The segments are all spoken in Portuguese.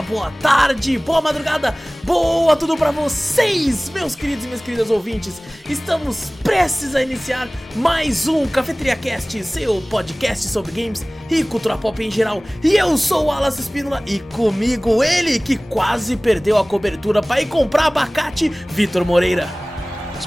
dia, boa tarde, boa madrugada, boa tudo pra vocês, meus queridos e minhas queridas ouvintes. Estamos prestes a iniciar mais um Cafeteria Cast, seu podcast sobre games e cultura pop em geral. E eu sou o Wallace Espínola e comigo ele que quase perdeu a cobertura para ir comprar abacate, Vitor Moreira.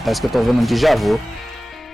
Parece que eu tô vendo um déjà vu.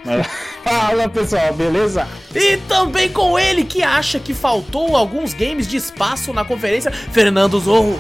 Fala pessoal, beleza? E também com ele que acha que faltou alguns games de espaço na conferência, Fernando Zorro.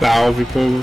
Salve, povo.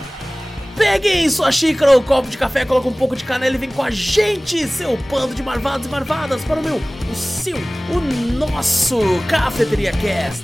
Peguem sua xícara ou copo de café, coloca um pouco de canela e vem com a gente, seu bando de marvados e marvadas, para o meu, o seu, o nosso Cafeteria Cast.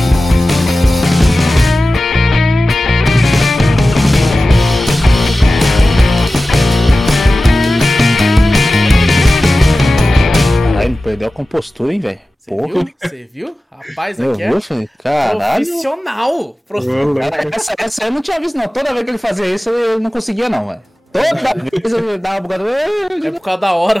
Perdeu a compostura, hein, velho? Você viu? Você viu? Rapaz, Meu aqui é Deus, caralho. profissional. Prof- Cara, essa, essa eu não tinha visto, não. Toda vez que ele fazia isso, eu não conseguia, não, velho. Toda vez ele dava uma bugada. É por causa da hora.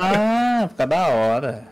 Ah, fica da hora.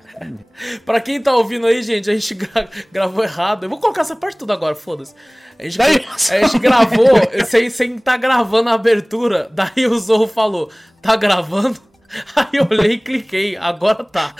pra quem tá ouvindo aí, gente, a gente gra- gravou errado. Eu vou colocar essa parte tudo agora, foda-se. A gente, Daí- a gente gravou sem, sem tá gravando a abertura. Daí o Zorro falou, tá gravando? Aí eu olhei e cliquei, agora tá.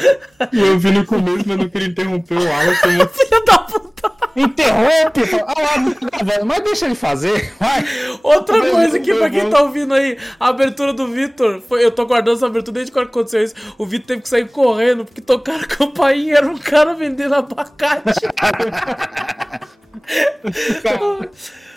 E eu vi no começo, mas não queria interromper o Wallace. mas- Filha da puta. Interrompe! Ah lá, não tá gravando, mas deixa ele fazer. Vai. Outra Meu coisa aqui, pra quem tá ouvindo aí, a abertura do Vitor, foi, eu tô guardando essa abertura desde quando aconteceu isso. O Vitor teve que sair correndo, porque tocaram a campainha, era um cara vendendo abacate.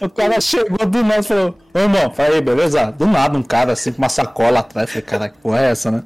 O cara chegou do nada e falou: Ô irmão, falei, beleza? Do nada, um cara assim com uma sacola atrás. Falei, cara, que porra é essa, né?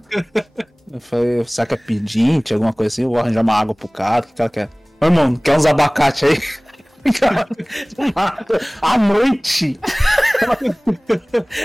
Eu falei, será que é pedinte, alguma coisa assim? Eu vou arranjar uma água pro cara, o que o cara quer? Ô irmão, quer uns abacate aí? À noite,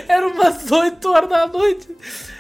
Era umas 8 horas da noite.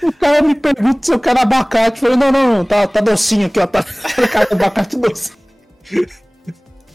o cara me pergunta se eu quero abacate. Eu falei, não, não, não, tá, tá docinho aqui, ó. Tá cara, abacate doce.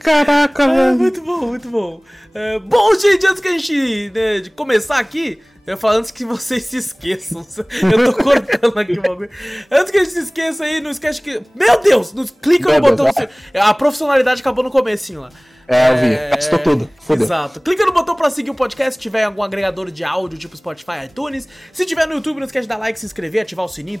Caraca, É, velho. muito bom, muito bom. É, bom, gente, antes que a gente né, de começar aqui, eu ia falar antes que vocês se esqueçam. Eu tô cortando aqui o bagulho. Antes que a gente se esqueça aí, não esquece que. Meu Deus! Não, clica no Deus, botão. vai. A profissionalidade acabou no comecinho lá. É, eu vi, gastou tudo. Fudeu. Exato. Clica no botão pra seguir o podcast se tiver em algum agregador de áudio, tipo Spotify, iTunes. Se tiver no YouTube, não esquece de dar like, se inscrever, ativar o sininho,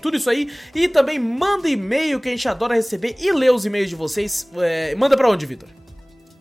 tudo isso aí. E também manda e-mail que a gente adora receber e ler os e-mails de vocês. É, manda pra onde, Vitor?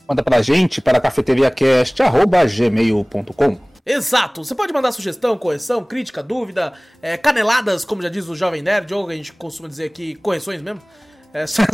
Manda pra gente para cafeteriacast.gmail.com Exato, você pode mandar sugestão, correção, crítica, dúvida, é, caneladas, como já diz o Jovem Nerd, ou a gente costuma dizer aqui, correções mesmo. É, só-.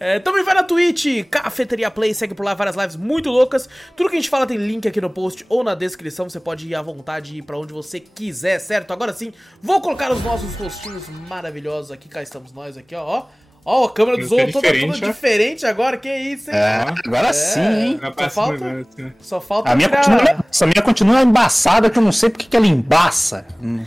É, também vai na Twitch, Cafeteria Play, segue por lá várias lives muito loucas. Tudo que a gente fala tem link aqui no post ou na descrição, você pode ir à vontade e ir pra onde você quiser, certo? Agora sim, vou colocar os nossos rostinhos maravilhosos aqui, cá estamos nós aqui, ó, ó. Ó, a câmera do Isso Zorro é toda, toda diferente, ó. diferente agora, que isso, hein? É, agora sim, hein? Só falta- né? Só falta A minha, criar- continua, essa minha continua embaçada, que eu não sei porque que ela embaça. Não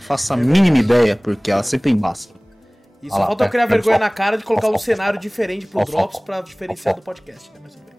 faço a mínima ideia, porque ela sempre embaça. E só lá, falta eu é, criar é vergonha na cara de colocar um Foco, cenário diferente pro Drops foco. pra diferenciar Foco. do podcast, né? Mas tudo bem.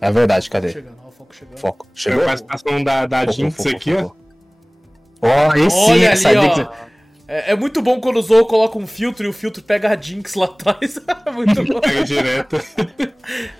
É verdade, cadê? Chegando, ó, o foco chegando. Foco. Chegou Chegou? a participação da, da Foco, Jinx foco, aqui, ó. Ó, esse sim, Olha essa ali, ó. É, é muito bom quando o Zou coloca um filtro e o filtro pega a Jinx lá atrás. muito bom. Pega direto.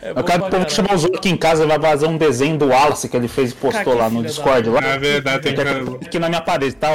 É Eu quero que chamar o Zou aqui em casa e vai fazer um desenho do Wallace que ele fez e postou lá no Discord. Lá. Na verdade, tem que. aqui na minha parede, tá,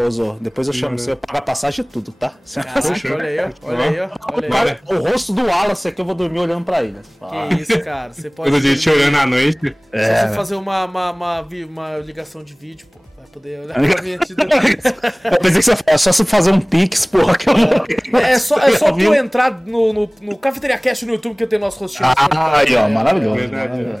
ô, Zou? Depois eu chamo você, eu pago a passagem e tudo, tá? Caraca, olha aí, ó. Olha aí, ó. Olha aí. O rosto do Wallace aqui eu vou dormir olhando pra ele. Que isso, cara. Você pode. Todo dia chorando à noite. Se É, você fazer uma, uma, uma, uma ligação de vídeo, pô. Poder olhar pra mim antes do... Eu pensei que você ia falar, é só se fazer um pix, porra, que eu não. É só, é só tu entrar no, no, no Cafeteria Cast no YouTube que eu tenho nosso rostinho. Ah, aí, ó, maravilhoso. maravilhoso.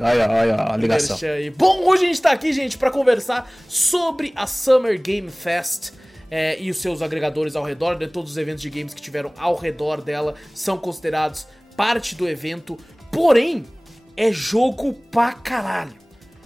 Aí, ó, aí, ó, a ligação. Bom, hoje a gente tá aqui, gente, pra conversar sobre a Summer Game Fest. é, e os seus agregadores ao redor, de todos os eventos de games que tiveram ao redor dela são considerados parte do evento. Porém, é jogo pra caralho.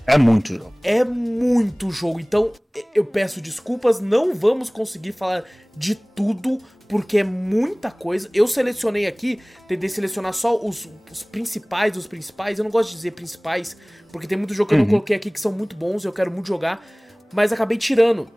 É muito jogo. É muito jogo. Então, eu peço desculpas, não vamos conseguir falar de tudo, porque é muita coisa. Eu selecionei aqui, tentei selecionar só os, os principais, os principais. Eu não gosto de dizer principais, porque tem muito jogo que eu não coloquei aqui que são muito bons, eu quero muito jogar, mas acabei tirando.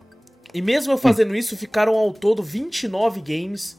E mesmo eu fazendo isso, ficaram ao todo 29 games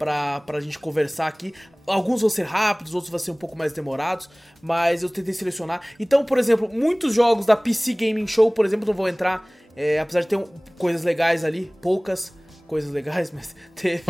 pra, pra gente conversar aqui. Alguns vão ser rápidos, outros vão ser um pouco mais demorados, mas eu tentei selecionar. Então, por exemplo, muitos jogos da PC Gaming Show, por exemplo, não vou entrar, é, apesar de ter um, coisas legais ali, poucas coisas legais, mas teve.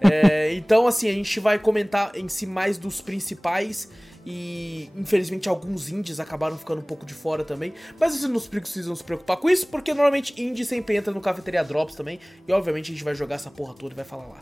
É, então, assim, a gente vai comentar em si mais dos principais e infelizmente alguns indies acabaram ficando um pouco de fora também. Mas vocês não precisam se preocupar com isso, porque normalmente indie sempre entra no Cafeteria Drops também. E obviamente a gente vai jogar essa porra toda e vai falar lá.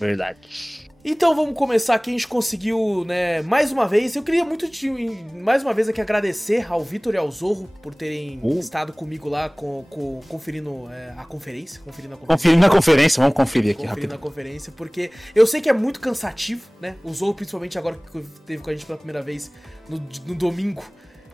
Verdade. Então vamos começar aqui, a gente conseguiu, né, mais uma vez, eu queria muito, te, mais uma vez aqui agradecer ao Vitor e ao Zorro por terem Uh. estado comigo lá, com, com- conferindo é, a conferência, conferindo a conferência. Conferindo na conferência, vamos conferir aqui conferindo a rápido. conferência, porque eu sei que é muito cansativo, né? O Zorro, principalmente agora que teve com a gente pela primeira vez no, no domingo,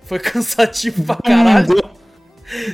foi cansativo pra caralho.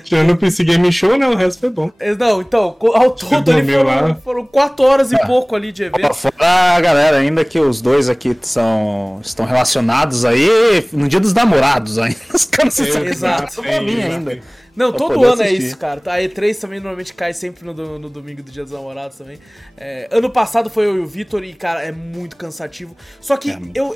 Tirando o PC Game Show, né? O resto foi bom. É, Não, então, ao todo ali foram, lá? foram quatro horas e Ah. pouco ali de evento. Fora a galera, ainda que os dois aqui são, estão relacionados aí no dia dos namorados ainda. Os caras se Exato. pra mim ainda. Não, Pra todo ano é assistir. isso, cara. A E3 também normalmente cai sempre no, no domingo do Dia dos Namorados também. É, ano passado foi eu e o Vitor e, cara, é muito cansativo. Só que É eu,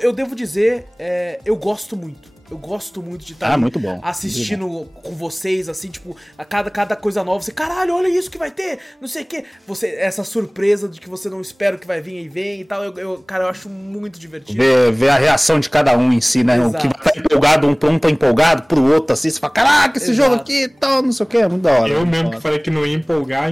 eu devo dizer, é, eu gosto muito. Eu gosto muito de estar Ah, muito bom. assistindo com vocês, assim, tipo, a cada, cada coisa nova. Você, caralho, olha isso que vai ter, não sei o quê. Você, essa surpresa de que você não espera o que vai vir e vem e tal. Eu, eu- cara, eu acho muito divertido. Ver, ver a reação de cada um em si, né? O que Exato. vai estar empolgado, um pra um tá empolgado, pro outro assim, você fala, caraca, esse Exato. jogo aqui e tal, não sei o que, é muito da hora. Eu muito mesmo que falei que não ia empolgar,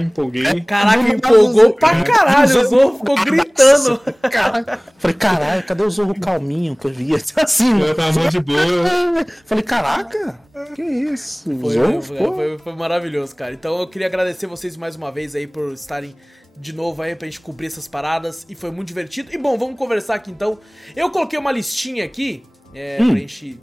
empolguei. Caraca, Não, empolgou não, pra não, caralho. não, O Zorro ficou gritando. Caraca. Falei, caralho, cadê o Zorro calminho que eu via? Assim, Eu tava de boa. Falei, caraca, que isso? Foi, Zorro foi, foi- maravilhoso, cara. Então eu queria agradecer vocês mais uma vez aí por estarem de novo aí pra gente cobrir essas paradas. E foi muito divertido. E bom, vamos conversar aqui então. Eu coloquei uma listinha aqui, é, Hum. pra gente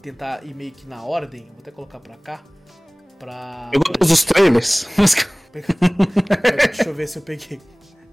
tentar ir meio que na ordem. Vou até colocar pra cá. Pra. Pegou todos os trailers. Deixa eu ver se eu peguei.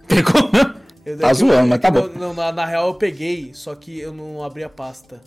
Pegou, né? Eu, Tá eu- zoando, mas tá bom. Não, na, na real eu peguei, só que eu não abri a pasta.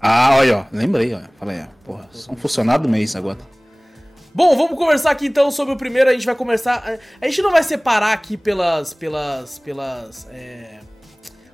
Ah, olha, ó, lembrei, ó. Falei, ó, porra, sou um funcionário do mês agora. Bom, vamos conversar aqui então sobre o primeiro. A gente vai começar. a- A gente não vai separar aqui pelas. pelas. pelas. é,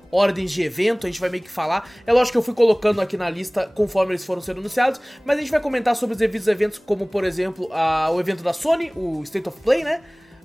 ordens de evento, a gente vai meio que falar. É lógico que eu fui colocando aqui na lista conforme eles foram sendo anunciados, mas a gente vai comentar sobre os devidos eventos, como por exemplo a- o evento da Sony, o State of Play, né?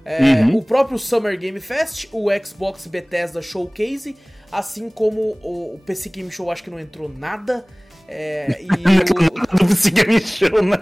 É, Uhum. O próprio Summer Game Fest, o Xbox Bethesda Showcase, assim como o, o PC Game Show, acho que não entrou nada. É, e, o- né?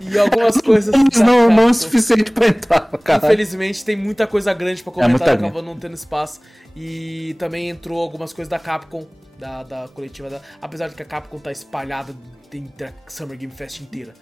e algumas coisas. Da não, não é o suficiente pra entrar, cara. Infelizmente tem muita coisa grande pra comentar muita e grande. acabou não tendo espaço. E também entrou algumas coisas da Capcom, da, da coletiva da. Apesar de que a Capcom tá espalhada entre a Summer Game Fest inteira.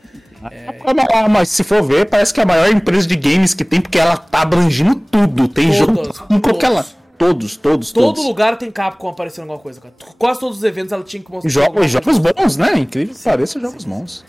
Ah, Mas se for ver, parece que é a maior empresa de games que tem, porque ela tá abrangindo tudo. Tem jogo Todas, em qualquer lado. Todos, todos, Todo todos. lugar tem Capcom aparecendo alguma coisa, cara. Quase todos os eventos ela tinha que mostrar. Jogos, jogos bons, né? Incrível que pareça, jogos bons.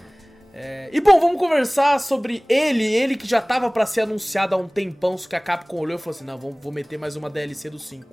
É, E bom, vamos conversar sobre ele, ele que já tava pra ser anunciado há um tempão, só que a Capcom olhou e falou assim: não, vou, vou meter mais uma DLC do 5.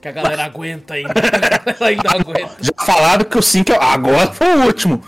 Que a galera aguenta ainda. A galera ainda aguenta. Já falaram que o 5 é... agora foi o último.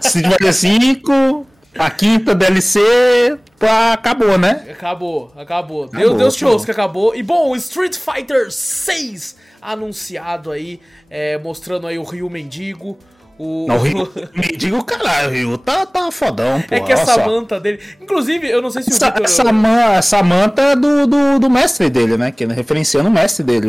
Se tiver 5, a quinta DLC, pá, acabou, né? Acabou, acabou. Deus, Acabou, Deus te acabou. que acabou. E bom, Street Fighter 6 anunciado aí, é, mostrando aí o Ryu Mendigo. O... Não, o Ryu, me diga o caralho, o Ryu tá, tá fodão, pô. é que essa manta dele. Inclusive, eu não sei se o Essa, Victor. essa, man- essa manta é do, do, do mestre dele, né? Que referenciando o mestre dele,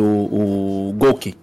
o, o Goki.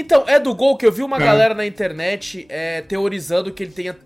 Então, é do Gol que eu vi uma É. galera na internet é, teorizando que ele tenha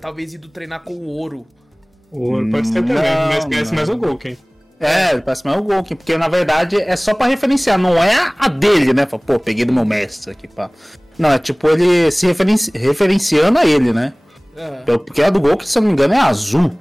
talvez ido treinar com o ouro. O ouro pode ser também, Não, mas parece não. mais o Golken. É, ele parece mais o Goki, porque na verdade é só pra referenciar, não é a- dele, né? Fala, Pô, peguei do meu mestre aqui, pá. Não, é tipo ele se referenci- referenciando a ele, né? É. Porque a do Goki, se eu não me engano, é azul.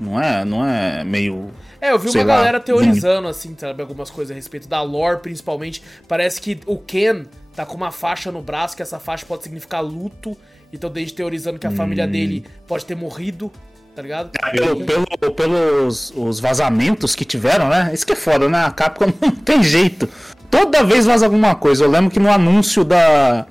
Não é, não é meio. É, eu vi uma lá, galera teorizando, assim, sabe, algumas coisas a respeito da lore, principalmente. Parece que o Ken tá com uma faixa no braço, que essa faixa pode significar luto. Então, desde teorizando que a família Hum. dele pode ter morrido tá ligado? Pelo, pelo- pelos os vazamentos que tiveram, né? Isso que é foda, né? A Capcom não tem jeito. Toda vez vaza alguma coisa. Eu lembro que no anúncio da.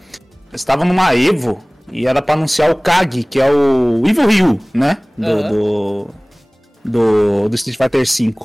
Eu estava numa Evo e era pra anunciar o Kag, que é o Evil Ryu, né? Do, Aham. do, do, do Street Fighter V.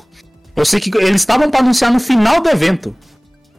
Eu sei que eles estavam pra anunciar no final do evento.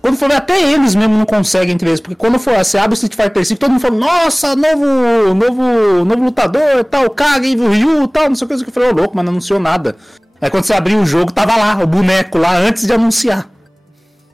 Quando for ver, até eles mesmo não conseguem entre eles. Porque quando for, você abre o Street Fighter V, todo mundo fala, nossa, novo, novo, novo lutador, tal, Kage, Ryu, tal, não sei o que. Eu falei, ô louco, mas não anunciou nada. Aí quando você abriu o jogo, tava lá, o boneco lá, antes de anunciar.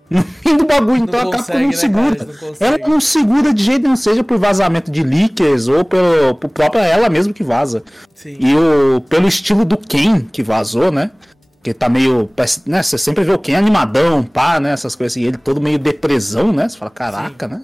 No fim do bagulho, então a Capcom consegue, não né, segura. cara? Não ela não segura de jeito nenhum, seja por vazamento de leakers ou pelo, por própria ela mesmo que vaza. Sim. E o, pelo estilo do Ken que vazou, né? Que tá meio. Né, você sempre vê o Ken animadão, pá, né? Essas coisas assim. Ele todo meio depressão, né? Você fala, caraca, né?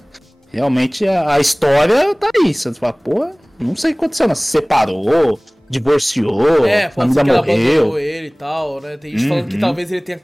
Realmente a, a história tá aí. Você fala, pô, não sei o que aconteceu, né? Se separou, divorciou, É, a pode ser família que ela abandonou morreu. ele e tal, né? Tem gente falando que Uhum. talvez ele tenha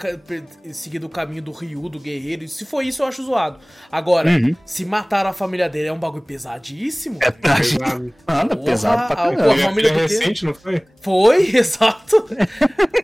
seguido o caminho do Ryu, do guerreiro. E se for isso, eu acho zoado. Agora, Uhum. se mataram a família dele é um bagulho pesadíssimo. É, Pesado. anda Porra, pesado pra a- caramba. Pô, a Ele é- família é recente, não foi? Foi, exato.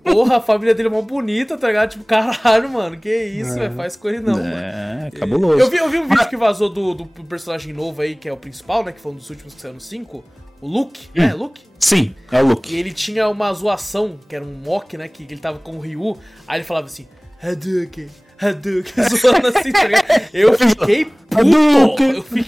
Porra, a família dele é mó bonita, tá ligado? Tipo, caralho, mano, que isso, velho? Faz coisa não, mano. É, cabuloso. Eu vi, eu vi um vídeo que vazou do, do personagem novo aí, que é o principal, né? Que foi um dos últimos que saiu no 5. O Luke, Hum. né? Luke? Sim, é o E Luke. ele tinha uma zoação, que era um mock, né? Que ele tava com o Ryu. Aí ele falava assim, Hadouken, Hadouken, zoando assim, tá ligado? Eu fiquei puto. Eu fiquei...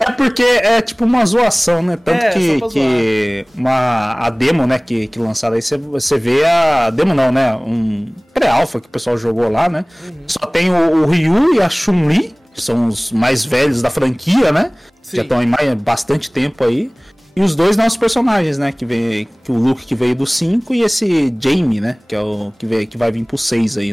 É porque é tipo uma zoação, né? Tanto É, que, que uma, a demo, né, que, que lançaram aí, você, você vê a demo não, né? Um pré-alpha que o pessoal jogou lá, né? Uhum. Só tem o, o Ryu e a Chun-Li, que são os mais velhos da franquia, né? Sim. Já estão em mais, bastante tempo aí. E os dois nossos personagens, né? Que, veio, que o Luke que veio do 5 e esse Jamie, né? Que é o que, veio, que vai vir pro 6 aí,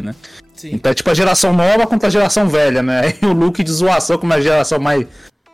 né? Sim. Então é tipo a geração nova contra a geração velha, né? E o Luke de zoação como a geração mais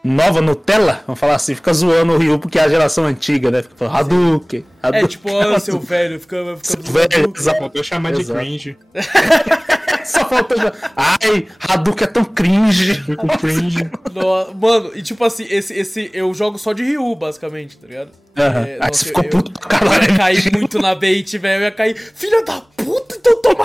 nova Nutella, vamos falar assim, fica zoando o Ryu porque é a geração antiga, né? Fica falando Hadouken, É tipo, olha seu velho, fica, fica Seu velho, exato. Faltou chamar de cringe. Só faltou. Ai, Hadouken é tão cringe. Cringe. No- Mano, e tipo assim, esse, esse eu jogo só de Ryu, basicamente, tá ligado? Aham. É, Aí nossa, você ficou eu- puto pra Eu caralho. ia cair muito na bait, velho. Eu ia cair, filha da puta, então toma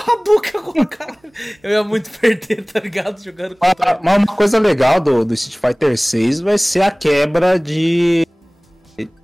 Hadouken agora, caralho. Eu ia muito perder, tá ligado? Jogando Mas contra. mas uma coisa legal do, do Street Fighter 6 vai ser a quebra de,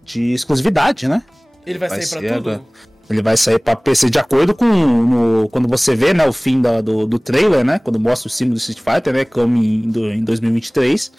de exclusividade, né? Ele vai, vai sair pra ser tudo? Ele vai sair pra PC de acordo com no- quando você vê, né, o fim da- do, do trailer, né, quando mostra o símbolo do Street Fighter, né, em, em 2023.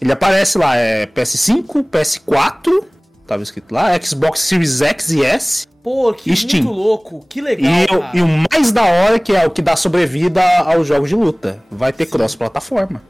Ele aparece lá, é PS5, PS4, tava escrito lá, Xbox Series X e S. Pô, que Steam. muito louco. Que legal, E, e o mais da hora, que é o que dá sobrevida aos jogos de luta, vai ter cross-plataforma.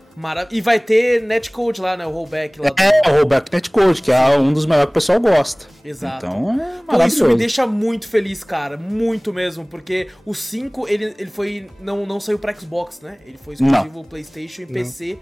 E vai ter netcode lá, né? O rollback lá. do- É, o Rollback Netcode, que é um dos melhores que o pessoal gosta. Exato. Então é Pô, isso maravilhoso. me deixa muito feliz, cara. Muito mesmo. Porque o 5, ele, ele foi. Não, não saiu pra Xbox, né? Ele foi exclusivo PlayStation e PC.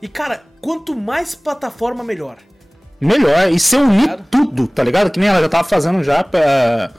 E, cara, quanto mais plataforma, melhor. Melhor, e se unir Claro. tudo, tá ligado? Que nem ela já tava fazendo já pra,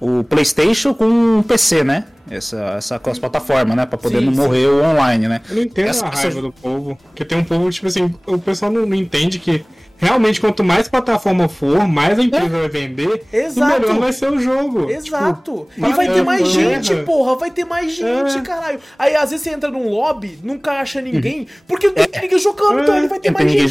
o PlayStation com o PC, né? Essa, essa cross-plataforma, né? Pra poder Sim, não sim. morrer o online, né? Eu não entendo Essa- a essa- raiva do povo. Porque tem um povo, tipo assim, o pessoal não, não entende que realmente quanto mais plataforma for, mais a empresa vai vender, Exato. e melhor vai ser o jogo. Exato. Tipo, e vai ter mais porra. gente, porra. Vai ter mais gente, É. caralho. Aí às vezes você entra num lobby, nunca acha ninguém, porque não tem ninguém jogando, então É. ele vai ter Não tem mais ninguém gente,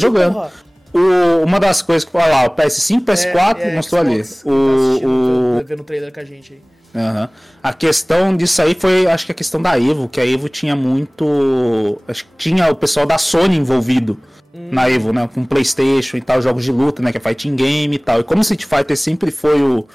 jogando. porra. O- uma das coisas que, olha lá, o PS5, PS4, É, é, mostrou ali. Xbox, tá O, o, vendo o trailer com a gente aí. Aham. A questão disso aí foi, acho que a questão da Evo, que a Evo tinha muito. Acho que tinha o pessoal da Sony envolvido na Evo, né? Com PlayStation e tal, jogos de luta, né? Que é fighting game e tal. E como Street Fighter sempre foi o.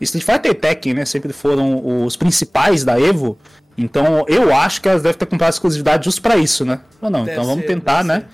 Street Fighter e Tekken, né? Sempre foram os principais da Evo. Então eu acho que elas devem ter comprado exclusividade justo pra isso, né? Ou não, Deve então vamos ser, tentar, né? ser.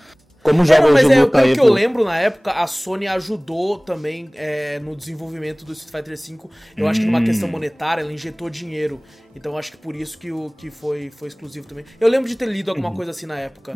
Como É, joga não, o mas jogo é, da pelo que eu lembro na época, a Sony ajudou também é, no desenvolvimento do Street Fighter V. Eu acho que Hum. numa questão monetária, ela injetou dinheiro. Então eu acho que por isso que, o, que foi, foi exclusivo também. Eu lembro de ter lido alguma coisa assim na época.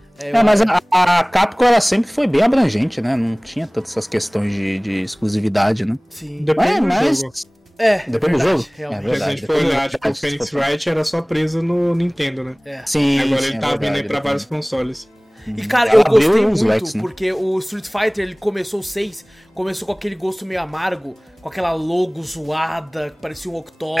É, eu É, mas a, a Capcom ela sempre foi bem abrangente, né? Não tinha tantas essas questões de, de exclusividade, né? Sim. Depende Mas, do mas jogo. É, Depende do verdade, jogo? realmente. É Porque se a verdade, gente for depende olhar, do- tipo, o Phoenix Wright era só preso no Nintendo, né? É. Sim, Agora sim, ele é tá vindo aí verdade, pra vários consoles. E cara, eu gostei muito, né? porque o Street Fighter, ele começou o 6, começou com aquele gosto meio amargo, com aquela logo zoada, que parecia um octógono,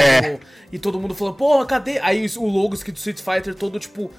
É. e todo mundo falando, pô, cadê? Aí o logo escrito Street Fighter todo, tipo,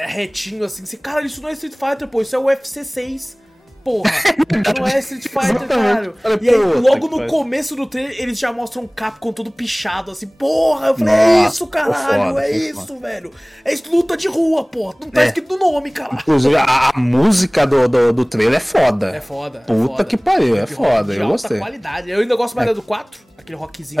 retinho, assim, assim, cara, isso não é Street Fighter, pô, isso é o UFC 6. Porra, não é Street Fighter, caralho. E aí, logo no começo do trailer, eles já mostram um Capcom todo pichado, assim, porra, eu falei, é isso, caralho, foda, é isso, velho. É isso, luta de rua, porra, não tá É. escrito no nome, caralho. Inclusive, a, a música do, do, do trailer é foda. É foda. é Puta foda. que pariu, é foda, eu gostei. qualidade. Eu ainda gosto mais da do 4, aquele rockzinho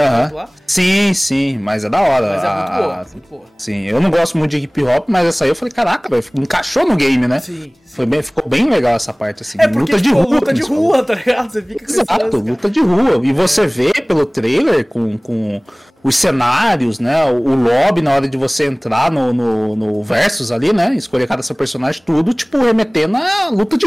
Aham. lá. Sim, sim, mas é da hora. Mas é muito a- boa, muito boa. Sim, eu não gosto muito de hip hop, mas essa aí eu falei, caraca, encaixou no game, né? Sim. Foi bem, ficou bem legal essa parte, assim. É porque luta de tipo, rua. luta de rua, tá ligado? Você fica lance, Exato, luta de rua. E você vê pelo trailer com, com os cenários, né? O, o lobby na hora de você entrar no, no, no versus ali, né? Escolher cada seu personagem, tudo, tipo, remetendo a luta de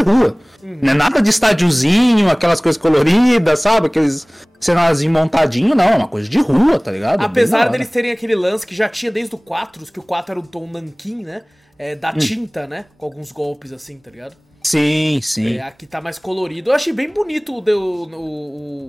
rua. Uhum. Não é nada de estádiozinho, aquelas coisas coloridas, sabe? Aqueles cenáriozinho montadinho, não, é uma coisa de rua, tá ligado? Apesar deles terem aquele lance que já tinha desde o 4, que o 4 era um tom nanquim, né? É, Hum. da tinta, né? Com alguns golpes assim, tá ligado? Sim, sim. É, aqui tá mais colorido. Eu achei bem bonito o, o-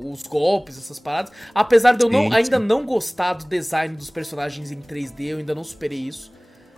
o- os golpes, essas paradas. Apesar de eu não, Sim, ainda sim. não gostar do design dos personagens em 3D, eu ainda não superei isso.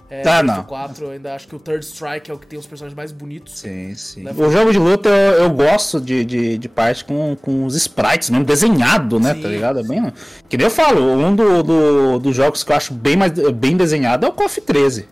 É, Tá, não. o 4, eu ainda acho que o Third Strike é o que tem os personagens mais bonitos. Sim, sim. Né? O jogo de luta eu, eu gosto de, de, de parte com, com os sprites mesmo, desenhado, né? Sim, tá ligado? É bem. Que nem eu falo, um do, do- dos jogos que eu acho bem, mais, bem desenhado é o KOF 13.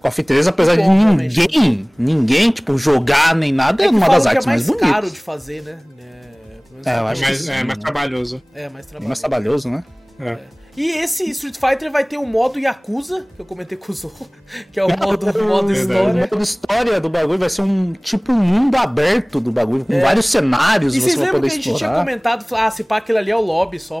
KOF 13, apesar de Bom, realmente. ninguém, ninguém, tipo, jogar nem nada, é, É uma das é artes mais, mais bonitas. caro de fazer, né? É, menos É, eu é acho mais, que sim, é mais né? trabalhoso. É, mais É trabalho. mais trabalhoso, né? É. E esse Street Fighter vai ter o modo Yakuza, que eu comentei com o Zorro, que é o modo, modo Verdade. O história. modo história do bagulho vai ser um tipo um mundo aberto do bagulho, com É. vários cenários E você vocês vai lembram poder que a gente tinha explorar. comentado, falou, ah, se pá, aquilo ali é o lobby só,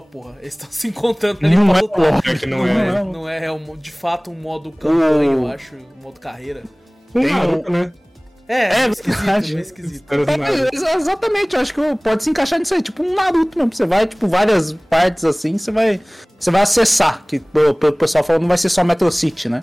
porra. Eles estão se encontrando ali Não pra é lutar. lobby, É que não não é. é. Não é, é um- de fato um modo campanha, eu O- acho, um modo carreira. Com Tem Naruto, né? É, É esquisito, verdade. meio esquisito. É, Naruto. exa- exatamente, eu acho que pode se encaixar nisso aí, tipo um Naruto mesmo. Você vai, tipo, várias partes assim, você vai. Você vai acessar. Que o, pessoal falou não vai ser só Metro City, né?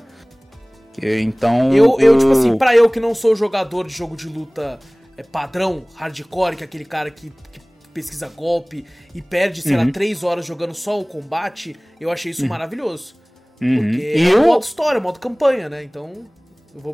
Que, então. Eu, eu, tipo o- assim, pra eu que não sou jogador de jogo de luta é, padrão, hardcore, que é aquele cara que, que pesquisa golpe e perde, sei lá, Uhum. três horas jogando só o combate, eu achei isso maravilhoso. Uhum. Porque E é o o- modo história, modo campanha, né? Então, eu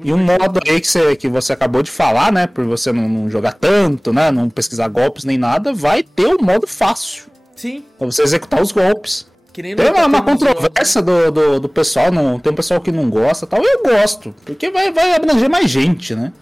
E um modo aí que você, que você acabou de falar, né? Por você não, não jogar tanto, né? Não pesquisar golpes nem nada, vai ter o modo fácil. Sim, Pra você executar os golpes. que nem Tem uma, uma Jogos. controvérsia do, do, do pessoal, não, tem um pessoal que não gosta e tal. Eu gosto, porque vai, vai abranger mais gente, né?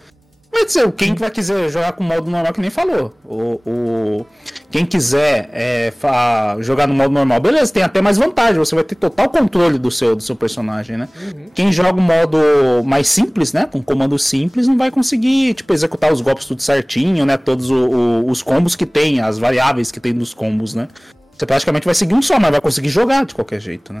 Mas assim, quem vai quiser jogar com modo normal, que nem falou. O, o- quem quiser é, fa- jogar no modo normal, beleza, tem até mais vantagem. Você vai ter total controle do seu, do seu personagem, né? Quem joga o modo mais simples, né? Com comando simples, não vai conseguir, tipo, executar os golpes tudo certinho, né? Todos o- o- os combos que tem, as variáveis que tem dos combos, né? Você praticamente vai seguir um só, mas vai conseguir jogar de qualquer jeito, né?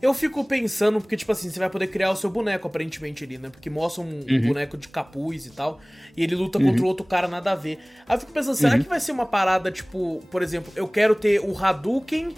Eu fico pensando, porque, tipo assim, você vai poder criar o seu boneco, aparentemente, ali, né? Porque mostra um, um Uhum. boneco de capuz e tal. E ele luta contra o outro cara nada a ver. Aí eu fico pensando, será Uhum. que vai ser uma parada, tipo, por exemplo, eu quero ter o Hadouken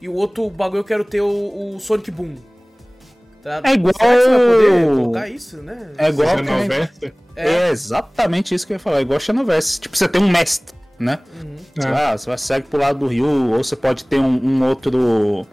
e o outro bagulho eu quero ter o, o Sonic Boom. Tá? É igual- Será que você vai poder colocar isso, né? É igual não veste? É. exatamente isso que eu ia falar, é igual Xenoverse. Tipo, você tem um mestre, né? Você, É. vai, você vai segue pro lado do rio, ou você pode ter um, um outro.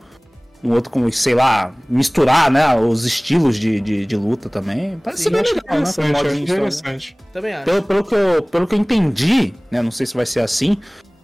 Um outro, como, sei lá, misturar, né? Os estilos de, de, de luta também. Parece Sim, ser bem legal, né? com de história. interessante. Também acho. Pelo, pelo, que eu, pelo que eu entendi, né? Não sei se vai ser assim.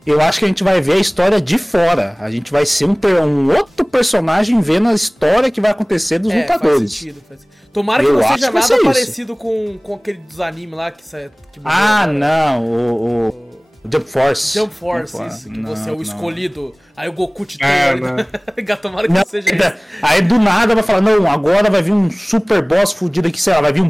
Eu acho que a gente vai ver a história de fora. A gente vai ser um, um outro personagem vendo a história que vai acontecer dos É, faz lutadores. sentido, faz sentido. Tomara que Eu não seja nada isso. parecido com, com aquele dos animes lá que, que morreu Ah, não, o, o Jump Force. Jump Force, isso, que Não, você é o não. escolhido. Aí o Goku te É, tem. né? Tomara que Não, seja ainda- isso. aí do nada vai falar, não, agora vai vir um super boss fudido aqui, sei lá, vai vir um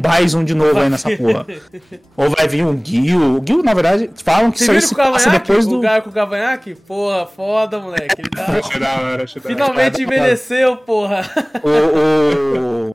Bison de novo aí nessa porra. Ou vai vir um Gil. O Gil, na verdade, falam que Você se com o passa cavanhaque? depois O do. Gaio com o cavanhaque? Porra, foda, moleque. Ele tá... Finalmente envelheceu, porra. o, o-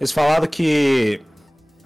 Eles falaram que.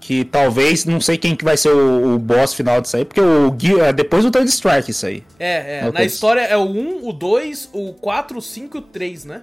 Que talvez, não sei quem que vai ser o, o boss final disso aí, porque o é depois do Third Strike isso aí. É, é. Não Na história é o 1, o 2, o 4, o 5 e o 3, né?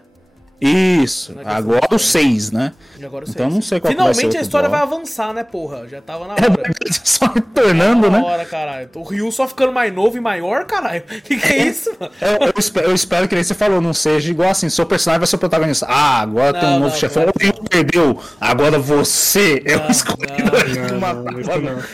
Isso, é agora o 6, né? Agora o Então seis. não sei qual que vai ser Finalmente a história vai avançar, né, porra? Já tava na É hora. verdade, só retornando, na né? hora, caralho. O Ryu só ficando mais novo e maior, caralho. Que que é isso, mano? Eu, eu espero, eu espero que nem você falou, não seja igual assim, seu personagem vai ser o protagonista. Ah, agora tem Não, um novo não, chefão. O Ryu perdeu, agora você é o escolhido de matar.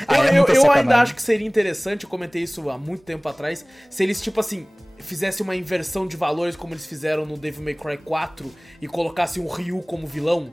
é eu eu, eu ainda acho que seria interessante, eu comentei isso há muito tempo atrás, se eles, tipo assim, fizessem uma inversão de valores como eles fizeram no Devil May Cry 4 e colocassem o Ryu como vilão,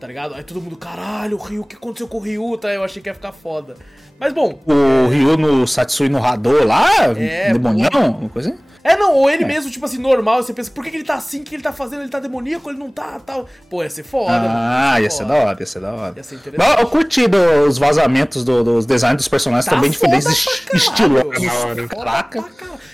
tá ligado? Aí todo mundo, caralho, o Ryu, o que aconteceu com o Ryu? Tá? Eu achei que ia ficar foda. Mas bom, O Ryu no Satsui no Hadou lá, É, demonião, uma coisa assim. É não, ou ele mesmo, tipo assim, normal, você pensa, por que, que ele tá assim, o que ele tá fazendo? Ele tá demoníaco, ele não tá, tal. Pô, ia ser foda, Ah, mano. ia ser Foda. da hora, ia ser da hora. Ia ser interessante. Mas eu curti do- os vazamentos do- dos designs dos personagens Tá também diferentes, foda esti- pra caralho. estilosos. Da hora. Foda Caraca.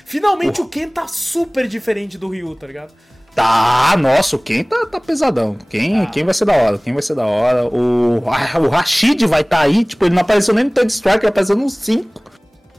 Finalmente o Ken tá super diferente do Ryu, tá ligado? Tá, nossa, o Ken tá, tá pesadão. Quem, Tá. quem vai ser da hora? Quem vai ser da hora? O, ah, o Rashid vai estar tá aí, tipo, ele não apareceu nem no Third Strike, ele apareceu no 5.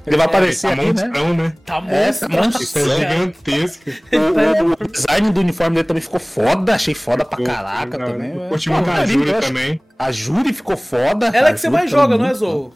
Ele vai aparecer Tá aí, né? monstrão, né? Tá É, monstro. tá é gigantesco. O, o design do uniforme dele também ficou foda, achei foda pra caraca hora. também. Eu é. curti muito a acho. também. A Júri ficou foda. Ela é que você Júri mais tá joga, não é, Zou?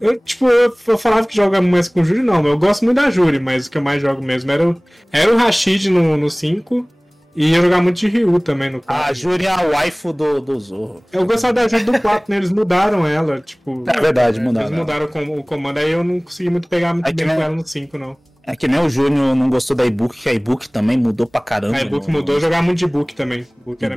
Eu, tipo, eu, eu falava que joga mais com o Júri, não. Eu gosto muito da Júri, mas o que eu mais jogo mesmo era o, era o Rashid no, no 5 e eu jogava muito de Ryu também no 4. A Júri é a waifu do, do Zorro. Eu gostava da Júri do 4, né? Eles mudaram ela, tipo... É verdade, mudaram. Eles mudaram o com- o comando, aí eu não consegui muito pegar muito É que bem nem- com ela no 5, não. É que nem o Júnior não gostou da e-book, que a e-book também mudou pra caramba. A e-book no- mudou, eu jogava muito de book também. Book era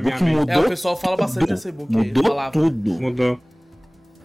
minha E-book mudou É, o pessoal fala bastante tudo. dessa e-book aí. Mudou falava. tudo. Mudou.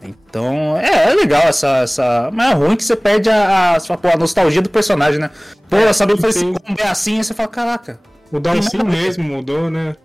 Então, é, é legal essa, essa. Mas é ruim que você perde a, a, sua- pô, a nostalgia do personagem, né? Pô, É, saber fazer esse combo é assim, aí você fala, caraca. O ver. mesmo mudou, né?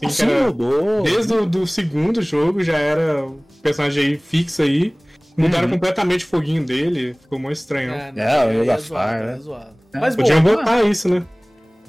Que Assim era... mudou. Desde o do segundo jogo já era o personagem aí fixo aí. Mudaram Uhum. completamente o foguinho dele, ficou muito estranho. É, É, o aí Yoda zoado, Fire, é né? zoado. É. Mas bom, Podiam voltar isso, né?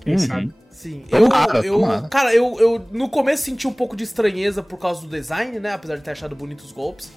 Quem Uhum. sabe? sim. Eu, Tomara, eu, tomara. cara, eu, eu no começo senti um pouco de estranheza por causa do design, né? Apesar de ter achado bonitos os golpes.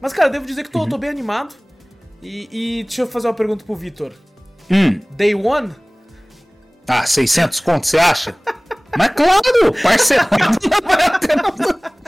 Mas, cara, devo dizer que tô, Uhum. tô bem animado. E, e deixa eu fazer uma pergunta pro Vitor. Hum. Day One? Ah, 600 conto, você acha? Mas claro, parcelado.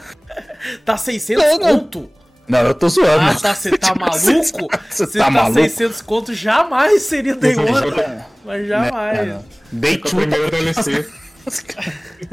Tá 600 Não, não. conto? Não, eu tô zoando. Ah, né? tá, você tá maluco? Você tá tá maluco? 600 conto, jamais seria Day One. Mas Né, jamais. é, não. Day Com a two, primeira DLC.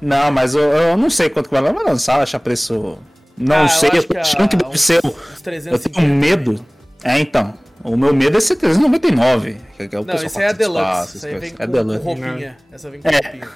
Não, mas eu, eu não sei quanto que vai vai lançar, acha preço. Não Ah, eu sei, eu acho tô achando que deve ser. o- Uns Eu 350. tenho medo. É, então. O meu medo é ser 399. Que é o Não, esse aí é a Deluxe. Isso aí vem com, É com Deluxe. roupinha. Essa vem com É. roupinha.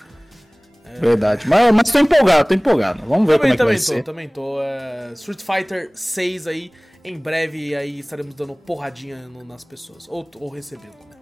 Verdade. Mas, mas tô empolgado, tô empolgado. Vamos ver como Também, é que vai também tô, ser. também tô. É, Street Fighter 6 aí, em breve aí estaremos dando porradinha no- nas pessoas. Ou, ou recebendo, né?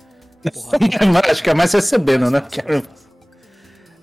Acho que é mais recebendo, né?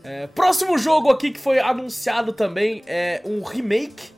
É, próximo jogo aqui que foi anunciado também é um remake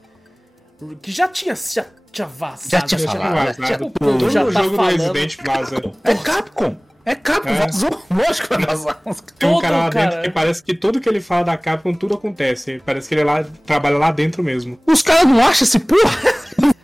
que já tinha, já tinha vazado. Já tinha Deixa eu falado, vazar. já- o povo Todo já tá jogo do falando. Resident vaza. É Capcom! É Capcom, É. vazou. Lógico que vai vazar. Tem um cara lá dentro que parece que tudo que ele fala da Capcom, tudo acontece. Parece que ele lá, trabalha lá dentro mesmo. Os caras não acham esse porra?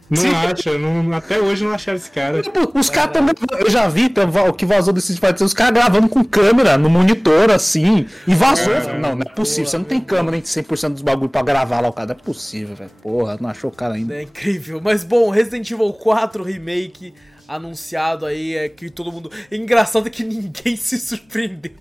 Não Sim. acha, não- até hoje não acharam esse cara. Tipo, Os caras também. Eu já vi o que vazou desse Street Fighter, os caras gravando com câmera no monitor, assim. E vazou. Não, não é possível. Você não tem câmera em 100% dos bagulho pra gravar lá o cara. Não é possível, velho. Porra, não achou o cara ainda. É incrível. Mas bom, Resident Evil 4 Remake anunciado aí, é que todo mundo. Engraçado que ninguém se surpreendeu.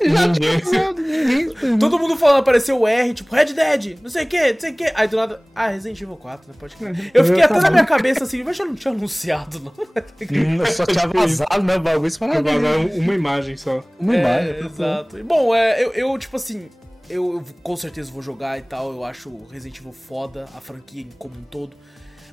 Ninguém- todo mundo falando, apareceu o R, tipo, Red Dead, não sei o que, não sei o que. Aí do nada, ah, Resident Evil 4, né? Pode crer. Eu fiquei até na minha cabeça assim, mas já não tinha anunciado, não. Hum, eu só tinha vazado, né? O bagulho. Vazaram uma imagem só. uma imagem. É, exato. E, bom, é, eu, eu, tipo assim, eu, eu com certeza vou jogar e tal. Eu acho o Resident Evil foda, a franquia como um todo.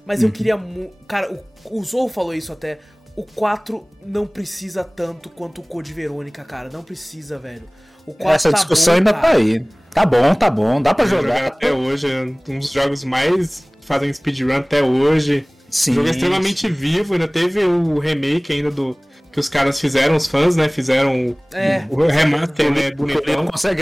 Mas Uhum. eu queria muito. Cara, o, o Zorro falou isso até. O 4 não precisa tanto quanto o Code Verônica, cara. Não precisa, velho. O 4 Essa tá discussão bom, ainda cara. tá aí. Tá bom, tá bom. Dá pra Jogar jogar. até hoje, é um dos jogos mais fazem speedrun até hoje. Sim. O jogo é extremamente vivo, ainda teve o remake ainda do. Que os caras fizeram, os fãs, né? Fizeram É. o remaster, né? Ele Bonitão. não consegue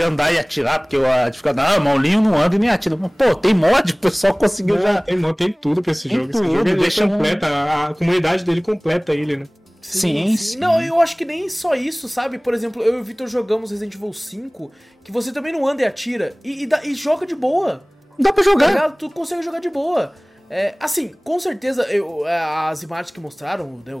andar e atirar, porque o fica, não, o Maulinho não anda e nem atira. Mas, Pô, tem mod, o pessoal conseguiu já. Tem, mo- tem tudo pra esse Tem jogo. Esse tudo, jogo ele deixa completa, a, a comunidade dele completa ele, né? Sim, sim. Não, eu acho que nem só isso, sabe? Por exemplo, eu e o Victor jogamos Resident Evil 5, que você também não anda e atira, e, e, dá- e joga de boa. Dá pra Tá jogar. ligado? Tu consegue jogar de boa. É, assim, com certeza, eu- as imagens que mostraram, né, o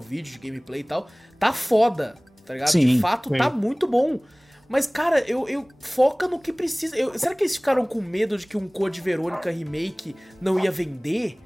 vídeo de gameplay e tal, tá foda, tá ligado? Sim, de fato, tá sim. muito bom. Mas, cara, eu, eu foca no que precisa. Eu- será que eles ficaram com medo de que um Code Verônica remake não ia vender?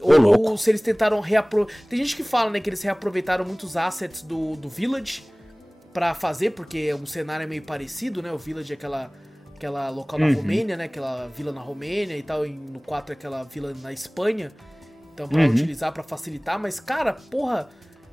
Ou, ou se eles tentaram reaproveitar. Tem gente que fala, né, que eles reaproveitaram muitos assets do, do Village pra fazer, porque um cenário é meio parecido, né? O Village é aquela, aquela local na Uhum. Romênia, né? Aquela vila na Romênia e tal. E no 4 é aquela vila na Espanha. Então, pra Uhum. utilizar, pra facilitar. Mas, cara, porra,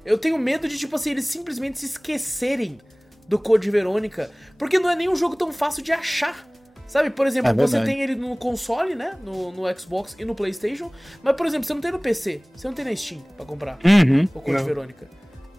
eu tenho medo de, tipo assim, eles simplesmente se esquecerem do Code Verônica. Porque não é nem um jogo tão fácil de achar. Sabe, por exemplo, É você tem ele no console, né? No, no Xbox e no PlayStation. Mas, por exemplo, você não tem no PC. Você não tem na Steam pra comprar Uhum. o Code Não. Verônica.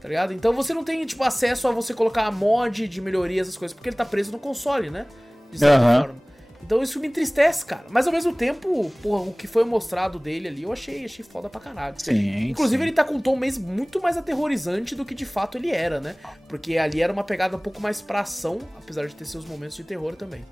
Tá ligado? Então você não tem, tipo, acesso a você colocar mod de melhoria, essas coisas, porque ele tá preso no console, né? De certa Aham. forma. Então isso me entristece, cara. Mas ao mesmo tempo, porra, o que foi mostrado dele ali, eu achei, achei foda pra caralho. Sim. Inclusive, sim. ele tá com um tom mês muito mais aterrorizante do que de fato ele era, né? Porque ali era uma pegada um pouco mais pra ação, apesar de ter seus momentos de terror também.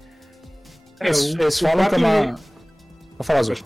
É, Eles, o- eles o falam que é quatro, uma. ele- Vou falar, Azul.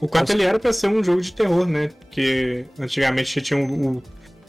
O 4 ele era pra ser um jogo de terror, né? Porque antigamente tinha o o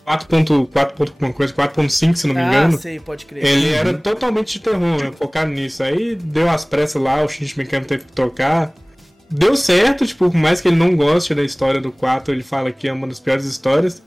4.4. alguma coisa, 4.5, se não me ah, engano. sei, pode crer. Ele era totalmente de terror, né? Focado nisso. Aí deu as pressas lá, o Shinji Mikami teve que tocar. Deu certo, tipo, por mais que ele não goste da história do 4, ele fala que é uma das piores histórias.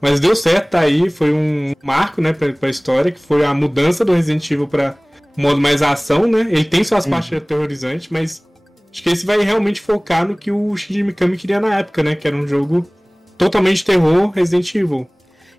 Mas deu certo, tá aí, foi um marco, né, pra, pra história, que foi a mudança do Resident Evil pra modo mais ação, né? Ele tem suas partes aterrorizantes, mas acho que esse vai realmente focar no que o Shinji Mikami queria na época, né? Que era um jogo totalmente terror Resident Evil.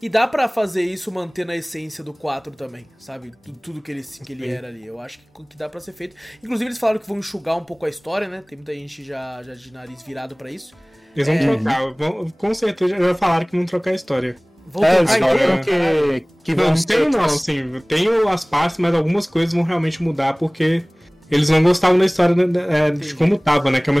E dá pra fazer isso mantendo a essência do 4 também, sabe? Tu- Tudo que ele, que ele era ali. Eu acho que, que dá pra ser feito. Inclusive, eles falaram que vão enxugar um pouco a história, né? Tem muita gente já, já de nariz virado pra isso. Eles vão É. trocar, vão- com certeza já falaram que vão trocar a história. Vão É, trocar eles a agora- ideia, falaram caralho. que, que Não, vão não tem não, assim, tem as partes, mas algumas coisas vão realmente mudar porque eles não gostavam da história né, é, de como tava, né? Que é uma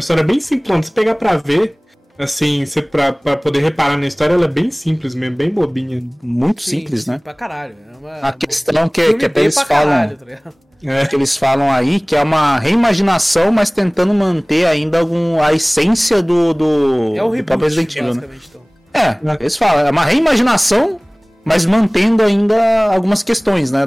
história bem simplona. Se pegar pra ver, assim, você, pra, pra poder reparar na história, ela é bem simples mesmo, bem bobinha. Muito Sim, simples, sim, né? Pra caralho. É uma, A questão que, que até eles falam. caralho, tá ligado? É, que eles falam aí que é uma reimaginação, mas tentando manter ainda algum, a essência do, do, É o do reboot, próprio Resident Evil, né? basicamente, então. É, eles falam, é uma reimaginação, mas mantendo ainda algumas questões, né?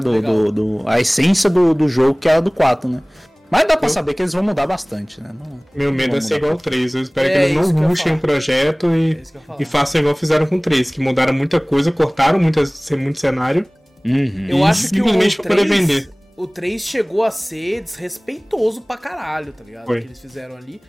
Do, do, do- a essência do, do jogo que era do 4, né? Mas dá pra Eu- saber que eles vão mudar bastante, né? Não- meu medo é ser igual o 3. Eu espero É, que eles não ruxem o projeto É e, falar. e façam igual fizeram com o 3, que mudaram muita coisa, cortaram muitas, muito cenário. Uhum. Eu E acho que o simplesmente pra 3, poder vender. o 3 chegou a ser desrespeitoso pra caralho, tá ligado? O Foi. que eles fizeram ali.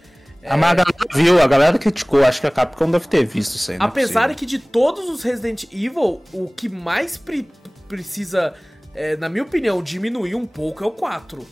A mas a galera viu, a galera criticou, acho que a Capcom deve ter visto isso aí. é Apesar possível. que de todos os Resident Evil, o que mais pre- precisa, é, na minha opinião, diminuir um pouco é o 4.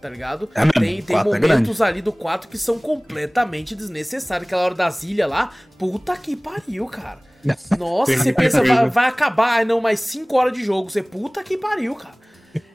Tá ligado? É mesmo, tem tem 4 é momentos ali do 4 que são completamente desnecessários. Aquela hora das ilhas lá, puta que pariu, cara. Nossa, você pensa, vai, vai acabar, não, mais 5 horas de jogo. Você, puta que pariu, cara.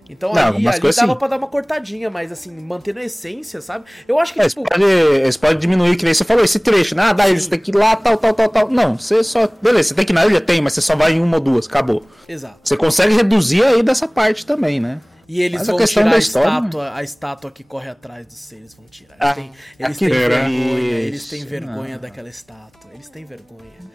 Então Não, ali, ali dava sim. pra dar uma cortadinha, mas assim, mantendo a essência, sabe? Eu acho que, É, eles, tipo, podem, eles podem diminuir, que nem você falou, esse trecho, né? Ah, daí você tem que ir lá, tal, tal, tal, tal. Não, você só. Beleza, você tem que ir na ilha, tem, mas você só vai em uma ou duas, acabou. exato. Você consegue reduzir aí dessa parte também, né? E eles Mas a vão questão tirar da a história- estátua, a estátua que corre atrás dos seres, eles vão tirar. Ah, Eles têm, eles aquele- têm vergonha, eles têm vergonha não. daquela estátua. Eles têm vergonha.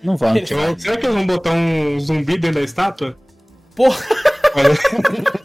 Não vão. Eles- será que eles vão botar um zumbi dentro da estátua? Porra,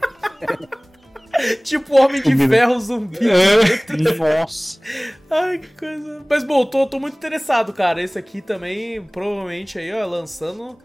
tipo Homem de Zumbi, né? Ferro zumbi. é. Nossa. Ai, que coisa. Mas bom, tô, tô muito interessado, cara. Esse aqui também, provavelmente aí, ó, lançando.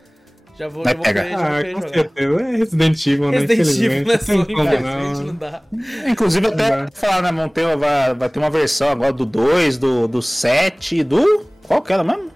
Já vou, Vai já vou pegar. querer, já vou Ah, querer com jogar. certeza. É Resident Evil, né? Resident Evil, né? Não Só, infelizmente não. não dá. Inclusive, até falar, né, Monteiro vai, vai ter uma versão agora do 2, do, do 7, do. Qual que era mesmo?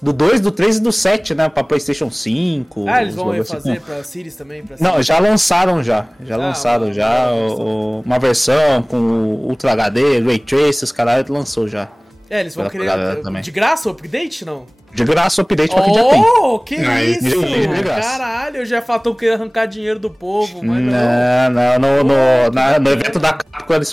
Do 2, do 3 e do 7, né? Pra PlayStation 5. Ah, eles vão bagulho assim. refazer pra Series também? Pra Não, já lançaram já. Já Ah, lançaram uma- já uma o- o- uma versão com o Ultra HD, Ray Trace, os caras lançou já. É, eles vão pra querer. De graça o update, não? De graça o update pra quem já tem. Oh, que isso? de- de graça. Caralho, eu já faltou querer arrancar dinheiro do povo, mas não. Não, não, no, no, na- no evento da Capcom eles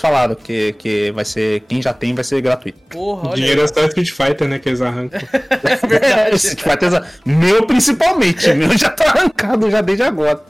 falaram que, que vai ser. Quem já tem vai ser gratuito. Porra, O olha dinheiro é só Street Fighter, né? Que eles arrancam. É verdade. Esse vai ter essa- Meu principalmente. Meu já tá arrancado já desde agora.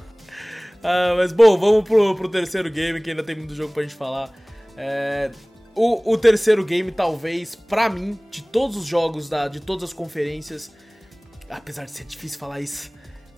Ah, mas bom, vamos pro, pro terceiro game, que ainda tem muito jogo pra gente falar. É, o, o terceiro game, talvez, pra mim, de todos os jogos, da, de todas as conferências, apesar de ser difícil falar isso,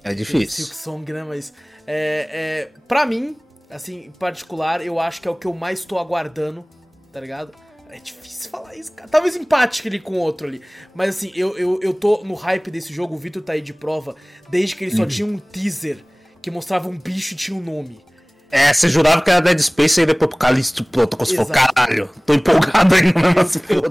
É Silk difícil. Song, né? Mas, é, é, pra mim, assim, em particular, eu acho que é o que eu mais tô aguardando, tá ligado? É difícil falar isso, cara. Talvez empate ali com o outro ali. Mas assim, eu, eu, eu tô no hype desse jogo, o Vitor tá aí de prova, desde que ele só tinha um teaser que mostrava um bicho e tinha um nome. É, você jurava que era Dead Space e depois pro Callisto Protocol. Você falou, caralho, tô empolgado ainda mesmo assim. Eu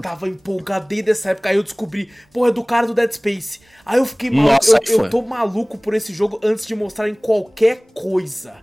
tava empolgado desde essa época, aí eu descobri, porra, é do cara do Dead Space. Aí eu fiquei maluco, Nossa, eu, eu tô maluco por esse jogo antes de mostrarem qualquer coisa.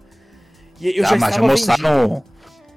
E eu Ah, já mas já mostraram,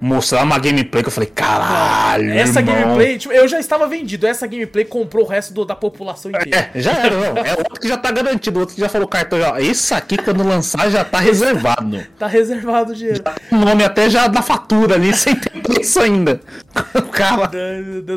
mostraram uma gameplay que eu falei, caralho. Essa irmão. gameplay, tipo, eu já estava vendido. Essa gameplay comprou o resto do- da população inteira. É, já era, não. É outro que já tá garantido, outro que já falou cartão já. Esse aqui, quando lançar, já tá reservado. Tá reservado o dinheiro. O nome até já da fatura ali, sem ter preço ainda. O cara.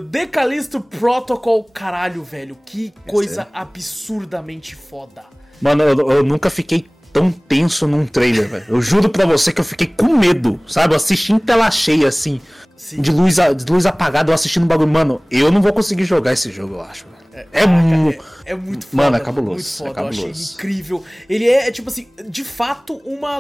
Decalisto Protocol, caralho, velho. Que coisa absurdamente foda. Mano, eu, eu nunca fiquei tão tenso num trailer, velho. Eu juro pra você que eu fiquei com medo, sabe? Eu assisti em tela cheia, assim. Sim. De luz, a- de luz apagada, eu assistindo o bagulho. Mano, eu não vou conseguir jogar esse jogo, eu acho. É, mu- É, é muito foda. Mano, é cabuloso, Muito foda. é Eu achei cabuloso. incrível. Ele é, é, tipo assim, de fato, uma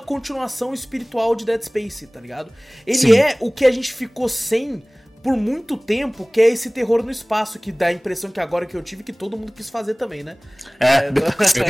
continuação espiritual de Dead Space, tá ligado? Ele Sim. é o que a gente ficou sem por muito tempo, que é esse terror no espaço, que dá a impressão que agora que eu tive, que todo mundo quis fazer também, né? É,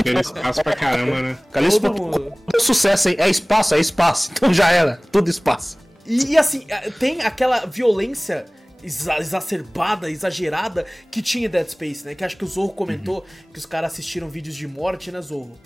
quero espaço pra caramba, né? Calixto todo mundo. deu sucesso, hein? É espaço, é espaço. Então já era, tudo espaço. E, e, assim, tem aquela violência exa- exacerbada, exagerada que tinha Dead Space, né? Que acho que o Zorro comentou Uhum. que os caras assistiram vídeos de morte, né, Zorro?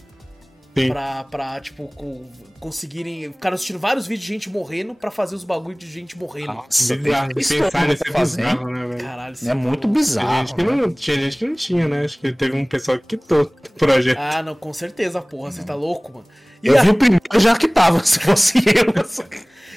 Pra, pra tipo, co- conseguirem. Ficaram assistindo vários vídeos de gente morrendo pra fazer os bagulho de gente morrendo. Nossa, Bizarro. isso Pensar que nisso é bizarro, né, velho? Caralho, É você muito. Tinha bizarro. gente, que né? não, tinha gente que não tinha, né? Acho que teve um pessoal que quitou o projeto. Ah, não, com certeza, porra, você tá louco, mano. E, Eu a- vi o primeiro já que tava, se fosse eu.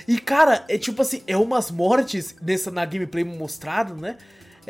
e, cara, é tipo assim, é umas mortes nessa, na gameplay mostrado, né?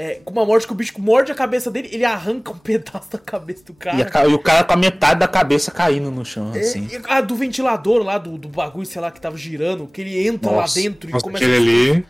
É, com uma morte que o bicho morde a cabeça dele, ele arranca um pedaço da cabeça do cara. E, a e o cara com a metade da cabeça caindo no chão, É, assim. e a do ventilador lá, do, do bagulho, sei lá, que tava girando, que ele entra Nossa, lá dentro e começa aquele ali.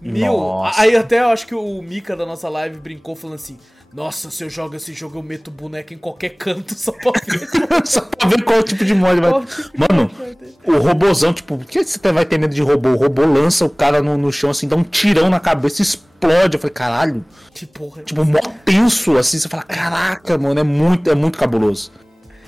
Meu, Nossa. aí até eu acho que o Mika da nossa live brincou falando assim: Nossa, se eu jogo esse jogo, eu meto boneco em qualquer canto só pra ver. Só pra ver qual tipo de mod vai. Tipo de Mano, mod vai ter. o robozão, tipo, por que você vai ter medo de robô? O robô lança o cara no, no chão, assim, dá um tirão na cabeça, explode. Eu falei, caralho. Que porra. Tipo, mó tenso, assim. Você fala, caraca, mano, é muito, é muito cabuloso.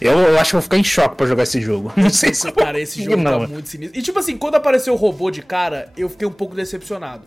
Eu, eu acho que eu vou ficar em choque pra jogar esse jogo. Não sei se Cara, esse jogo não, tá muito sinistro. E tipo assim, quando apareceu o robô de cara, eu fiquei um pouco decepcionado.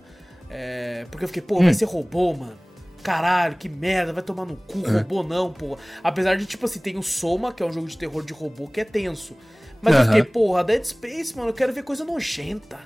É, porque eu fiquei, pô, Hum. vai ser robô, mano. Caralho, que merda, vai tomar no cu, É. robô não, pô. Apesar de, tipo assim, tem o Soma, que é um jogo de terror de robô, que é tenso. Mas eu Aham. fiquei, porra, Dead Space, mano, eu quero ver coisa nojenta.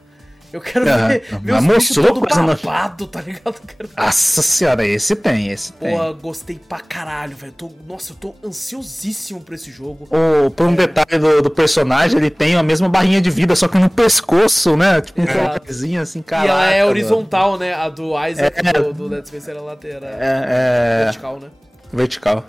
Eu quero Aham. ver, ver Mas os bichos todo babado, tá ligado? Quero Nossa senhora, esse tem, esse tem. Porra, gostei pra caralho, velho. Tô- Nossa, eu tô ansiosíssimo pra esse jogo. O, por um detalhe do, do personagem, ele tem a mesma barrinha de vida, só que no pescoço, né? Tipo, um Exato. colarzinho assim, e caraca. ela é mano. horizontal, né? A do Isaac É. do, do Dead Space era lateral. É, é vertical, né? vertical.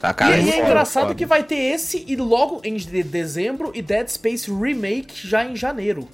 Tá, E cara, aí é foda, engraçado foda. que vai ter esse e logo em de- dezembro e Dead Space Remake já em janeiro.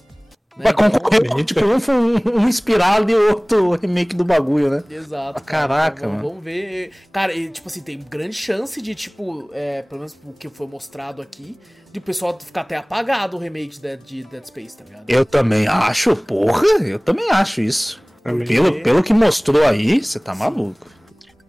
Né? Vai concorrer, tipo, um, foi um, um inspirado e outro remake do bagulho, né? Exato. Caraca, Então, vamos, mano. Vamos ver. Cara, e, tipo assim, tem grande chance de, tipo, é, pelo menos o que foi mostrado aqui, de o pessoal ficar até apagado o remake de Dead, de Dead Space, tá ligado? Eu também acho, porra, eu também acho isso. Também. Pelo, pelo que mostrou aí, você tá maluco.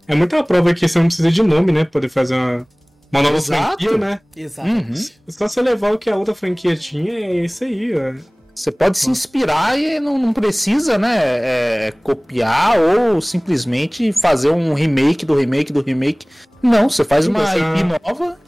É muita prova que você não precisa de nome, né? Pra poder fazer uma, uma nova Exato. franquia, né? Exatamente. É Só você levar o que a outra franquia tinha, é isso aí, ó. Você pode se inspirar e não, não precisa, né, é, copiar ou simplesmente fazer um remake do remake do remake. Não, você faz Sim, uma você- IP nova.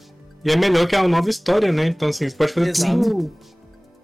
E é melhor que a nova história, né? Então, assim, você pode fazer Exato. tudo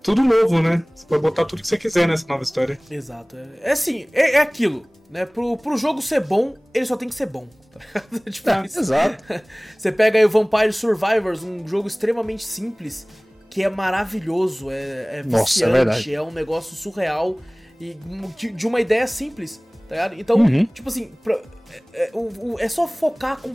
tudo novo, né? Você pode botar tudo que você quiser nessa nova história. Exato. É, é assim, é, é aquilo, né? Pro, pro jogo ser bom, ele só tem que ser bom. tipo É, isso. exato. Você pega aí o Vampire Survivors, um jogo extremamente simples, que é maravilhoso, é, é Nossa, é viciante, verdade. é um negócio surreal e de, uma ideia simples, tá ligado? Então, Uhum. tipo assim, pra- é, é- o- o- é só focar com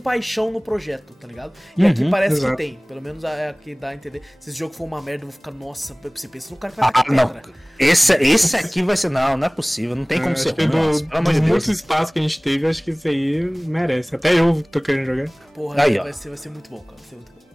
paixão no projeto, tá ligado? E aqui Uhum, parece exato. que tem, pelo menos é aqui dá a entender. Se esse jogo for uma merda, eu vou ficar, nossa, você pensa no cara que vai Ah, não. Esse, esse aqui vai ser. Não, não é possível. Não tem como É, ser acho que ruim. do, nossa, pelo amor de Deus. espaços que a gente teve, acho que isso aí merece. Até eu tô querendo jogar. Porra, Aí, vai, ser, vai ser muito bom, cara, vai ser muito bom.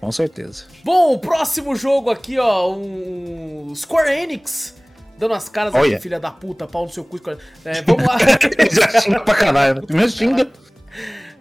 Com certeza. Bom, o próximo jogo aqui, ó, um Square Enix. Dando as caras aqui, Olha. filha da puta, pau no seu cu. É, vamos lá. Já xinga pra caralho. né? Primeiro xinga.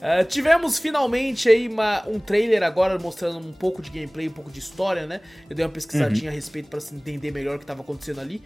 É, tivemos finalmente aí uma- um trailer agora mostrando um pouco de gameplay, um pouco de história, né? Eu dei uma pesquisadinha a respeito pra se entender melhor o que tava acontecendo ali.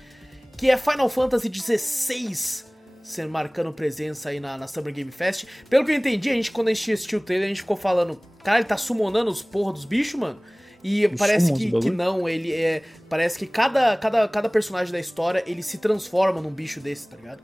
Que é Final Fantasy XVI sendo marcando presença aí na, na Summer Game Fest. Pelo que eu entendi, a gente, quando a gente assistiu o trailer, a gente ficou falando, cara, ele tá summonando os porra dos bichos, mano. E parece que, que não, ele é. Parece que cada, cada, cada personagem da história ele se transforma num bicho desse, tá ligado?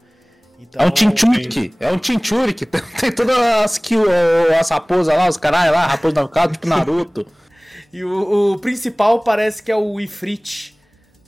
Então, É um Tinchurik. É um Tinchurik. Tem, tem todas as, kill, as raposas lá, os caralho lá, raposa casa, tipo Naruto. E o, o principal parece que é o Ifrit,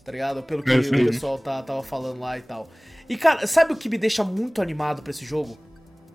tá ligado? Pelo que É, o pessoal tá, tava falando lá e tal. E, cara, sabe o que me deixa muito animado pra esse jogo?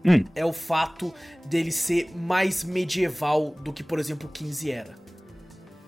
Hum. É o fato dele ser mais medieval do que, por exemplo, o 15 era.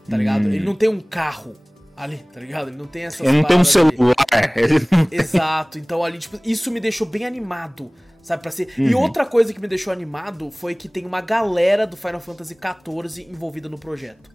Tá ligado? Ele não tem um carro ali, tá ligado? Ele não tem essas Ele não tem um celular. Exato, então ali, tipo, isso me deixou bem animado, sabe, pra ser... Uhum. E outra coisa que me deixou animado foi que tem uma galera do Final Fantasy XIV envolvida no projeto,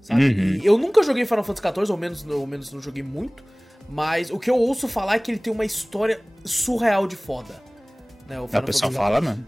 sabe? Uhum. Eu nunca joguei Final Fantasy XIV, ou menos, ou menos não joguei muito, mas o que eu ouço falar é que ele tem uma história surreal de foda, né, o pessoal fala mesmo.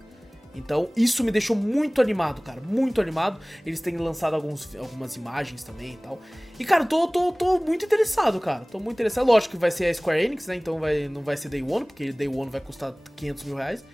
Então, isso me deixou muito animado, cara. Muito animado. Eles têm lançado alguns, algumas imagens também e tal. E, cara, tô, tô, tô muito interessado, cara. Tô muito interessado. Lógico que vai ser a Square Enix, né? Então vai, não vai ser Day One, porque Day One vai custar 500 mil reais.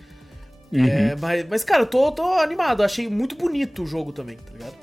Uhum. É, mas, mas, cara, eu tô, tô animado. Achei muito bonito o jogo também, tá ligado?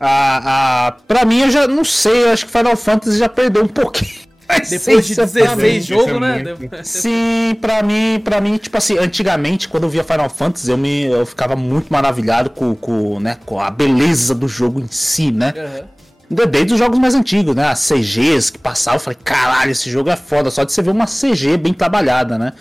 A, a, pra mim, eu já não sei. Eu acho que Final Fantasy já perdeu um pouquinho. Depois de essência pra 16 mim. isso é jogos, né? Sim, pra mim, pra mim, tipo assim, antigamente, quando eu via Final Fantasy, eu, me, eu ficava muito maravilhado com, com, né, com a beleza do jogo em si, né? Aham. Desde os jogos mais antigos, né? As CGs que passavam, eu falei, caralho, esse jogo é foda, só de você ver uma CG bem trabalhada, né?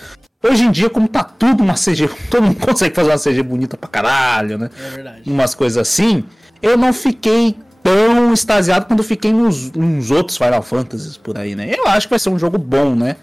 Hoje em dia, como tá tudo uma CG, todo mundo consegue fazer uma CG bonita pra caralho, né? É verdade. Umas coisas assim, eu não fiquei tão extasiado quando eu fiquei nos, nos outros Final Fantasies por aí, né? Eu acho que vai ser um jogo bom, né?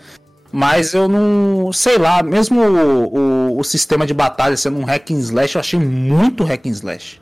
Mas eu não. Sei lá, mesmo o, o, o sistema de batalha sendo um hack and slash, eu achei muito hack and slash.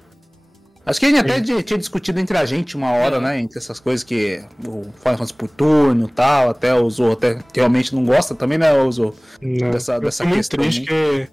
Acho que a gente até de- tinha discutido entre a gente uma hora, né? Entre essas coisas que o Final Fantasy por turno e tal, até o Zorro até realmente não gosta também, né, o Zorro? Não. Dessa- eu dessa tô muito questão triste que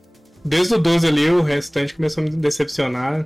desde o 12 ali o restante começou a me decepcionar.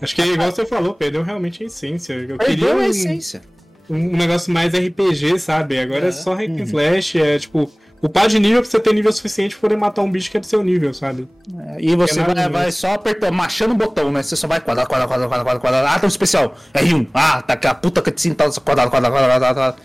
Acho que, igual você falou, perdeu realmente a essência. Eu queria Perdeu a um, essência. um negócio mais RPG, sabe? Agora é, É. só hack Uhum. and slash, é tipo, upar de nível pra você ter nível suficiente pra poder matar um bicho que é do seu nível, sabe? É, E você É vai, demais. vai só apertando, machando o botão, né? Você só vai quadrado, quadrado, quadrado, quadrado, quadrado. Ah, tem um especial. R1. Ah, tá aqui a puta cutscene, tá quadrado, quadrado, quadrado, quadrado, quadrado.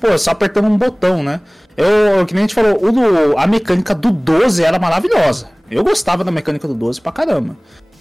Pô, é só apertando um botão, né? Eu, que nem a gente falou, o do- a mecânica do 12 era maravilhosa. Eu gostava da mecânica do 12 pra caramba.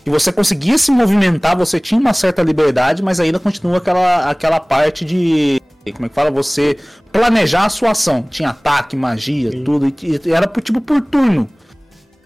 E você conseguia se movimentar, você tinha uma certa liberdade, mas ainda continua aquela, aquela parte de. Como é que fala? Você planejar a sua ação. Tinha ataque, magia, Sim. tudo. E, e era por, tipo por turno.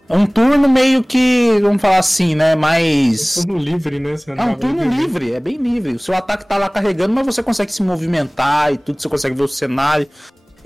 É um turno meio que, vamos falar assim, né? Mais. Turno livre, né? Você É um turno livre, é bem livre. O seu ataque tá lá carregando, mas você consegue se movimentar e tudo, você consegue ver o cenário.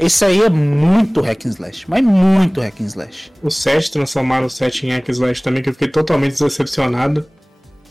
Esse aí é muito hack and slash, mas muito hack and slash. O 7 transformaram o 7 em hack and slash também, que eu fiquei totalmente decepcionado.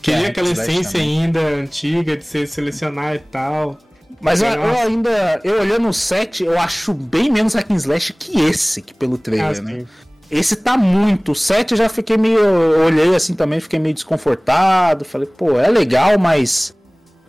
Queria É, aquela essência também. ainda antiga de você selecionar e tal. Mas eu, eu ainda, eu olhando o set, eu acho bem menos hack and slash que esse, que pelo trailer, Ah, né? Esse tá muito. O 7 eu já fiquei meio. eu Olhei assim também, fiquei meio desconfortado. Falei, pô, é legal, mas.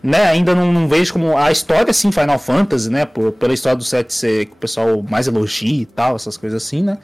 Né, ainda não, não vejo como. A história, sim, Final Fantasy, né? Por, pela história do 7 ser que o pessoal mais elogia e tal, essas coisas assim, né?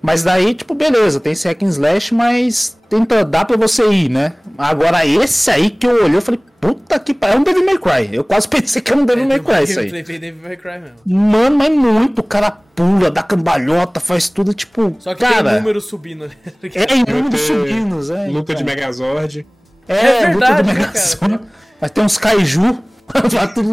Mas daí, tipo, beleza, tem esse hack and slash, mas tenta, dá pra você ir, né? Agora, esse aí que eu olhei, eu falei, puta que pariu. É um Devil May Cry. Eu quase pensei que era um Devil É, May Cry isso aí. Devil May Cry mesmo. Mano, mas muito. O cara pula, dá cambalhota, faz tudo, tipo. Só que cara, tem números subindo ali. É, números subindo, é. Luta de então. Megazord. É, É luta verdade, do né, Megazord. cara? Mas tem uns kaiju lá tudo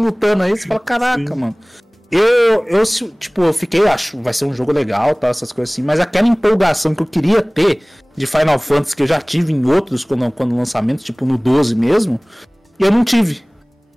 lutando aí. Você fala, caraca, Sim. mano. Eu, eu, tipo, eu fiquei, acho, vai ser um jogo legal, tá, essas coisas assim, mas aquela empolgação que eu queria ter de Final Fantasy, que eu já tive em outros, quando, quando lançamento, tipo no 12 mesmo, eu não tive.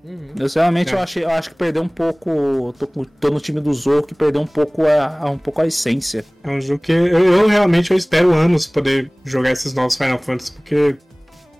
Uhum. Eu, realmente, É. eu, achei, eu acho que perdeu um pouco, tô, tô no time do Zorro, que perdeu um pouco a, a- um pouco a essência. É um jogo que eu, eu realmente eu espero anos poder jogar esses novos Final Fantasy, porque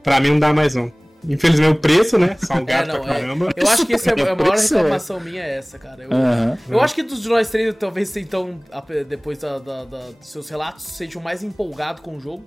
pra mim não dá mais não. Infelizmente o preço, né? Salgado É, não, pra é. caramba. Eu acho que esse é, a maior é. reclamação minha é essa, cara. Eu, Aham. eu acho que dos de nós três, talvez então, depois da- da- da- dos seus relatos, sejam mais empolgado com o jogo.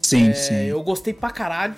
Sim, É, sim. eu gostei pra caralho.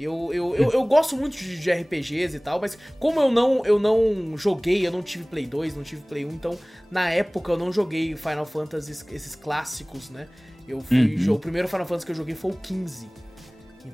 Eu, eu, eu, eu gosto muito de, de RPGs e tal, mas como eu não, eu não joguei, eu não tive Play 2, não tive Play 1, então na época eu não joguei Final Fantasy, esses clássicos, né? Eu fui. Uhum. O primeiro Final Fantasy que eu joguei foi o 15.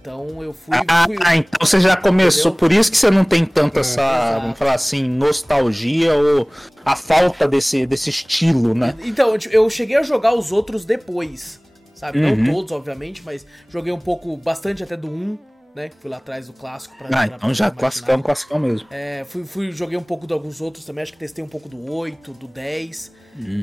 Então eu fui. Ah, fui- então você já começou, Entendeu? por isso que você não tem tanto essa, exato. vamos falar assim, nostalgia ou a falta desse, desse estilo, né? Então, tipo, eu cheguei a jogar os outros depois, sabe? Uhum. Não todos, obviamente, mas joguei um pouco, bastante até do 1, né? Fui lá atrás do clássico pra. Ah, pra- então já classicão, classicão mesmo. É, fui, fui, joguei um pouco de alguns outros também, acho que testei um pouco do 8, do 10. Uhum.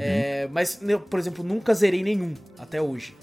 É, mas, né, por exemplo, nunca zerei nenhum até hoje.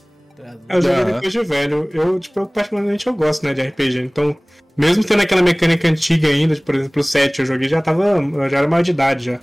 Eu joguei depois de velho. Eu, tipo, eu particularmente eu gosto, né, de RPG. Então, mesmo tendo aquela mecânica antiga ainda, de, por exemplo, o 7 eu joguei, já tava. Eu já era maior de idade já.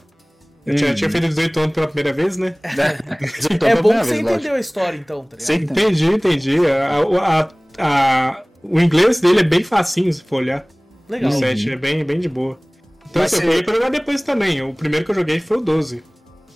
Eu tinha, Uhum. tinha feito 18 anos pela primeira vez, né? É bom que você entendeu a história, então, tá ligado? Sim. Entendi, entendi. A, a- a- o inglês dele é bem facinho, se for olhar. Legal. O 7 é bem, bem de boa. Então, Mas assim, eu você- peguei pra jogar depois também. O primeiro que eu joguei foi o 12.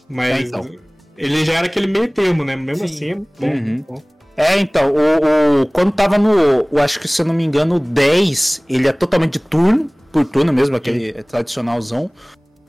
Mas É, então. ele já era aquele meio termo, né? Mesmo Sim. assim, é bom. Uhum. bom. É, então, o, o- quando tava no. Eu acho que, se eu não me engano, o 10, ele é totalmente de turno, por turno mesmo, aquele tradicionalzão.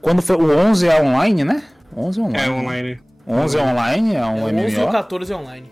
Quando foi. O 11 é online, né? 11 é online. É online. 11 é online, é É, um 11 MMO. ou 14 é online.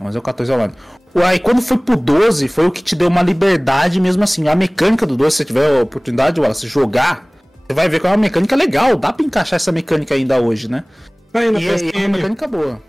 11 ou 14 é online. Uai, quando foi pro 12, foi o que te deu uma liberdade mesmo assim. A mecânica do 12, se você tiver a oportunidade, Wallace, jogar, você vai ver que é uma mecânica legal. Dá pra encaixar essa mecânica ainda hoje, né? Tá aí na E é, e é uma PSN. mecânica boa.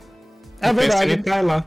É Na verdade. PSN tá lá.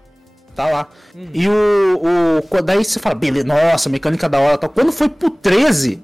Tá lá. E o, o. Daí você fala, beleza, nossa, mecânica da hora tal. Quando foi pro 13,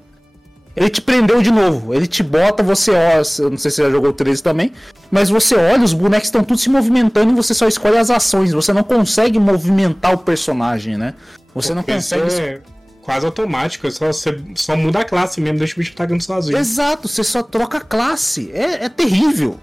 ele te prendeu de novo. Ele te bota, você olha. Eu não sei se você já jogou o 13 também. Mas você olha, os bonecos estão todos se movimentando e você só escolhe as ações. Você não consegue movimentar o personagem, né? Você não Porque isso consegue. é quase automático. Só, você só muda a classe mesmo, deixa o bicho atacando sozinho. Exato, você só troca a classe. É, é terrível.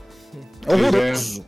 É é. horroroso.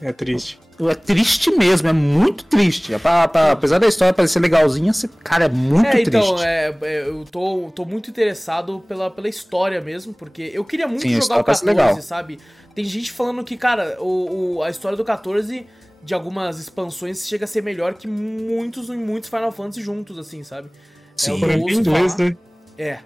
É triste. É triste mesmo, é muito triste. É pra- pra- apesar da história parecer legalzinha, você- cara, é muito É, então, triste. é, é, eu tô, tô muito interessado pela, pela história mesmo, porque eu queria muito Sim, jogar o parece 14, legal. sabe? Tem gente falando que, cara, o, o- a história do 14, de algumas expansões, chega a ser melhor que muitos e muitos Final Fantasy juntos, assim, sabe? Sim. É, eu inglês, falar. né? É.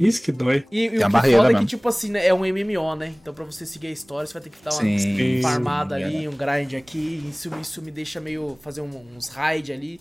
Isso que dói. E, e a o que barreira foda é que, tipo assim, né, é um MMO, né? Então pra você seguir a história, você vai ter que dar uma Sim, farmada sim, ali, um grind aqui. Isso, isso me deixa meio. fazer um- uns raid ali.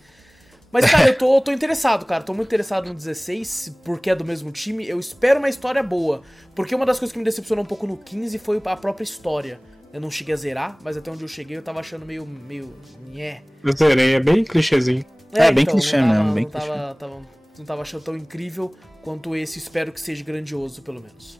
Mas, cara, eu tô, tô interessado, cara. Tô muito interessado no 16, porque é do mesmo time. Eu espero uma história boa. Porque uma das coisas que me decepcionou um pouco no 15 foi a própria história. Eu não cheguei a zerar, mas até onde eu cheguei eu tava achando meio. meio. nhé. Eu zerei, é bem clichêzinho. É, bem então, clichê mesmo, bem não tava, tava- não tava achando tão incrível quanto esse. Espero que seja grandioso, pelo menos.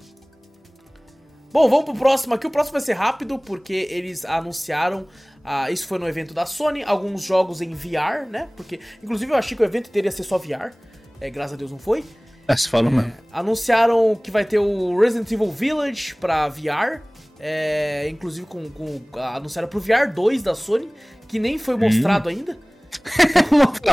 Bom, vamos pro próximo aqui. O próximo vai ser rápido, porque eles anunciaram. ah, isso foi no evento da Sony, alguns jogos em VR, né? Porque, inclusive, eu achei que o evento inteiro ia ser só VR. É, graças a Deus não foi. É, você falou mesmo. Anunciaram que vai ter o Resident Evil Village pra VR. é, inclusive com, com anunciaram pro VR 2 da Sony, que nem foi mostrado ainda.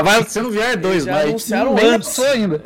Vai ser no VR 2, Já mas anunciaram nem antes. ainda.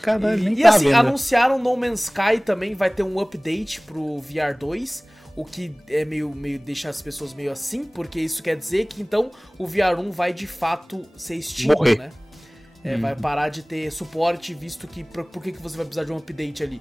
Caralho, E, nem e tá assim, vendo. anunciaram No Man's Sky também, vai ter um update pro VR 2, o que é meio, meio deixa as pessoas meio assim, porque isso quer dizer que então o VR 1 vai de fato ser extinto, Morrer. né? É, Vai parar de ter suporte, visto que. Por, por que, que você vai precisar de um update ali?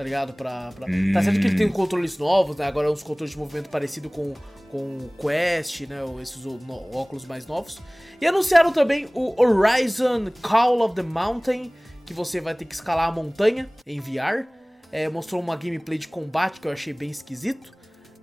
Tá ligado? Pra, pra- Tá certo que ele tem controles novos, né? Agora uns controles de movimento parecido com, com o Quest, né? ou Esses óculos mais novos. E anunciaram também o Horizon Call of the Mountain, que você vai ter que escalar a montanha em VR. É, mostrou uma gameplay de combate que eu achei bem esquisito.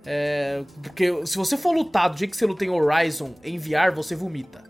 É, porque se você for lutar do jeito que você luta em Horizon em VR, você vomita.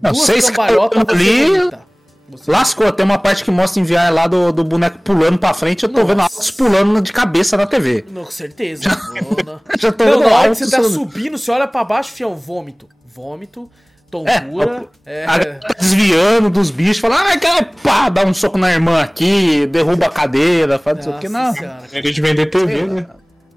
Não, Duas cambalhotas, caras você vomita. Você- lascou. Tem uma parte que mostra em VR lá do, do boneco pulando pra frente. Eu tô Nossa. vendo Altos pulando de cabeça na TV. Não, com certeza. Não, não. Já tô Não, vendo na hora que você tá subindo, você olha pra baixo, fião, vômito. Vômito, tontura. É, galera tá desviando dos bichos, fala, ai, cara, pá, dá um soco na irmã aqui, derruba a cadeira, faz não sei o que, não. Senhora. É de vender TV, né?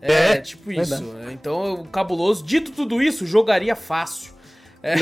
É, É, tipo verdade. isso. né? Então, cabuloso. Dito tudo isso, jogaria fácil. É,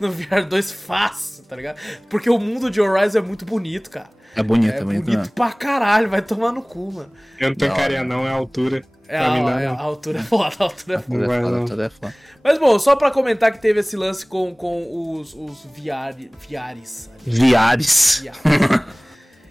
no VR 2 fácil, tá ligado? Porque o mundo de Horizon é muito bonito, cara. É bonito, É é bonito. bonito né? pra caralho, vai tomar no cu, mano. Eu não tancaria não, é a altura. É, a, mim, não, é, a altura é foda, a altura é foda. É foda, não. tudo é foda. Mas bom, só pra comentar que teve esse lance com, com os, os VR, VRs. Viares. VR.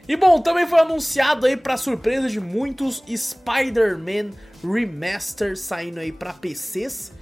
E bom, também foi anunciado aí pra surpresa de muitos Spider-Man Remaster saindo aí pra PCs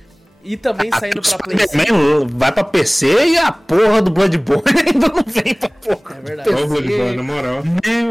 e também saindo pra Play 5. Spider-Man vai pra PC e a porra do Bloodborne ainda não vem pra porra. É verdade. Ô, Bloodborne, na moral.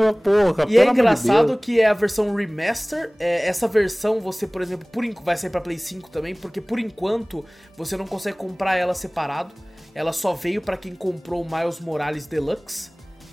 A porra, E é de engraçado Deus. que é a versão remaster. é, essa versão você, por exemplo, por vai sair pra Play 5 também, porque por enquanto você não consegue comprar ela separado. Ela só veio pra quem comprou o Miles Morales Deluxe.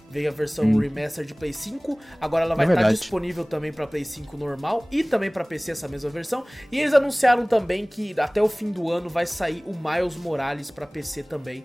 Veio a versão remaster de Play 5. Agora ela vai É estar verdade. disponível também pra Play 5 normal e também pra PC essa mesma versão. E eles anunciaram também que até o fim do ano vai sair o Miles Morales pra PC também.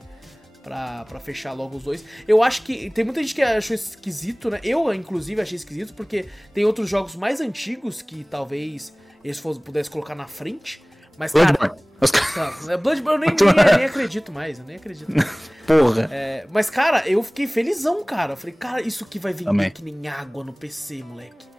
Pra, pra fechar logo os dois. Eu acho que. Tem muita gente que achou esquisito, né? Eu, inclusive, achei esquisito, porque tem outros jogos mais antigos que talvez eles fosse, pudessem colocar na frente. Mas, cara. Bloodborne. Os caras- Tá, Bloodborne eu nem, nem, nem acredito mais, eu nem acredito. Porra. É, mas, cara, eu fiquei felizão, cara. Eu falei, cara, isso aqui vai vender Também. que nem água no PC, moleque.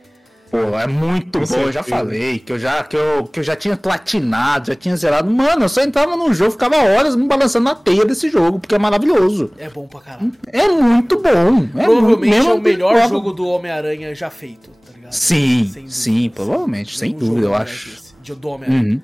Pô, é muito Com bom, eu já falei, que eu já, que, eu, que eu já tinha platinado, já tinha zerado. Mano, eu só entrava no jogo, ficava horas me balançando na teia desse jogo, porque é maravilhoso. É bom pra caralho. É muito bom. É muito, Provavelmente mesmo é o melhor jogo. jogo do Homem-Aranha já feito, tá ligado? Sim, Sem dúvida, sim, provavelmente, sem dúvida, eu acho. esse, do Homem-Aranha. Uhum.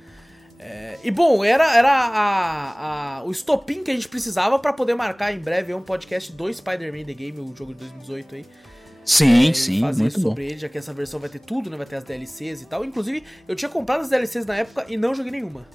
É, e bom, era, era a, a- o estopim que a gente precisava pra poder marcar em breve um podcast do Spider-Man The Game, o jogo de 2018 aí. Sim, e sim, fazer muito bom. sobre ele, já que essa versão vai ter tudo, né? Vai ter as DLCs e tal. Inclusive, eu tinha comprado as DLCs na época e não joguei nenhuma.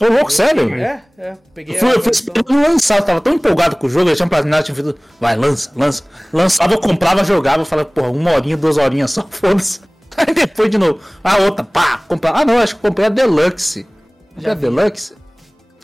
Ô, louco, sério? É, é. Peguei Eu fui, eu fui esperando lançar, eu tava tão empolgado com o jogo, eu tinha platinado, tinha feito, vai, lança, lança. Lançava, eu comprava, jogava, eu falava, porra, uma horinha, duas horinhas só, foda-se. Aí depois de novo, a outra, pá, comprar. Ah não, acho que eu comprei a Deluxe. Comprei Já a. Deluxe?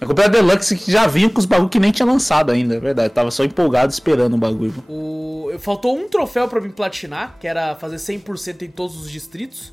Eu comprei a Deluxe que já vinha com os bagulho que nem tinha lançado ainda, é verdade. Tava só empolgado esperando o bagulho. O... Faltou um troféu pra mim platinar, que era fazer 100% em todos os distritos.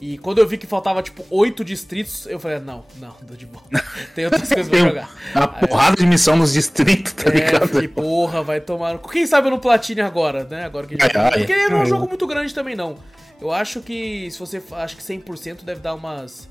E quando eu vi que faltava, tipo, 8 distritos, eu falei, não, não, tô de boa. Tem outras coisas pra jogar. uma porrada de missão nos distritos, tá É, eu ligado? fiquei, porra, vai tomar. Quem sabe eu não platine agora, né? Agora que a gente... Ai, ai. Porque não é um Ai. jogo muito grande também, não. Eu acho que, se você... Acho que 100% deve dar umas...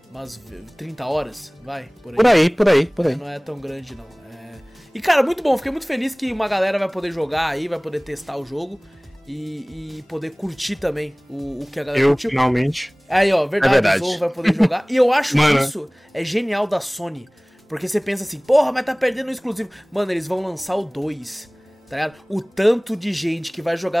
Umas 30 horas, vai, por aí. Por aí, por aí, por aí. Não é tão grande, não. É... E, cara, muito bom. Fiquei muito feliz que uma galera vai poder jogar aí, vai poder testar o jogo e, e poder curtir também o, o que a galera Eu, curtiu. finalmente. Aí, ó, verdade, É verdade. o vai poder jogar. E eu acho Mano. que isso é genial da Sony. Porque você pensa assim, porra, mas tá perdendo o exclusivo. Mano, eles vão lançar o 2. Tá ligado? O tanto de gente que vai jogar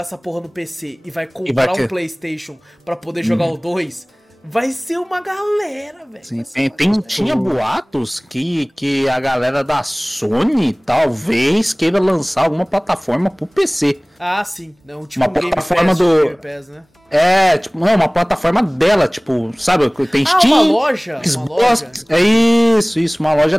essa porra no PC e vai comprar um ter- Uhum. PlayStation pra poder jogar o 2. Vai ser uma galera, velho. Sim, tem, uma tem- tinha boatos que, que a galera da Sony talvez queira lançar alguma plataforma pro PC. Ah, sim. Não, tipo Uma um Game plataforma Pass, do- Game Pass, né? É, tipo, não, uma plataforma dela, tipo, sabe? Tem Ah, Steam, uma loja, uma Xbox. loja. É isso, isso, uma loja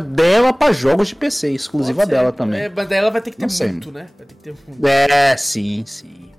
dela pra jogos de PC, exclusiva dela também. É, mas daí ela vai ter que ter Não sei. muito, né? Vai ter que ter muito. É, sim, sim.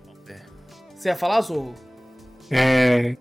Você ia falar, Zorro? É,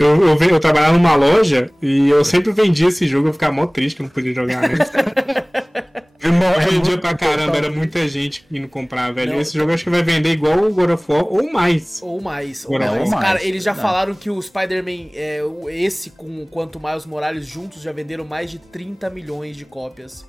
eu, eu, eu trabalhava numa loja e eu sempre vendia esse jogo, eu ficava mó triste que eu não podia jogar? Irmão, Eu é vendia muito pra caramba, era muita gente indo comprar, velho. Não. Esse jogo acho que vai vender igual o God of War ou mais. Ou mais, ou Agora, mais. Cara, eles já verdade. falaram que o Spider-Man, é, o- esse com quanto Miles Morales juntos, já venderam mais de 30 milhões de cópias.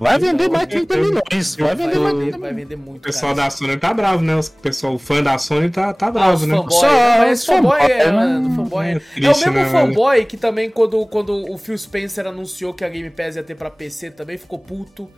Vai vender mais de 30 eu- milhões. Vai Vai vender mais de vender, 30 vai vender muito, O pessoal cara. da Sony tá bravo, né? O pessoal fã da Sony tá, tá Ah, bravo, né? fanboy, Só né? Mas os fanboy é, fanboy, mano, né? fanboy é, É é o mesmo né, fanboy que também quando, quando o Phil Spencer anunciou que a Game Pass ia ter pra PC também ficou puto,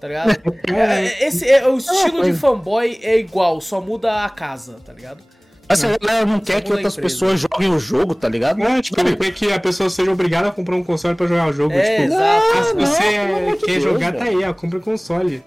Tá ligado? É, esse é, o estilo de fanboy é igual, só muda a casa, tá ligado? Mas a galera não quer que outras pessoas joguem o jogo, tá ligado? Não, tipo, ele quer que a pessoa seja obrigada a comprar um console pra jogar o jogo. É, tipo, exato. ah, se você quer jogar, tá aí, ó, compra o console.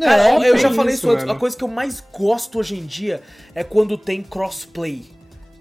Cara, É, eu, já falei isso, antes. mano. A coisa que eu mais gosto hoje em dia é quando tem crossplay.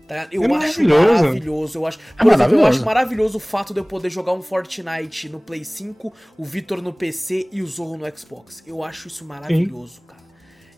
Tá? Eu É acho maravilhoso. maravilhoso. Eu acho, É por exemplo, eu maravilhoso. acho maravilhoso o fato de eu poder jogar um Fortnite no Play 5, o Vitor no PC e o Zorro no Xbox. Eu acho isso maravilhoso, cara.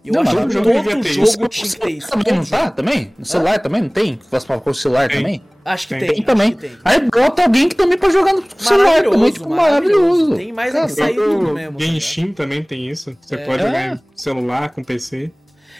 Eu Não, acho que o jogo todo jogo isso. tinha que ter isso. Também não tá? jogo. Também? No celular também não tem? Faz pra com o celular Tem. também? Acho que Tem. tem. Também. que tem. Aí bota alguém que também pra jogar no celular também, tipo, maravilhoso. Tem mais é Cara, que saiu tudo mesmo. tá? Genshin também tem isso. Você É. pode jogar É. em celular, com PC.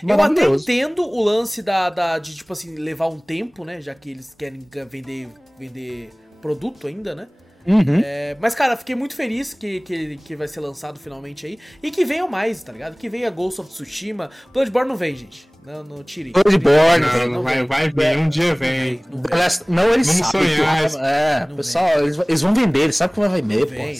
Eu até Maravilhoso. entendo o lance da, da- de, tipo assim, levar um tempo, né? Já que eles querem vender, vender produto ainda, né? Uhum. É, mas, cara, fiquei muito feliz que, que, que vai ser lançado finalmente aí. E que venham mais, tá ligado? Que venha Ghost of Tsushima. Bloodborne não vem, gente. Não, não tire. Bloodborne, Não, não não vai, vem. vai vir, um dia vem. Não The vem. Last- Não, eles Vamos sabem. sonhar. vai- É, Não pessoal, eles, eles vão vender, eles sabem que vai vender, Não pô. vem,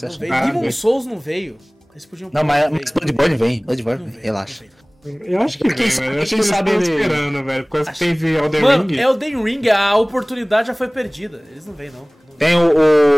não vem. Ah, Demon vem. Souls não veio. Eles podiam Não, mas, não mas. Bloodborne vem, Bloodborne Não vem, relaxa. não. Eu acho que Quem vem, sabe-. Eu acho que eles sabe ele- esperando, velho. Por causa que teve Elden Mano, Ring. Elden Ring, a oportunidade já foi perdida. Eles não vêm, não. Não vem. Tem o, o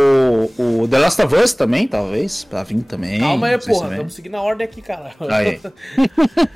The Last of Us também, talvez, pra vir também. Calma aí, se porra. Estamos seguindo a ordem aqui, cara. Aí.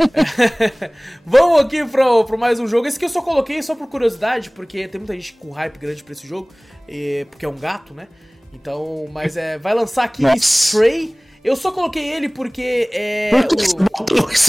Vamos aqui pro, pro mais um jogo. Esse que eu só coloquei só por curiosidade, porque tem muita gente com hype grande pra esse jogo, e- porque é um gato, né? Então, mas é, vai lançar aqui Nossa. Stray. Eu só coloquei ele porque é. Por que você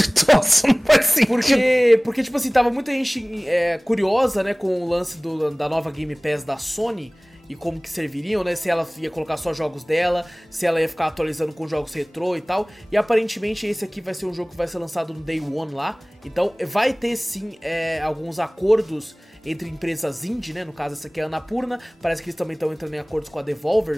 o- troço? Não faz sentido. porque, porque, tipo assim, tava muita gente é, curiosa, né, com o lance do- da nova Game Pass da Sony e como que serviriam, né, se ela ia colocar só jogos dela, se ela ia ficar atualizando com jogos retrô e tal. E aparentemente esse aqui vai ser um jogo que vai ser lançado no Day One lá. Então vai ter sim é, alguns acordos entre empresas indie, né? No caso, essa aqui é a Anapurna. Parece que eles também estão entrando em acordos com a Devolver,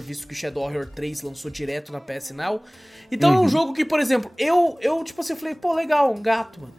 visto que Shadow Warrior 3 lançou direto na PS Now. Então é um jogo que, por exemplo, eu, eu tipo assim, eu falei, pô, legal, um gato, mano.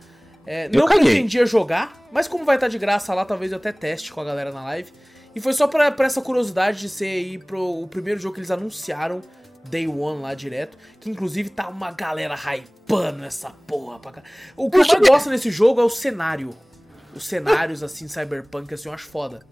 É, Eu não caguei. pretendia jogar, mas como vai estar de graça lá, talvez eu até teste com a galera na live. E foi só pra, pra essa curiosidade de ser aí pro o primeiro jogo que eles anunciaram, Day One lá direto. Que inclusive tá uma galera hypando essa porra pra cá. O que eu mais gosto nesse jogo é o cenário. Os cenários assim, cyberpunk, assim, eu acho foda.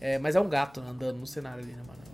É, mas é um gato andando no cenário ali, né, mano?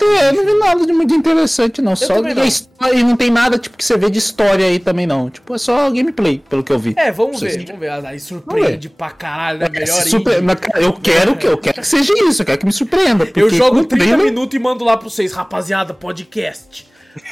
É, não vi nada de muito interessante, não. Só também e não. história- e não tem nada tipo que você vê de história aí também, não. Tipo, é só gameplay, pelo que eu vi. É, vamos ver, vamos ver. Aí surpreende pra caralho, né? É, Melhor surpre- indie. mas, cara, eu quero que eu quero que seja isso, eu quero que me surpreenda. Eu jogo com o 30 trailer minutos e mando lá pra vocês, rapaziada, podcast.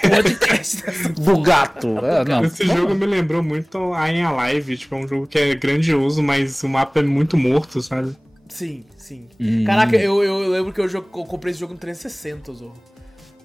Podcast do gato. É, não. Esse jogo me lembrou muito a Em Alive, tipo, é um jogo que é grandioso, mas o mapa é muito morto, sabe? Sim, sim. Hum. Caraca, eu, eu lembro que eu, jogo- eu comprei esse jogo no 360, Zorro.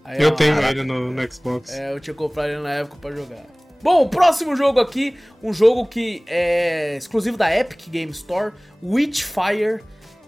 Aí, Eu ó, tenho caraca, ele no, no Xbox. É, eu tinha comprado ele na época pra jogar. Bom, o próximo jogo aqui, um jogo que é exclusivo da Epic Game Store, Witchfire,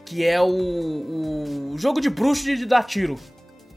que é o, o jogo de bruxo de, de dar tiro.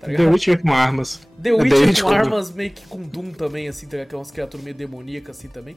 Tá The? Witcher com armas. The The Witcher Witcher com armas meio que com Doom também, assim, tá ligado? que é umas criaturas meio demoníacas assim também.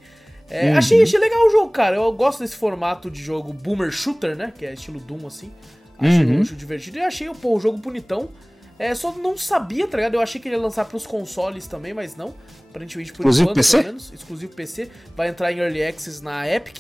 É, Uhum. achei, achei legal o jogo, cara. Eu gosto desse formato de jogo boomer shooter, né? Que é estilo Doom, assim. Achei Uhum. um jogo divertido. E achei, pô, o jogo bonitão. É, só não sabia, tá ligado? Eu achei que ele ia lançar pros consoles também, mas não. Aparentemente, por Exclusivo enquanto, PC? pelo menos. Exclusivo PC. Vai entrar em Early Access na Epic.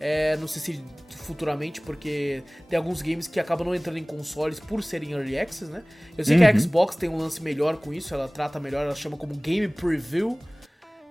É, não sei se futuramente, porque tem alguns games que acabam não entrando em consoles por serem Early Access, né? Eu sei que a Uhum. Xbox tem um lance melhor com isso, ela trata melhor, ela chama como Game Preview.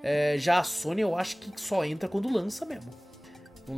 É, já a Sony eu acho que só entra quando lança mesmo.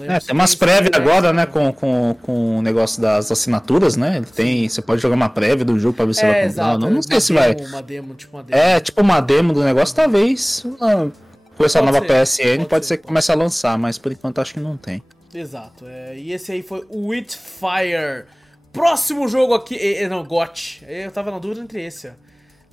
É, tem umas prévias no agora, né, com, com, com o negócio das assinaturas, né? Ele tem, você pode jogar uma prévia do jogo pra ver se É, vai comprar. exato. Não, não uma sei se demo, vai. Uma demo, tipo uma demo. É, tipo uma demo do negócio, talvez. ah, Com essa Pode nova ser, PSN, pode pode, ser. ser que comece a lançar, mas por enquanto acho que não tem. Exato. é, e esse aí foi o Witchfire. Próximo jogo aqui. não, GOT. Eu tava na dúvida entre esse, ó.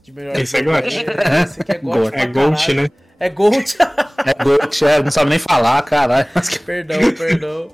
De melhor Esse é GOT. Esse aqui é GOT. GOT. É caralho. né? É Gold. É Gold, é, não sabe nem falar, caralho. perdão, perdão.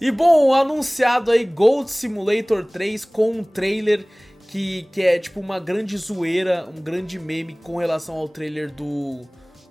E bom, anunciado aí Gold Simulator 3 com um trailer que, que é tipo uma grande zoeira, um grande meme com relação ao trailer do.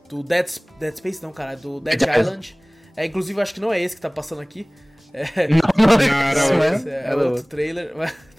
Do Dead, Dead Space, não, cara, do Dead Dead Island. É, inclusive, acho que não é esse que tá passando aqui. É, Não, não, Não, era isso, né? é Era outro trailer.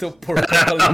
o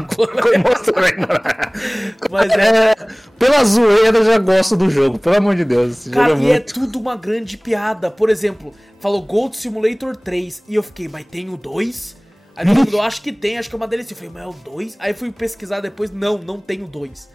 porco. Mas é, É, pela zoeira eu já gosto do jogo, pelo amor de Deus. Esse Cara, e é é tudo uma grande piada. Por exemplo, falou Gold Simulator 3 e eu fiquei, mas tem o 2? Aí todo mundo, acho que tem, acho que é uma DLC. Eu falei, mas é o 2? Aí fui pesquisar depois, não, não tem o 2.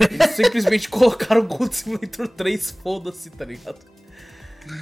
Eles simplesmente colocaram Gold Simulator 3, foda-se, tá ligado?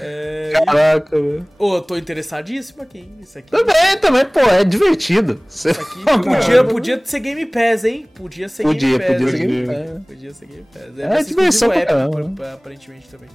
É... Caraca, velho. Ô, eu tô interessadíssimo aqui, hein? Isso aqui. Também, também, pô, é divertido. Isso aqui podia, podia ser Game Pass, hein? Podia ser Podia, Game Pass. podia ser hein? Game Podia. Pass. Podia ser Game Pass. É, ser diversão pra caramba. aparentemente também.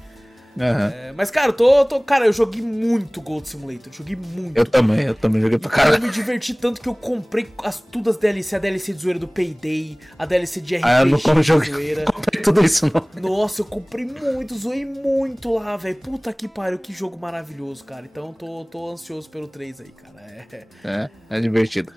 Aham. É, mas, cara, eu tô, tô. Cara, eu joguei muito Gold Simulator. Joguei muito. Eu também, eu também joguei pra Cara, eu caralho. me diverti tanto que eu comprei as, tudo as DLC, a DLC de zoeira do Payday, a DLC de RPG Ah, eu não joguei. zoeira. Comprei tudo isso, não. Nossa, eu comprei muito, zoei muito lá, velho. Puta que pariu, que jogo maravilhoso, cara. Então tô, tô ansioso pelo 3 aí, cara. É, É, é divertido.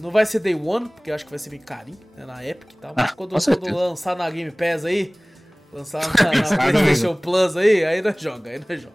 Não vai ser Day One, porque eu acho que vai ser meio carinho, né, na Epic e tal. Mas Ah, quando, quando lançar na Game Pass aí, lançar na, na PlayStation Plus aí, aí nós joga, aí nós joga.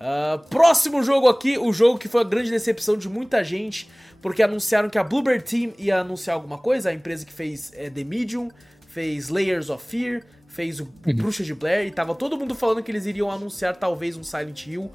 Ah, próximo jogo aqui, o jogo que foi a grande decepção de muita gente, porque anunciaram que a Bluebird Team ia anunciar alguma coisa, a empresa que fez é, The Medium, fez Layers of Fear, fez o Uhum. Bruxa de Blair, e tava todo mundo falando que eles iriam anunciar talvez um Silent Hill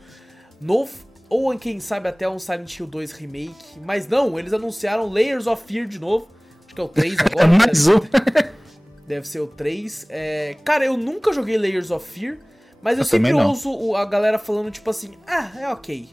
novo, ou quem sabe até um Silent Hill 2 Remake, mas não, eles anunciaram Layers of Fear de novo, acho que é o 3 agora. É né? mais um. Deve ser o 3. É, Cara, eu nunca joguei Layers of Fear, mas eu, Eu sempre ouço a galera falando, tipo assim, ah, é ok.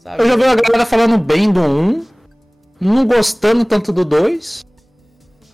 Sabe? Eu já vi a galera falando bem do 1, não gostando tanto do 2.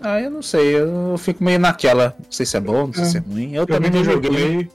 Ah, eu não sei, eu fico meio naquela. Não sei se é bom, não sei É. se é ruim. Eu, Eu também não joguei. gameplay,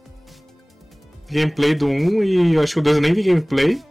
gameplay do 1 e eu acho que o 2 eu nem vi gameplay.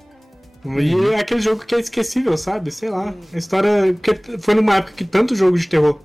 E é aquele jogo que é esquecível, sabe? Sei lá. A história. Porque foi numa época que tanto jogo de terror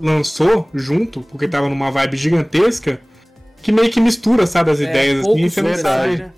lançou junto, porque tava numa vibe gigantesca, que meio que mistura, sabe, as É, ideias assim, e você não sabe. né?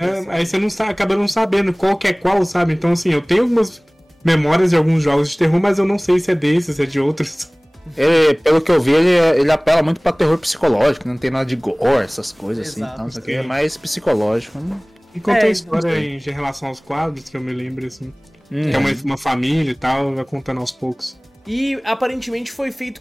É, aí você não sabe, acaba não sabendo qual que é qual, sabe? Então, assim, eu tenho algumas memórias de alguns jogos de terror, mas eu não sei se é desses, se é de outros. Ele, pelo que eu vi, ele, ele apela muito pra terror psicológico, não tem nada de gore, essas coisas assim. Exato, Então, isso aqui é mais psicológico. né? E conta É, a história em, em relação aos quadros, que eu me lembro, assim. Hum. Que é uma, uma família e tal, vai contando aos poucos. E aparentemente foi feito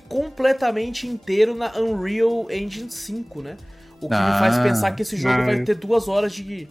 completamente inteiro na Unreal Engine 5, né? O que me Ah. faz pensar que esse jogo vai ter duas horas de,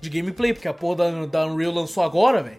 de gameplay, porque a porra da, da Unreal lançou agora, velho.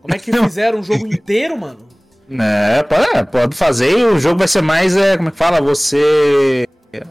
Como é que fizeram um jogo inteiro, mano? É, pode, é, pode fazer e o jogo vai ser mais, é, como é que fala? Você.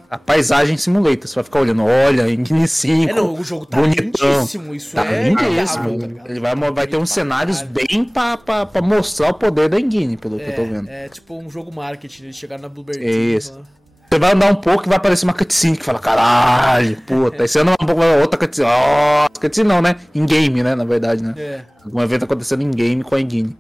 A paisagem simulator. Você vai ficar olhando, olha, em 5. É, não, o jogo tá bonitão. lindíssimo, isso Tá é lindíssimo. tá? Ele vai, vai ter uns cenários bem pra, pra, pra mostrar o poder da engine, pelo que eu tô vendo. É, é tipo um jogo marketing, eles chegaram na Blueberry Isso. Team, lá. Você vai andar um pouco e vai aparecer uma cutscene que fala, caralho, puta. Aí você anda um pouco, vai outra cutscene. Ó, cutscene não, né? Em game, né? Na verdade, né? É. Algum evento acontecendo em game com a engine.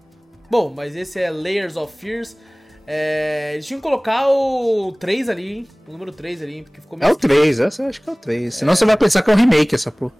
Bom, mas esse é Layers of Fears. É, eles tinham que colocar o 3 ali, hein? O número 3 ali, hein? Porque ficou É meio o 3, essa eu acho que é o 3. Senão você vai pensar que é um remake essa porra.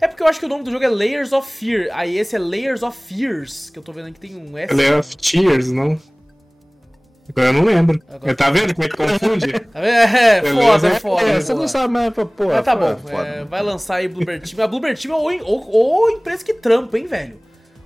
É porque eu acho que o nome do jogo é Layers of Fear. Aí esse é Layers of Fears, que eu tô vendo aqui tem um S. Layer of Tears, não? Agora eu não lembro. Agora- Tá vendo como é que confunde? Tá vendo? É, foda, é foda. É, é você não sabe, mas, pô, Mas tá é bom, foda. é, vai lançar aí Bluebird Team. A Bluebird Team é o, o, o empresa que trampa, hein, velho?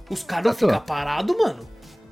Os caras não Tá ficam parados, mano.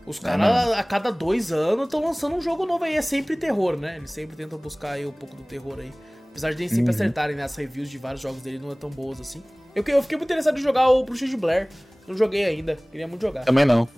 Os É, caras, a cada dois anos, estão lançando um jogo novo aí. É sempre terror, né? Eles sempre tentam buscar aí um pouco do terror aí. Apesar de nem sempre Uhum. acertarem, né? As reviews de vários jogos dele não é tão boas assim. Eu, eu fiquei muito interessado em jogar o Bruxa de Blair. Não joguei ainda. Queria muito jogar. Também não.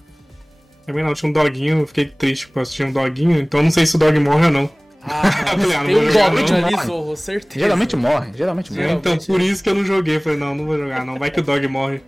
Também não, tinha um doguinho, eu fiquei triste por assistir um doguinho, então não sei se o dog morre ou não. Ah, ah, não tem um Goblin ali, Zorro, certeza. Geralmente morre, geralmente morre. Geralmente. Então por isso que eu não joguei. Falei, não, não vou jogar, não. Vai que o dog morre.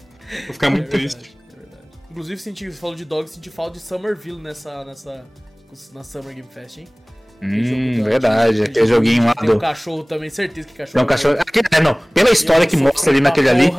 Vou ficar muito triste. É verdade. Inclusive, senti, você falou de Dog, senti falta de Somerville nessa, nessa, na Summer Game Fest, hein? Hum, da- verdade. Aquele joguinho lá Tem um do. cachorro também, certeza que cachorro. Tem um cachorro. Aquele, é, não. Pela história que mostra ali naquele ali,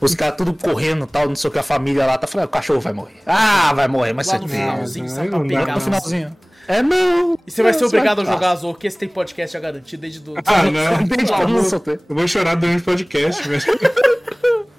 os caras tudo correndo e tal, não sei o que, a família lá tá falando, o cachorro vai morrer. Ah, vai morrer, mas Lá no certeza. finalzinho, Não, não pra dá pegar. No finalzinho. É, não. E você vai ser Não, obrigado a jogar Azul, que esse tem podcast já garantido desde do. Ah, não. Desde quando eu soltei. Eu vou chorar durante o podcast, velho.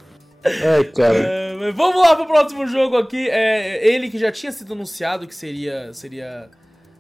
Ai, cara. Mas vamos lá pro próximo jogo aqui. É ele que já tinha sido anunciado que seria seria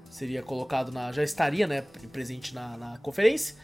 seria colocado na já estaria, né, presente na, na conferência.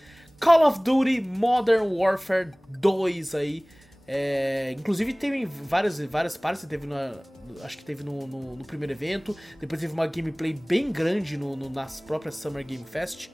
Call of Duty Modern Warfare 2 aí. É, inclusive teve várias, várias partes, teve na, acho que teve no, no, no, primeiro evento, depois teve uma gameplay bem grande no, no nas próprias Summer Game Fest.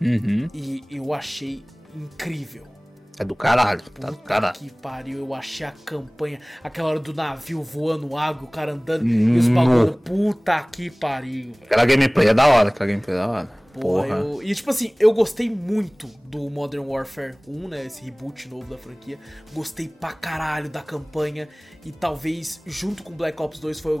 Uhum. E eu achei incrível. É do caralho, tá do caralho. Que pariu, eu achei a campanha, aquela hora do navio voando água, o cara andando hum, e os bagulho. Puta que pariu. Aquela gameplay é da hora, aquela gameplay é da hora. Porra, eu... E tipo assim, eu gostei muito do Modern Warfare 1, né? Esse reboot novo da franquia. Gostei pra caralho da campanha. E talvez, junto com Black Ops 2, foi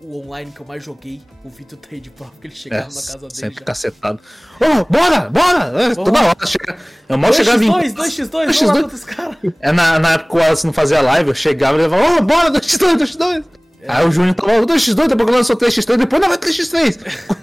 o online que eu mais joguei. O Vitor tá aí de prova que ele chegava é, na casa dele. Sempre já. cacetado. Ô, oh, bora, bora! É, toda hora chega. Eu mal chegava em. 2x2, 2x2, 2x2, vamos os caras. É na, na época o Wallace não fazia live, eu chegava e ele falava, ô, oh, bora, 2x2, 2x2. É. Aí o Júnior tava, 2x2, depois eu lançou 3x3, depois não vai 3x3.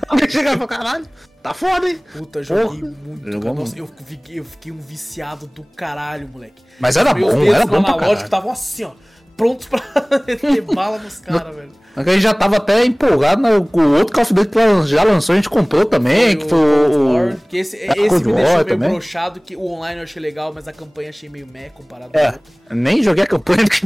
Alguém chegava e falou, caralho. Tá foda, hein? Puta, joguei Porra. muito. Jogou Nossa, eu fiquei, eu fiquei um viciado do caralho, moleque. Mas era bom, era bom pra caralho. estavam assim, ó. Prontos pra meter bala nos caras, velho. A gente já tava até empolgado no, com o outro Call of Duty que já lançou, a gente comprou também, foi que foi o... War, que esse, é, esse me deixou meio também. broxado, que o online eu achei legal, mas a campanha achei meio meh comparado é. Nem joguei a campanha do que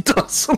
trouxe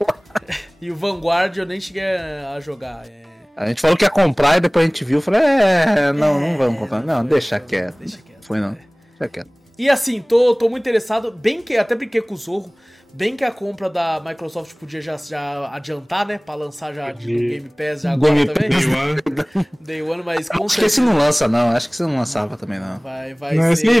E o Vanguard eu nem cheguei a jogar, é... A gente falou que ia comprar e depois a gente viu falou, é, não, não vamos comprar. Não, deixa quieto. Deixa quieto. Foi não. Deixa quieto. E assim, tô, tô muito interessado, bem que até brinquei com o Zorro, bem que a compra da Microsoft podia já, já adiantar, né? Pra lançar já de... no Game Pass já agora Game também. Day One. Day One, mas com Acho certeza... que esse não lança, não. Acho que você não lançava também, não. Vai, vai não, ser... esse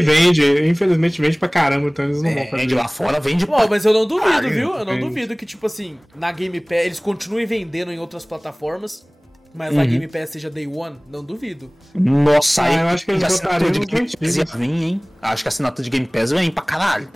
vende. Infelizmente vende pra caramba, então eles não é, vão fazer. Vende lá fora, vende Bom, mas eu não duvido, viu? Eu não duvido que, tipo assim, na Game Pass eles continuem vendendo em outras plataformas. Mas uhum. a Game Pass seja Day One, não duvido. Nossa, ah, aí eu acho que eles botariam de Game Pass ia vir, hein? Acho que a assinatura de Game Pass vem pra caralho.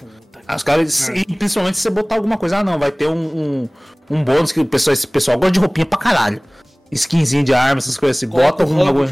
Os caras, é. e principalmente se você botar alguma coisa, ah não, vai ter um, um, um bônus que o pessoal, esse pessoal gosta de roupinha pra caralho skinzinho de arma, essas coisas assim. Coloca bota alguma agora.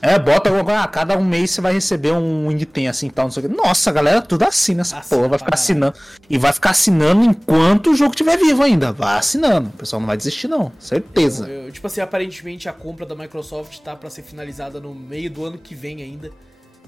É, bota alguma coisa. Ah, cada um mês você vai receber um item assim tal, não sei o que. Nossa, a galera tudo assina essa Assina porra. Vai ficar assinando. E vai ficar assinando enquanto o jogo estiver vivo ainda. Vai assinando. O pessoal não vai desistir, não. Certeza. Eu, eu, tipo assim, aparentemente a compra da Microsoft tá para ser finalizada no meio do ano que vem ainda.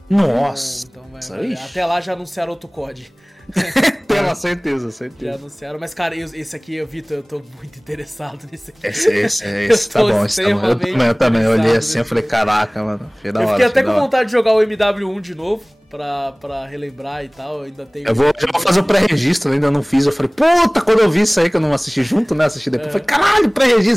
Nossa. Então, então vai, vai, até lá já anunciaram outro COD. Pela certeza, certeza. Já anunciaram, mas cara, esse aqui, Vitor, eu tô muito interessado nesse aqui. Esse, esse, esse tá bom, esse tá bom. Eu também, eu também olhei assim, eu falei, caraca, mano. eu fiquei hora, até com vontade de jogar o MW1 de novo pra, pra relembrar e tal. Eu ainda tenho. Eu vou, já vou fazer o pré-registro, ainda não fiz. Eu falei, puta, quando eu vi isso aí que eu não assisti junto, né? Assisti depois. É. Eu falei, caralho, pré-registro,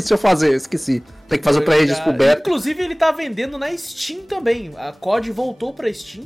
deixa eu fazer. esqueci. Tem que fazer eu o pré-registro pro Beto. Inclusive, ele tá vendendo na Steam também. A COD voltou pra Steam.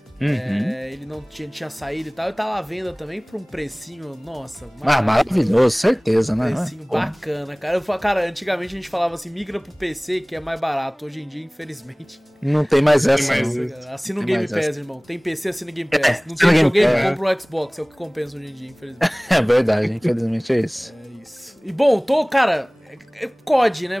Uhum. É, ele não tinha, tinha saído e tal. E tá lá venda também por um precinho, nossa. Ah, maravilhoso, certeza, né? Precinho bacana, cara. Eu, cara, antigamente a gente falava assim, migra pro PC que é mais barato. Hoje em dia, infelizmente. Não tem mais essa. Tem mais assina o Game Pass, essa. irmão. Tem PC, assina o Game Pass. É, não tem videogame, é. compra o Xbox. É o que compensa hoje em dia, infelizmente. é verdade, infelizmente é isso. É isso. E bom, tô, cara. É, é COD, né,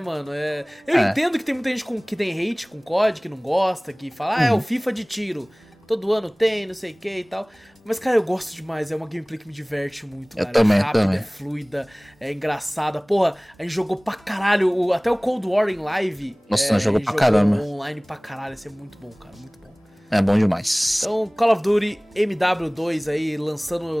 mano? É, eu é. entendo que tem muita gente com, que tem hate com COD, que não gosta, que fala, ah, é o uhum. FIFA de tiro todo ano tem, não sei o que e tal. Mas, cara, eu gosto demais. É uma gameplay que me diverte muito, cara. Eu também, é rápida, também. é fluida, é engraçada. Porra, a gente jogou pra caralho. O, até o Cold War em live. Nossa, é, jogou pra caramba. online pra caralho. Isso é muito bom, cara. Muito bom. É bom demais. Então, Call of Duty MW2 aí, lançando,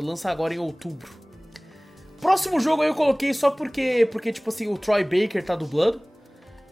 lança agora em outubro. Próximo jogo aí eu coloquei só porque, porque tipo assim, o Troy Baker tá dublando.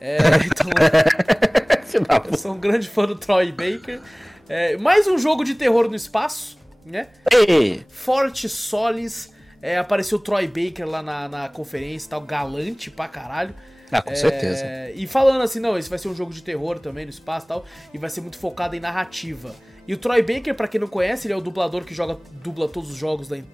É, então. eu sou um grande fã do Troy Baker. É, mais um jogo de terror no espaço, né? Ei. Forte Solis. É, apareceu o Troy Baker lá na, na conferência e tal, galante pra caralho. Ah, com é, certeza. E falando assim, não, esse vai ser um jogo de terror também no espaço e tal, e vai ser muito focado em narrativa. E o Troy Baker, para quem não conhece, ele é o dublador que joga, dubla todos os jogos da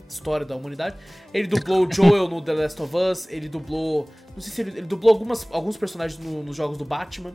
história da humanidade. Ele dublou o Joel no The Last of Us, ele dublou. Não sei se ele, ele dublou algumas, alguns personagens no, nos jogos do Batman.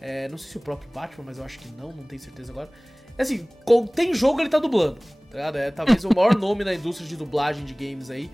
É, não sei se o próprio Batman, mas eu acho que não, não tenho certeza agora. Assim, tem jogo ele tá dublando, tá ligado? É talvez o maior nome na indústria de dublagem de games aí.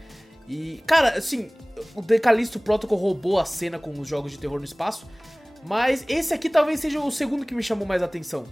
E, cara, assim, o Decalisto Protocol roubou a cena com os jogos de terror no espaço. Mas esse aqui talvez seja o segundo que me chamou mais atenção.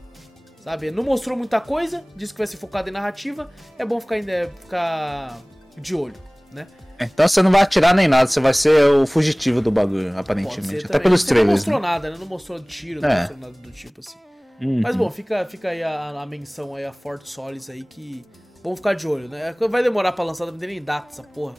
Sabe? Não mostrou muita coisa, disse que vai ser focado em narrativa. É bom ficar, é, ficar de olho, né? Então você não vai atirar nem nada, você vai ser o fugitivo do bagulho, aparentemente. Até pelos trailers. Não mostrou né? nada, né? Não mostrou tiro, não é. mostrou nada do tipo assim. Uhum. Mas bom, fica, fica aí a, a, menção aí, a Fort Solis aí, que vamos ficar de olho, né? Vai demorar pra lançar, não tem nem data essa porra.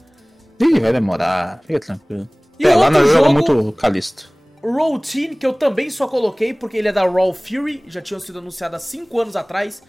Ih, vai demorar, fica tranquilo. E é, lá no jogo é jogo- muito calisto. Routine, que eu também só coloquei porque ele é da Raw Fury, já tinha sido anunciado há 5 anos atrás,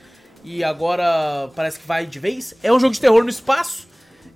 e agora parece que vai de vez. É um jogo de terror no espaço,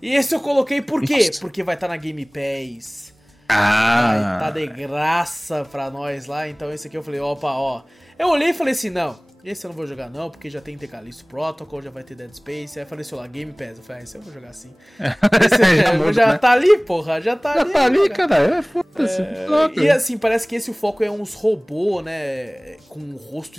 e esse eu coloquei por quê? Nossa. Porque vai estar na Game Pass. Vai Ah, tá de graça pra nós lá, então esse aqui eu falei, opa, ó. Eu olhei e falei assim, não, esse eu não vou jogar não, porque já tem Tecalisto Protocol, já vai ter Dead Space, aí eu falei assim, lá, Game Pass, eu falei, ah, esse eu vou jogar sim. Esse, Já já muda, né? tá ali, porra, já tá já ali. tá ali, jogar. cara. É, foda-se. louco. E assim, parece que esse o foco é uns robô, né? Com um rosto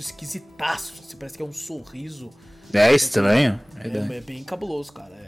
esquisitaço. Assim, parece que é um sorriso. É estranho. É É, é bem cabuloso, cara.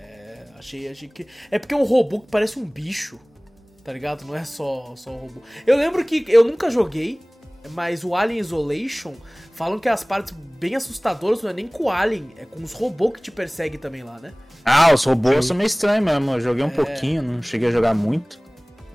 É, achei, achei que. É porque é um robô que parece um bicho. Tá ligado? Não é só, só um robô. Eu lembro que eu nunca joguei, mas o Alien Isolation falam que as partes bem assustadoras não é nem com o Alien, é com os robôs que te perseguem também lá, né? Ah, os robôs são meio estranhos mesmo. Eu joguei um pouquinho, não cheguei a jogar muito.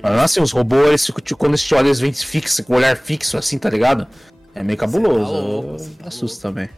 Mas assim, os robôs, eles ficam, tipo, quando eles te olham, eles vêm fixos, com o olhar fixo, assim, tá ligado? É meio cabuloso. tá louco, tá assusta também.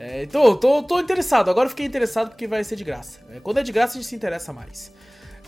É, então, tô, tô interessado. Agora fiquei interessado porque vai ser de graça. É, Quando é de graça, a gente se interessa mais.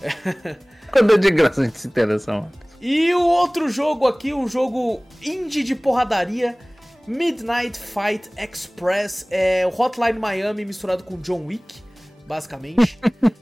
Quando é de graça a gente se interessa, mano. E o outro jogo aqui, um jogo indie de porradaria, Midnight Fight Express, é o Hotline Miami misturado com John Wick, basicamente.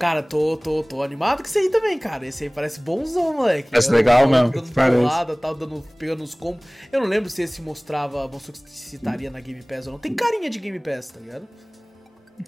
cara, tô, tô, tô animado com isso aí também, cara. Esse aí parece bonzão, moleque. Parece Eu- legal eu mesmo, Dando parece. paulada, tal, dando, pegando os combos. Eu não lembro se esse mostrava, mostrou que se estaria na Game Pass ou não. Tem carinha de Game Pass, tá ligado?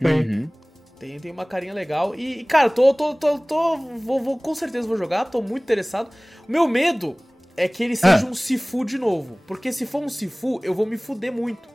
Bem, Uhum. Tem, tem uma carinha legal. E, e, cara, tô, tô, tô, tô vou, vou- com certeza vou jogar, tô muito interessado. O meu medo é que ele seja Ah. um Sifu de novo. Porque se for um Sifu, eu vou me fuder muito.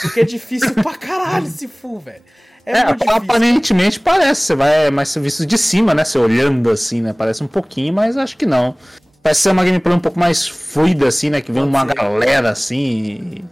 Porque é difícil pra caralho Sifu, velho. É, É, aparentemente parece, você vai mais visto de cima, né? Você olhando assim, né? Parece um pouquinho, mas acho que não. Parece ser uma gameplay um pouco mais fluida, assim, né? Que vem Pode uma ser. galera assim e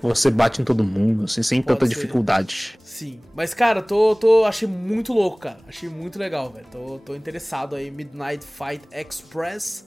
você bate em todo mundo, assim, sem Pode tanta ser. dificuldade. Sim. Mas, cara, tô, tô. Achei muito louco, cara. Achei muito legal, velho. Tô, tô interessado aí. Midnight Fight Express.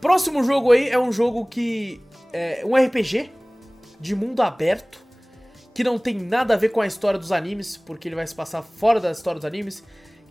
Próximo jogo aí é um jogo que. É um RPG de mundo aberto. Que não tem nada a ver com a história dos animes, porque ele vai se passar fora da história dos animes.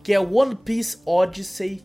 Que é One Piece Odyssey.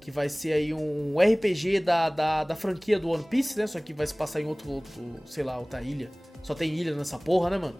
Que vai ser aí um RPG da, da, da franquia do One Piece, né? Só que vai se passar em outro, outro, sei lá, outra ilha. Só tem ilha nessa porra, né, mano?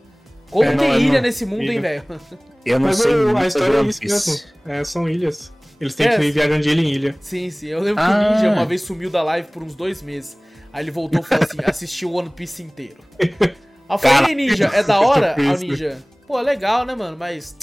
Como É, não, tem é, ilha não. nesse mundo, hein, Ilha. velho? Eu não Mas sei o- muito a história é One isso Piece. mesmo. É, são ilhas. Eles têm É, que ir viajando de ilha em ilha. Sim, sim. Eu lembro que Ah. o Ninja uma vez sumiu da live por uns dois meses. Aí ele voltou e falou assim: assistiu o One Piece inteiro. Aí eu falei, Cara. "E aí, Ninja, é da hora? Aí o Isso. Ninja, pô, é legal, né, mano? Mas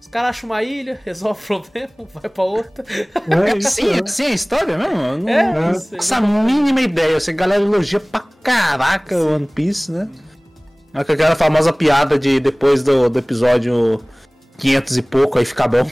os caras acham uma ilha, resolve o problema, vai pra outra. É isso, Sim, né? é a história mesmo? Eu não É, não não sei. essa mínima ideia. Eu sei que a galera elogia pra caraca o One Piece, né? É com aquela famosa piada de depois do, do episódio 500 e pouco, aí fica bom.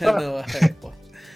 Não, é.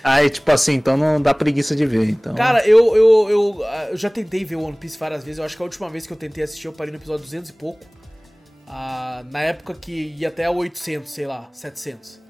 Aí, tipo assim, então não dá preguiça de ver, então... Cara, eu, eu, eu, ah, eu já tentei ver One Piece várias vezes. Eu acho que a última vez que eu tentei assistir, eu parei no episódio 200 e pouco. Ah, na época que ia até 800, sei lá, 700.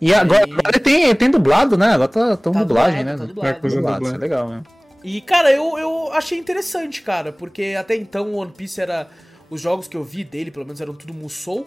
E agora, e- agora tem, tem dublado, né? Agora tá, tão Tá dublagem, dublado, né? tá dublado. É coisa Dublado, dublada. isso é legal mesmo. E, cara, eu, eu achei interessante, cara, porque até então o One Piece era. Os jogos que eu vi dele, pelo menos, eram tudo Musou.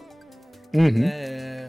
Uhum. Né?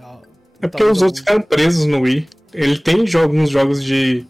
É porque os outros ficaram presos no Wii. Ele tem jo- alguns jogos de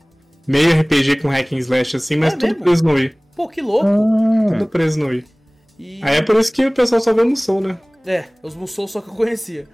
meio RPG com hack and slash assim, mas É tudo mesmo? preso no Wii. Pô, que louco. Ah, Tudo preso no Wii. E, Aí é por isso que o pessoal só vê Musou, né? é, os Musou só que eu conhecia.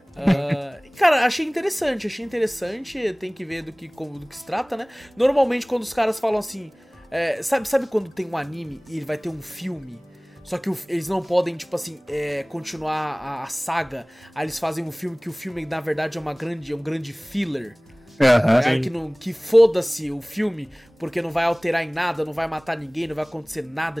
E, cara, achei interessante, achei interessante. Tem que ver do que, como, do que se trata, né? Normalmente, quando os caras falam assim. é, sabe, sabe quando tem um anime e ele vai ter um filme? Só que o- eles não podem, tipo assim, é, continuar a, a saga. Aí eles fazem um filme que o filme, na verdade, é uma grande, é um grande filler. É, que não, que foda-se o filme, porque não vai alterar em nada, não vai matar ninguém, não vai acontecer nada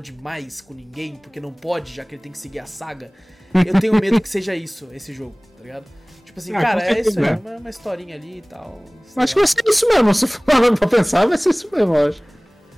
demais com ninguém, porque não pode, já que ele tem que seguir a saga. Eu tenho medo que seja isso, esse jogo, tá ligado? Tipo assim, Ah, cara, é isso aí, certeza, uma, uma historinha ali e tal. Acho que vai ser isso mesmo. Se for pra pensar, vai ser isso mesmo, eu acho.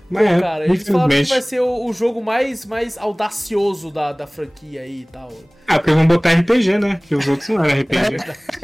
Pô, Mas é, cara, eles falaram que vai ser o, o jogo mais, mais audacioso da, da franquia aí e tal. Ah, porque vão botar RPG, né? Que os outros não eram RPG.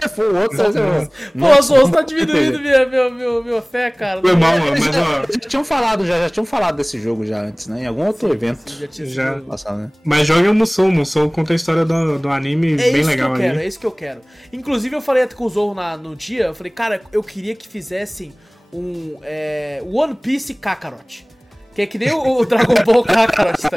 Se for o outro, o outro. Pô, Souls tá diminuindo minha, minha, minha, minha fé, cara. Foi mal, mano, Eles mas ó. já tinham falado, já, já tinham falado desse jogo já antes, né? Em algum outro evento Já tinha Já. passado, né? Mas joga o Musou. Musou conta a história do, do anime É bem isso legal que eu quero, ali. é isso que eu quero. Inclusive, eu falei até com o Zorro na- no dia, eu falei, cara, eu queria que fizessem um é, One Piece Kakarot. Que é que nem o, o Dragon Ball Kakarot, tá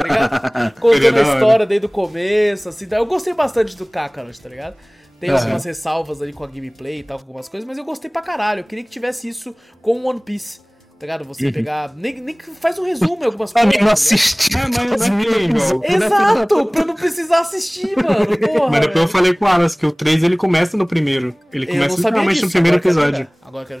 ligado? Contando a história desde o começo, assim. Eu gostei bastante do Kakarot, tá ligado? Tem Aham. umas ressalvas ali com a gameplay e tal, com algumas coisas, mas eu gostei pra caralho. Eu queria que tivesse isso com One Piece, tá ligado? Você pegar. Nem, nem que faz um resumo em algumas Pra coisas. mim não ligado? assistir. Ah, mas- episódios. igual. Exato, pra não precisar assistir, mano. Porra, Mas depois eu falei com o Alas que o 3 ele começa no primeiro. Ele Eu começa não literalmente disso. no primeiro agora quero episódio. jogar. Agora eu quero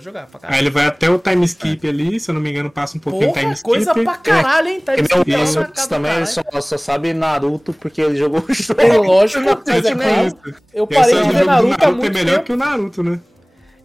jogar pra Aí caralho. ele vai até o time skip ali, se eu não me engano, passa um pouquinho o time Porra, skip. coisa pra caralho, hein? Tá Que nem o escrito Isso, também só, só sabe Naruto porque ele jogou o jogo. É lógico, Não, mas é tipo. Eu parei de jogo ver do Naruto há é muito melhor tempo. que o Naruto, né?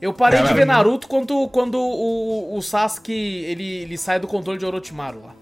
Eu parei de ver Naruto quando, quando o, o Sasuke ele, ele sai do controle de Orochimaru lá.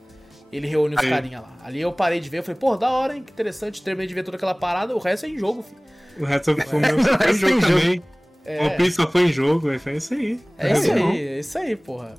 Ele reúne os Aí. carinha lá. Ali eu parei de ver, eu falei, pô, da hora, hein? Que interessante. Terminei de ver toda aquela parada, o resto é em jogo, filho. O resto foi, meu, O foi em resto jogo também. É. One Piece só foi em jogo, foi isso aí. É isso bom. aí, é isso aí, porra.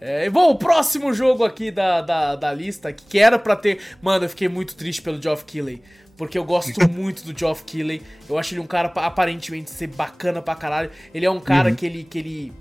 É, bom, o próximo jogo aqui da, da, da lista, que que era pra ter. Mano, eu fiquei muito triste pelo Geoff Keighley. Porque eu gosto muito do Geoff Keighley. Eu acho ele um cara pa- aparentemente ser bacana pra caralho. Ele é um cara Uhum. que ele. que ele,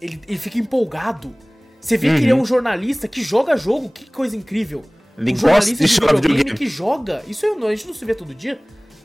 ele. ele fica empolgado. Você vê que ele é um jornalista que joga jogo, que coisa incrível. Uhum. Ele um jornalista de jogar videogame que joga. Isso eu não, a gente não se vê todo dia.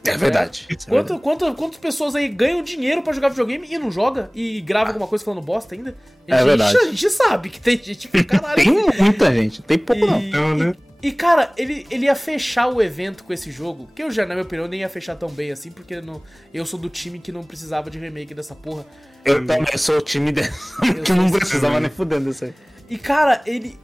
É verdade. isso é Quanto, quanto, quantas pessoas aí ganham dinheiro pra jogar videogame e não joga? E grava alguma coisa falando bosta ainda? A É gente, verdade. A gente sabe que tem gente pra caralho. Tem muita gente, tem pouco não. e, Então, né? E, cara, ele, ele ia fechar o evento com esse jogo, que eu já, na minha opinião, nem ia fechar tão bem assim, porque não, eu sou do time que não precisava de remake dessa porra. Eu também sou o time dele, que não precisava nem fudendo isso aí. E, cara, ele.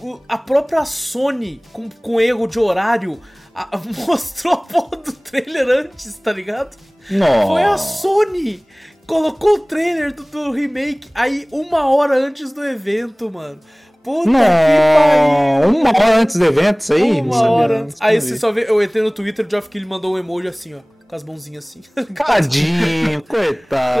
o- a própria Sony, com, com erro de horário, a- mostrou a porra do trailer antes, tá ligado? Nossa. Foi a Sony! Colocou o trailer do, do remake aí uma hora antes do evento, mano. Puta Não, que pariu! uma hora antes do evento, isso aí? Não Uma sabia, hora não antes. Aí você só vê, eu entrei no Twitter, o Geoff Keighley mandou um emoji assim, ó. Com as mãozinhas assim. Tadinho, coitado.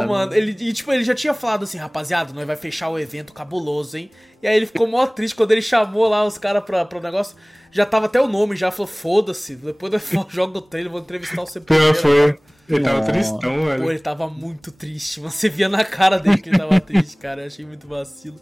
Pô, mano, ele, e, tipo, ele já tinha falado assim, rapaziada, nós vai fechar o evento cabuloso, hein? E aí ele ficou mó triste quando ele chamou lá os caras pra, pro negócio. Já tava até o nome, já falou, foda-se, depois eu jogo o trailer, vou entrevistar o Sepultura. foi. Ele tava Nossa. tristão, Pô, velho. ele tava muito triste, mano. Você via na cara dele que ele tava triste, cara. Eu achei muito vacilo.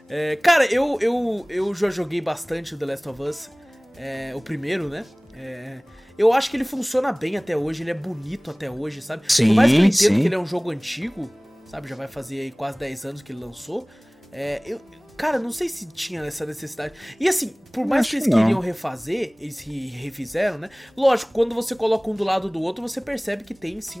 É, cara, eu, eu, eu já joguei bastante o The Last of Us. é, o primeiro, né? É, eu acho que ele funciona bem até hoje, ele é bonito até hoje, sabe? Sim, Por mais que eu entenda sim. que ele é um jogo antigo, sabe? Já vai fazer aí quase 10 anos que ele lançou. É, eu, cara, não sei se tinha essa necessidade. E assim, por mais que eles não. queriam refazer, eles re- refizeram, né? Lógico, quando você coloca um do lado do outro, você percebe que tem sim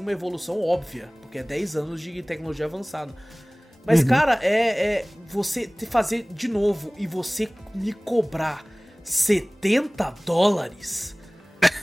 uma evolução óbvia, porque é 10 anos de tecnologia avançada. Mas, Uhum. cara, é, é você te fazer de novo e você me cobrar 70 dólares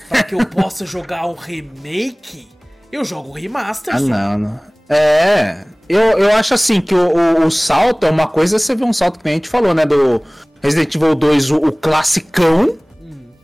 pra que eu possa jogar um remake, eu jogo o remaster. Ah, só. não, não. É, eu, eu acho assim que o, o, o salto é uma coisa, você vê um salto que a gente falou, né? Do Resident Evil 2, o, o classicão,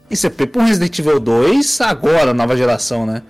e você pega pro Resident Evil 2, agora, nova geração, né?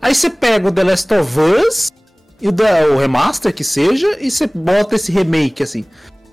Aí você pega o The Last of Us, e o, da- o remaster que seja, e você bota esse remake, assim.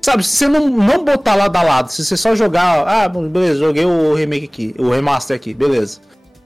Sabe, se você não, não botar lado a lado, se você só jogar, ah, beleza, joguei o remake aqui, o remaster aqui, beleza.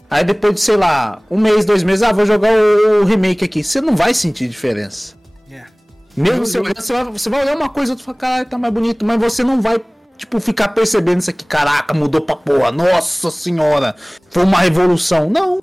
Aí depois de, sei lá, um mês, dois meses, ah, vou jogar o, o remake aqui. Você não vai sentir diferença. É. Mesmo você, você, vai, você vai olhar uma coisa e outra e falar, caralho, tá mais bonito, mas você não vai, tipo, ficar percebendo isso aqui, caraca, mudou pra porra, nossa senhora, foi uma revolução. Não.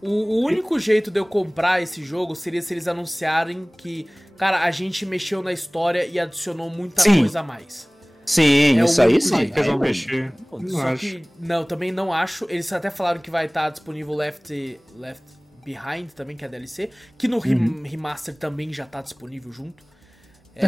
O, o único jeito de eu comprar esse jogo seria se eles anunciarem que, cara, a gente mexeu na história e adicionou muita Sim. coisa a mais. Sim, É isso aí sim. jeito. Que eles vão mexer. Pô, Não Só acho. que, não, também não acho. Eles até falaram que vai estar disponível Left, Left Behind também, que é a DLC. Que no Uhum. remaster também já tá disponível junto.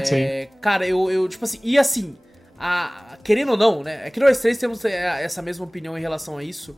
Sim. É, cara, eu, eu, tipo assim, e assim, a, querendo ou não, né? É que nós três temos é, essa mesma opinião em relação a isso,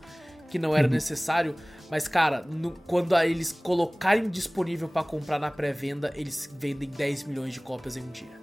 que não Uhum. era necessário. Mas, cara, no- quando a- eles colocarem disponível pra comprar na pré-venda, eles vendem 10 milhões de cópias em um dia.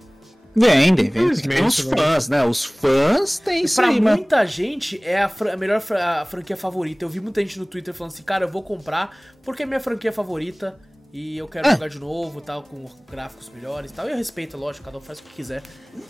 Vendem, vendem. Tem os né? fãs, né? Os fãs têm isso Pra aí, mas... muita gente, é a, fran- a melhor a franquia favorita. Eu vi muita gente no Twitter falando assim, cara, eu vou comprar porque é minha franquia favorita e eu quero É. jogar de novo, tal, com gráficos melhores e tal. E eu respeito, lógico, cada um faz o que quiser.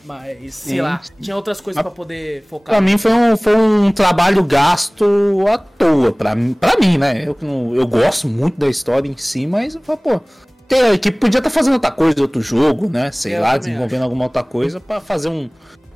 Mas, sei Sim, lá, tinha outras coisas Ah, pra poder focar. Pra mim foi um, foi um trabalho gasto à toa, pra mim, pra mim né? Eu, eu gosto muito da história em si, mas pô, que a equipe podia estar fazendo outra coisa, outro jogo, né? Sei Eu lá, desenvolvendo acho. alguma outra coisa pra fazer um,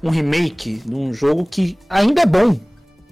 um remake de um jogo que ainda é bom.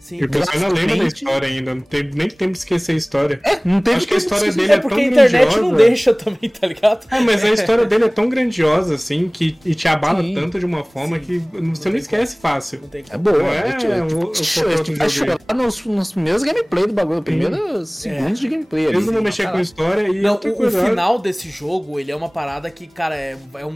Sim. E o pessoal ainda lembra da história ainda, não teve nem tempo de esquecer a história. É, não tem Acho que a história dele É é porque tão a internet não grandiosa. deixa também, tá ligado? É, mas a história dele é tão grandiosa, assim, que e te abala Sim. tanto de uma forma Sim. que você Não não tem esquece fácil. Não tem É como. boa. Não é é, é, é, vai chorar nos, nos primeiros gameplay do bagulho, primeiros segundos de gameplay. ali. Eles não vão mexer com a história e Não, o, o final desse jogo, ele é uma parada que, cara, é, é um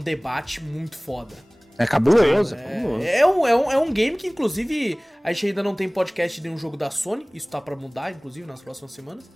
debate muito foda. É cabuloso, é cabuloso. É, é um, é, um, é um game que, inclusive, a gente ainda não tem podcast de um jogo da Sony. Isso tá pra mudar, inclusive, nas próximas semanas.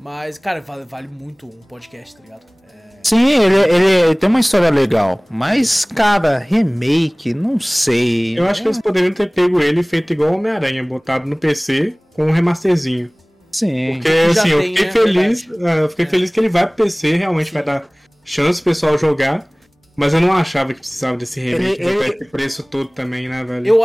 Mas, cara, vale, vale muito um podcast, tá ligado? É, Sim, ele, ele- ele tem uma história legal. Mas, cara, remake, não sei. Eu acho que eles poderiam ter pego ele e feito igual o Homem-Aranha, botado no PC com um remasterzinho. Sim. Porque Já assim, eu tem, fiquei né? feliz. é, Eu fiquei feliz que ele vai pro PC, realmente vai dar chance pro pessoal jogar. Mas eu não achava que precisava desse remake Ele- botar ele- esse preço todo também, né, velho? Eu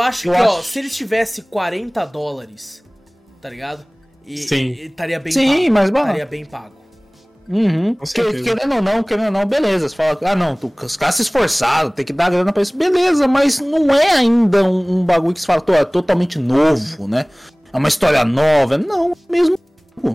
acho Eu que, ó, acho- se eles tivessem 40 dólares, tá ligado? E, Sim. estaria bem Sim, pago. mas, bom. Estaria bem pago. Uhum. Que- querendo ou não, querendo ou não, beleza. Você fala, ah não, tu, os caras se esforçaram, tem que dar grana pra isso. Beleza, mas não é ainda um, um bagulho que você fala, "Tô, é totalmente novo, né? É uma história nova. Não, mesmo.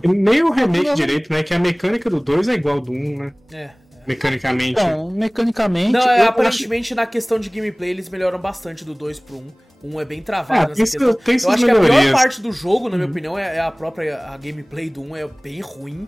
E Nem o remake Não. direito, né? Que a mecânica do 2 é igual do 1, né? É. Mecanicamente. Então, mecanicamente. Não, é, aparentemente na questão de gameplay eles melhoram bastante do 2 pro 1. Um é bem travado Ah, nessa tem questão. seu- tem Eu suas acho que a pior melhorias. parte do jogo, na minha opinião, é, é a própria a gameplay do 1 é bem ruim.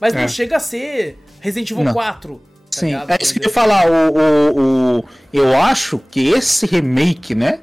Mas não É. chega a ser Resident Evil Não. 4. tá Sim, ligado? é isso que eu ia falar. O, o, o- eu acho que esse remake, né?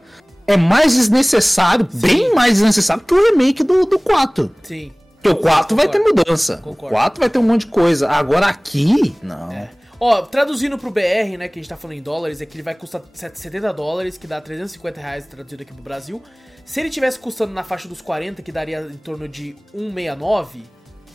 É mais desnecessário, bem mais desnecessário que o remake do, do 4. Sim. Porque o 4 vai ter mudança. Concordo. O 4 vai ter um monte de coisa. Agora aqui, não. É. Ó, traduzindo pro BR, né, que a gente tá falando em dólares, é que ele vai custar 70 dólares, que dá 350 reais traduzido aqui pro Brasil. Se ele tivesse custando na faixa dos 40, que daria em torno de 169,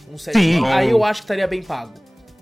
179, Sim. aí eu acho que estaria bem pago.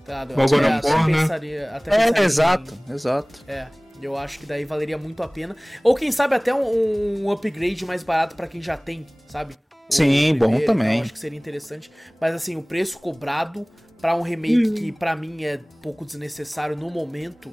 Tá? Eu até, né? pensaria, até É, pensaria em- exato, exato. É, eu acho que daí valeria muito a pena. Ou quem sabe até um, um upgrade mais barato pra quem já tem, sabe? Sim, bom primeiro, também. então, acho que seria interessante. Mas assim, o preço cobrado pra um remake que pra mim é pouco desnecessário no momento,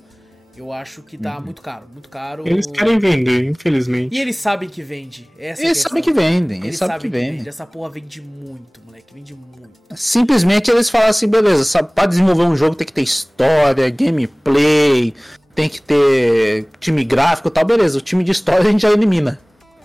eu acho que tá muito caro, muito caro. Eles querem vender, infelizmente. E eles sabem que vende. Essa é Eles sabem que vendem, eles, Eles sabem que vendem. vende. Essa porra vende muito, moleque, vende muito. Simplesmente eles falam assim, beleza, sabe, pra desenvolver um jogo tem que ter história, gameplay, tem que ter time gráfico e tal, beleza. O time de história a gente já elimina.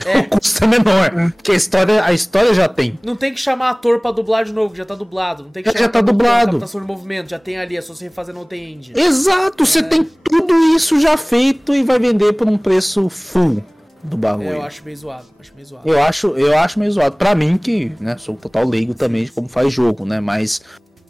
É. O custo é menor, porque a história, a história já tem. Não tem que chamar ator pra dublar de novo, que já tá dublado. Não tem que Já- chamar já tá dublado. captação de movimento, já tem ali, é só você refazer no tem engine. Exato, É. você tem tudo isso já feito e vai vender por um preço full do bagulho. É, eu acho meio zoado, acho meio zoado. Eu acho, eu acho meio zoado. Pra mim, que né, sou total leigo também de como faz jogo, né? Mas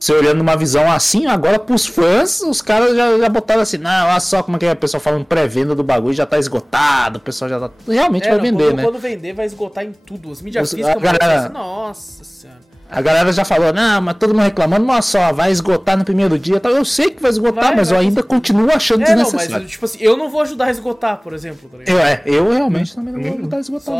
você olhando numa visão assim, agora pros fãs, os caras já, já botaram assim, não, olha só como é que é, o pessoal falando pré-venda do bagulho já tá esgotado, o pessoal já tá. Realmente É, vai não, vender, quando, né? quando vender, vai esgotar em tudo. As mídias Os- físicas, a galera- mano, nossa senhora. A galera já falou, não, mas todo mundo reclamando, mas só, vai esgotar no primeiro dia. Tal. Eu sei que vai esgotar, Vai, mas vai. eu ainda continuo achando É, não, desnecessário. mas tipo assim, eu não vou ajudar a esgotar, por exemplo. tá? Eu, é, eu realmente também não vou ajudar a esgotar, Só,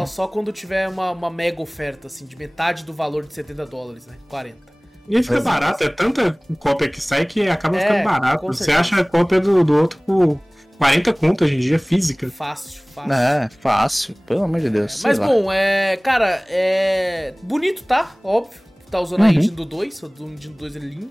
não. só quando tiver uma, uma mega oferta, assim, de metade do valor de 70 dólares, né? 40. E fica é. barato, é tanta cópia que sai que acaba É, ficando barato. Você acha a cópia do, do outro por 40 conto hoje em dia, física. Fácil, fácil. É, fácil, pelo amor de Deus. sei Mas lá. bom, é. Cara, é. Bonito, tá? Óbvio. Tá usando a Uhum. engine do 2. O do engine do 2 é lindo.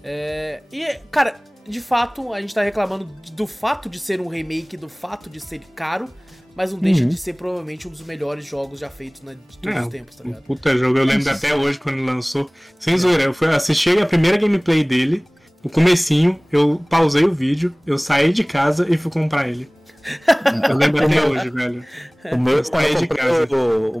É. E, cara, de fato, a gente tá reclamando do fato de ser um remake, do fato de ser caro. Mas não deixa Uhum. de ser provavelmente um dos melhores jogos já feitos né, de todos É, os tempos, tá ligado? puta jogo, eu lembro até hoje quando lançou. Sem zoeira, eu fui assistir a primeira gameplay dele, o comecinho, eu pausei o vídeo, eu saí de casa e fui comprar ele. Eu lembro até hoje, velho. O meu, Eu saí de casa. o, o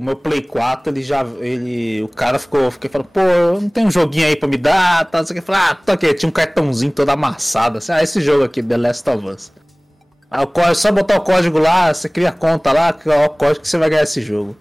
meu Play 4, ele já. Ele, o cara ficou, fiquei falando, pô, não tem um joguinho aí pra me dar, tá? Você falou, ah, tô aqui, tinha um cartãozinho todo amassado. Assim, ah, esse jogo aqui, The Last of Us. Código, só botar o código lá, você cria a conta lá, cria o código que você vai ganhar esse jogo.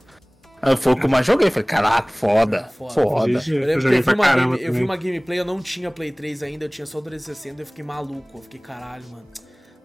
Aí foi o que eu mais joguei, falei, caraca, foda, Foda. foda. Gente, Eu Eu que eu vi, uma caramba game- eu vi uma gameplay, eu não tinha Play 3 ainda, eu tinha só o 360 eu fiquei maluco. Eu fiquei, caralho, mano.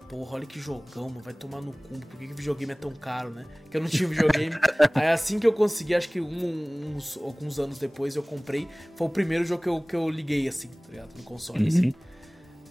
Porra, olha que jogão, mano. Vai tomar no cu. Por que, que videogame é tão caro, né? Que eu não tinha videogame. Aí assim que eu consegui, acho que um- uns, alguns anos depois eu comprei. Foi o primeiro jogo que eu, que eu liguei, assim, tá ligado? No console, assim.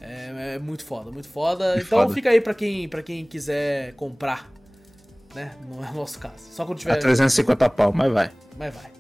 É, é muito foda, muito foda. Então foda. fica aí pra quem, pra quem quiser comprar. Né? Não é o nosso caso. Só quando tiver. É 350 pau, mas vai. Mas vai.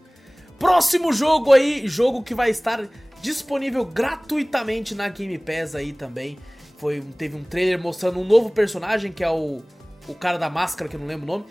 Próximo jogo aí, jogo que vai estar disponível gratuitamente na Game Pass aí também. Foi, teve um trailer mostrando um novo personagem, que é o, o cara da máscara, que eu não lembro o nome.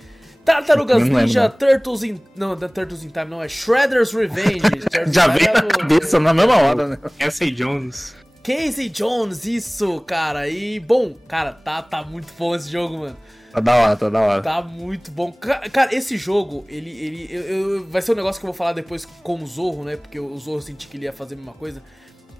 Tartarugas Ninja. Turtles in... Não, não é Turtles in Time, não, é Shredder's Revenge. Turtles Já veio na cabeça na mesma hora, né? Casey Jones. Casey Jones, isso, cara. E, bom, cara, tá, tá muito bom esse jogo, mano. Tá da hora, tá da hora. Tá muito bom. Ca- Cara, esse jogo, ele. ele eu- eu- vai ser um negócio que eu vou falar depois com o Zorro, né? Porque o Zorro senti que ele ia fazer a mesma coisa.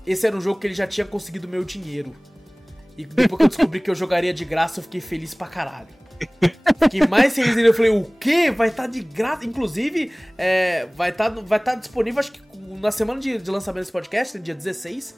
Esse era um jogo que ele já tinha conseguido meu dinheiro. E depois que eu descobri que eu jogaria de graça, eu fiquei feliz pra caralho. Fiquei mais feliz ainda. Eu falei, o quê? Vai estar de graça? Inclusive, é, vai estar vai tá disponível, acho que na semana de, de lançamento desse podcast, né, dia 16.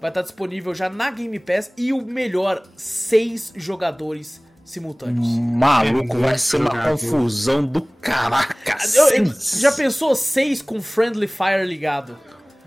Vai estar disponível já na Game Pass. E o melhor, seis jogadores simultâneos. Maluco, É vai ser uma confusão do caraca. Eu- eu- sim. já pensou seis com Friendly Fire ligado?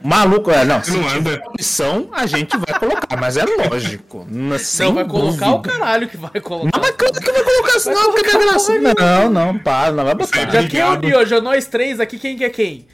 Maluco, é, não. Se Não tiver opção, a gente vai colocar, mas é lógico. n- Sem Não, vai colocar o dúvida. caralho que vai colocar. Não, mas claro que vai colocar isso, Vai não, que colocar é graça. Não, não, para, não vai botar. Sai Já que Obrigado. uniu, já nós três aqui, quem que é quem?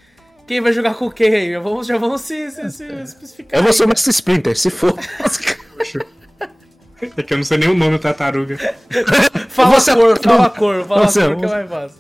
Quem vai jogar com quem aí? Já vamos, já vamos se, se, se especificar. Eu vou ser o cara. Mestre Splinter, se for. É que eu não sei nem o nome do tartaruga. Fala Você- a cor, fala a cor, fala Você- a cor que é mais fácil.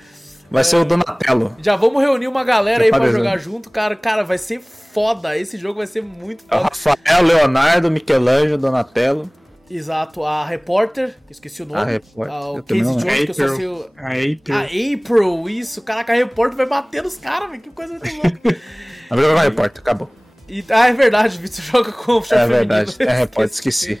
Vai ser o Donatello. Já vamos reunir uma galera aí pra Apareceu. jogar junto, cara. Cara, vai ser foda. Esse jogo vai ser muito É foda. Rafael, Leonardo, Michelangelo, Donatello. Exato, a repórter, esqueci o nome. A repórter, Ah, o Casey Jones, que eu só sei o... A April. A April, isso. Caraca, a repórter vai bater nos caras, velho. Que coisa muito louca. A repórter, acabou. E, ah, é verdade, Vitor joga com o chefe É verdade, é repórter, esqueci.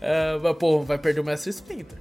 Ah, mas, pô, vai perder o Mestre Splinter.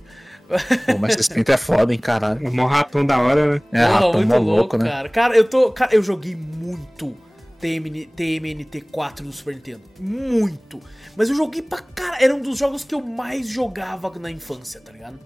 Pô, mas esse Splinter é foda, hein, caralho. É mó ratão da hora, né? É, Porra, rapaz, muito louco, louco, né? cara. Cara, eu tô. Cara, eu joguei muito TMN, TMNT4 do Super Nintendo. Muito. Mas eu joguei pra cara. Era um dos jogos que eu mais jogava na infância, tá ligado?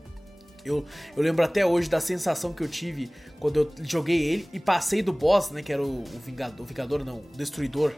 Eu, eu lembro até hoje da sensação que eu tive quando eu joguei ele e passei do boss, né? Que era o, o Vingador. O Vingador não, o Destruidor.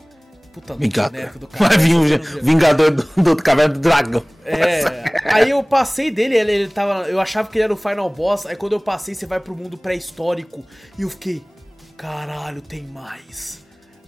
Puta Vingador. do cara. Vai vir o. Vingador do, do Caverna do Dragão. É, aí eu passei dele, ele, ele tava. Eu achava que ele era o final boss, aí quando eu passei, você vai pro mundo pré-histórico e eu fiquei. Caralho, tem mais.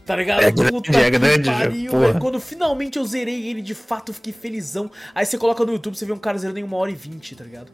Tá ligado? É grande, é grande, porra. velho. Quando finalmente eu zerei ele, de fato, fiquei felizão. Aí você coloca no YouTube, você vê um cara zerando em uma hora e vinte, tá ligado?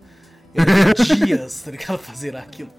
Eu dias, tá ligado? Pra zerar aquilo.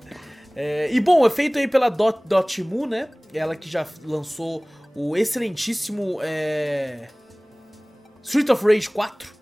É, e bom, é feito aí pela Dot, Dotemu, né? Ela que já lançou o excelentíssimo é, Street of Rage 4.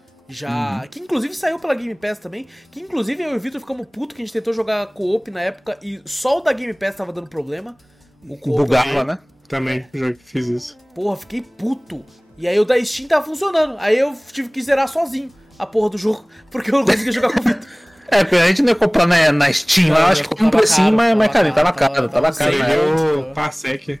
Já. Que inclusive saiu pela Game Pass também. Que inclusive eu e o Vitor ficamos puto que a gente tentou jogar co-op na época e só o da Game Pass tava dando problema. O. Bugava, né? Também, já que fiz isso. Porra, fiquei puto. E aí o da Steam tava funcionando. Aí eu tive que zerar sozinho a porra do jogo, porque eu não conseguia jogar com o Vitor. É, porque a gente não ia comprar na, na Steam lá, Não, acho que um precinho, caro, mas, mas tava cara, tá na caro, cara, tava- tá na cara. né? o Parsec.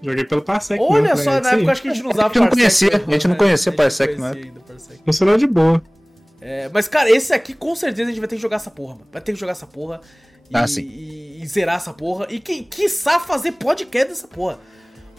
Joguei pelo Parsec. Olha mesmo, só, né? na Sim. época acho que a gente não usava A gente não conhecia, a gente não né? conhecia A gente Parsec, conhecia né? Funcionou de boa. É, mas, cara, esse aqui com certeza a gente vai ter que jogar essa porra, mano. Vai ter que jogar essa porra. E, Ah, sim. e- e zerar essa porra. E que, quiçá fazer podcast dessa porra.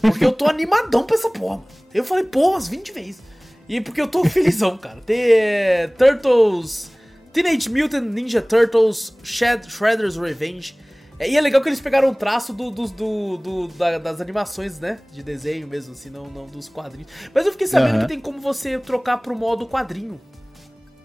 Porque eu tô animadão pra essa porra, mano. Eu falei, pô, umas 20 vezes. E porque eu tô felizão, cara. Ter Turtles. Teenage Mutant Ninja Turtles Shed, Shredder's Revenge. É, e é legal que eles pegaram o traço do, dos- do, do- da- das animações, né? De desenho mesmo, assim, não, não dos quadrinhos. Mas eu fiquei sabendo Aham. que tem como você trocar pro modo quadrinho.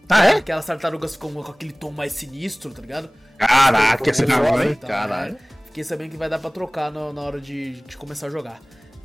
Ah, é? Aquelas tartarugas ficam com aquele tom mais sinistro, tá ligado? Caraca, foda, hora, hein? Caralho. é, fiquei sabendo que vai dar pra trocar na, na hora de, de começar a jogar.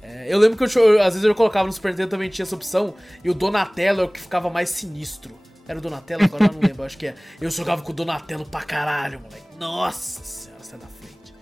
É, eu lembro que eu, às vezes eu colocava no Super Nintendo também tinha essa opção, e o Donatello é o que ficava mais sinistro. Era o Donatello? Agora eu não lembro, acho que é. Eu jogava com o Donatello pra caralho, moleque. Nossa senhora, sai da frente.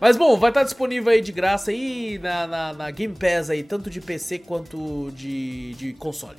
Mas bom, vai estar disponível aí de graça aí na, na, na Game Pass aí, tanto de PC quanto de, de console.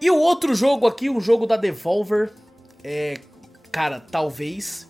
E o outro jogo aqui, um jogo da Devolver, é, cara, talvez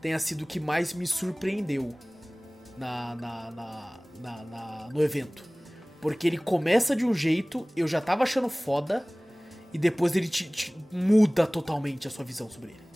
tenha sido o que mais me surpreendeu na, na, na, no evento. Porque ele começa de um jeito, eu já tava achando foda, e depois ele te, te muda totalmente a sua visão sobre ele.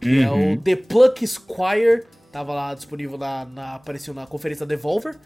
Que é o The Pluck Squire, tava lá disponível na, na apareceu na conferência Devolver.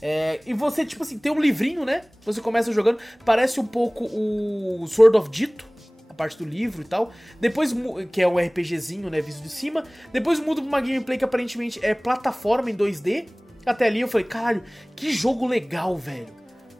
É, e você, tipo assim, tem um livrinho, né? Você começa jogando, parece um pouco o Sword of Dito, parte do livro e tal. Depois, que é um RPGzinho, né, visto de cima. Depois muda pra uma gameplay que aparentemente é plataforma em 2D. Até ali eu falei, caralho, que jogo legal, velho.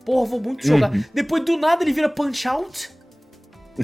Porra, vou muito jogar. Uhum. Depois do nada ele vira Punch Out.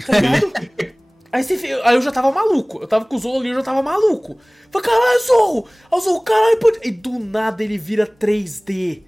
Tá ligado? Aí, você, aí eu já tava maluco. Eu tava com o Zorro ali, eu já tava maluco. Falei, caralho, Zorro! Aí o Zorro, caralho, pode... E do nada ele vira 3D.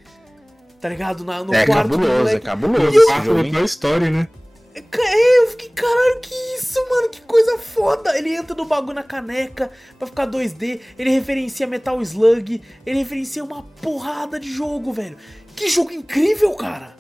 Tá ligado? Na, no é quarto cabuloso, é cabuloso. E eu... Toy Story, né? É, eu fiquei, caralho, que isso, mano? Que coisa foda. Ele entra no bagulho na caneca pra ficar 2D. Ele referencia Metal Slug. Ele referencia uma porrada de jogo, velho. Que jogo incrível, cara.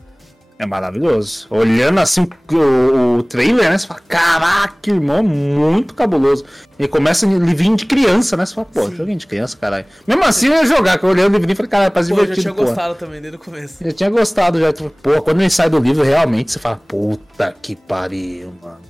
É maravilhoso. Olhando assim o, o trailer, né? Você fala, caraca, irmão, muito cabuloso. E começa livrinho de criança, né? Você fala, pô, Sim. joguinho de criança, caralho. Mesmo assim eu ia jogar, que eu olhei o livrinho e falei, caralho, parece divertido. Eu já tinha pô. gostado também, desde o começo. Eu tinha gostado já. Pô, quando ele sai do livro, realmente você fala, puta que pariu, mano.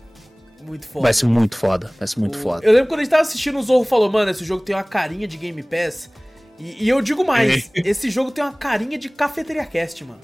Muito foda. Vai ser muito foda, vai ser muito o... foda. Eu lembro quando a gente tava assistindo, o Zorro falou, mano, esse jogo tem uma carinha de Game Pass. E, e eu digo mais, esse jogo tem uma carinha de Cafeteria Cast, mano.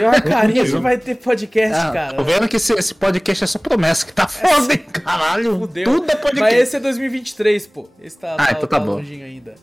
Uma carinha que vai ter podcast, ah, cara. Tô vendo que esse, esse, podcast é só promessa, que tá foda, hein, caralho. Fudeu. Tudo é podcast. Mas esse é 2023, pô. Esse tá, ah, tá, então tá, tá bom. ainda.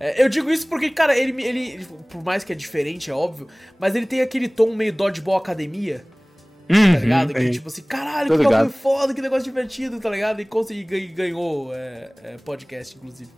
É, eu digo isso porque, cara, ele, ele, por mais que é diferente, é óbvio, mas ele tem aquele tom meio Dodgeball Academia. Uhum, tá ligado? Que tipo assim, caralho, que bagulho foda, que negócio divertido, tá ligado? E consegui, ganhou é, é, podcast, inclusive.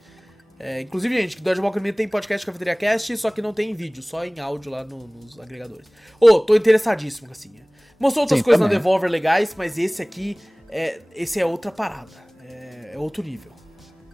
É, inclusive, gente, que Dodgeball Academia tem podcast Cafeteria Cast, só que não tem em vídeo, só em áudio lá no, nos agregadores. Ô, oh, tô interessadíssimo, assim. Mostrou outras Sim, coisas também. na Devolver legais, mas esse aqui, é, esse é outra parada. É, é outro nível.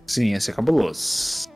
Sim, esse é cabuloso.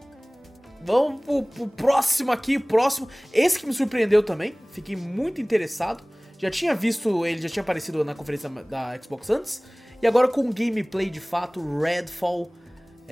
Vamos pro, pro, próximo aqui, próximo. Esse que me surpreendeu também, fiquei muito interessado. Já tinha visto ele, já tinha aparecido na conferência da Xbox antes. E agora com gameplay de fato, Redfall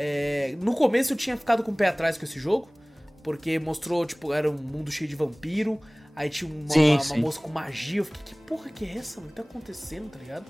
é, no começo eu tinha ficado com o pé atrás com esse jogo, porque mostrou, tipo, era um mundo cheio de vampiro, aí tinha uma, sim, uma, uma moça com magia, eu fiquei, que porra que é essa, mano? O que tá acontecendo, tá ligado?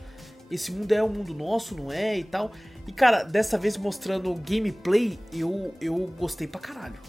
Esse mundo é o mundo nosso, não é? E tal. E, cara, dessa vez mostrando gameplay, eu, eu gostei pra caralho.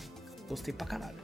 Gostei pra caralho.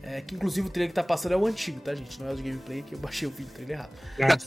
É, que inclusive o trailer que tá passando é o antigo, tá, gente? Não é o de gameplay, que eu baixei o vídeo trailer errado.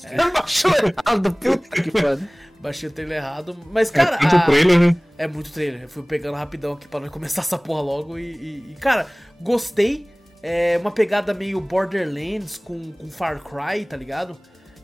É. Baixou errado, puta que pariu. Baixei o trailer errado. Mas, cara. É muito a... trailer, né? É muito trailer. Eu fui pegando rapidão aqui pra não começar essa porra logo. E, e, e cara, gostei. É uma pegada meio Borderlands com, com Far Cry, tá ligado?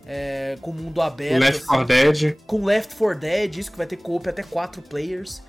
É, com mundo aberto. Left assim, 4 Dead. Com Left 4 Dead, isso que vai ter co-op até 4 players.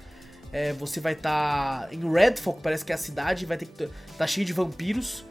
É, você vai estar tá em Redfall, que parece que é a cidade, vai ter que tá cheio de vampiros.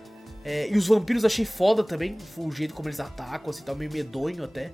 É, e os vampiros achei foda também, o jeito como eles atacam, assim, tá meio medonho até.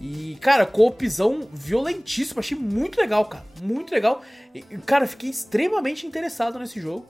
E, cara, coopzão violentíssimo. Achei muito legal, cara. Muito legal. E, cara, fiquei extremamente interessado nesse jogo.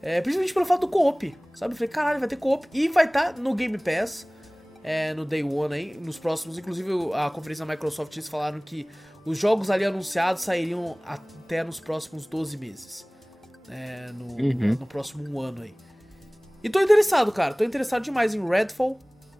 É, principalmente pelo fato do co-op. Sabe? Falei, caralho, vai ter co-op. E vai estar tá no Game Pass. É, no Day One aí. Nos próximos. Inclusive, a conferência da Microsoft eles falaram que os jogos ali anunciados sairiam até nos próximos 12 meses. É, no, uhum. no próximo ano aí. E tô interessado, cara. Tô interessado demais em Redfall.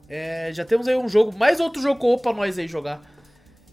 É, já temos aí um jogo, mais outro jogo pra nós aí jogar.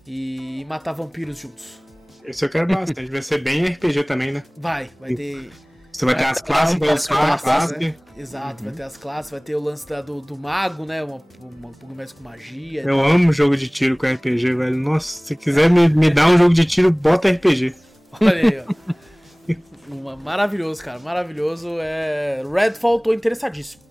E matar vampiros juntos. Esse eu quero bastante. vai ser bem RPG também, né? Vai, vai ter. Você vai ter as classes, vai ter as classes. Né? Exato, uhum. vai ter as classes, vai ter o lance da, do, do mago, né? Uma, uma, um pouco mais com magia. Eu amo jogo de tiro com RPG, velho. Nossa, se quiser me, me dar um jogo de tiro, bota RPG. Olha aí, ó. uma, maravilhoso, cara. Maravilhoso. É... Redfall, tô interessadíssimo.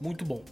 Muito bom.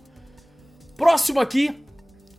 Próximo aqui,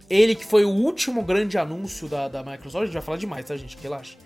ele que foi o último grande anúncio da, da Microsoft. A gente vai falar demais, tá, gente? Relaxa.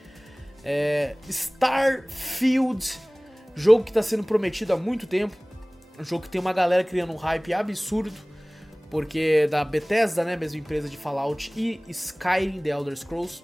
É Starfield, jogo que está sendo prometido há muito tempo. Um jogo que tem uma galera criando um hype absurdo. Porque da Bethesda, né? Mesma empresa de Fallout e Skyrim The Elder Scrolls.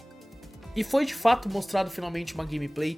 E foi de fato mostrado finalmente uma gameplay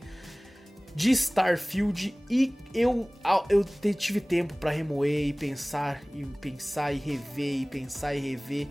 de Starfield e eu, eu tive tempo para remoer e pensar e pensar e rever e pensar e rever.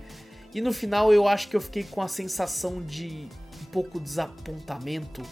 E no final eu acho que eu fiquei com a sensação de um pouco desapontamento.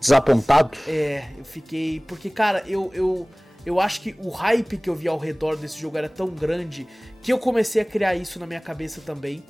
Desapontado? É, eu fiquei. Porque, cara, eu, eu, eu acho que o hype que eu vi ao redor desse jogo era tão grande que eu comecei a criar isso na minha cabeça também.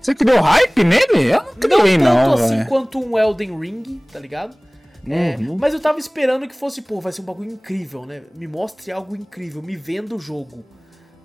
Você criou hype nele? Eu não criei, não. Tanto não, assim véio. quanto um Elden Ring, tá ligado? É, uhum. Mas eu tava esperando que fosse, pô, vai ser um bagulho incrível, né? Me mostre algo incrível, me venda o jogo.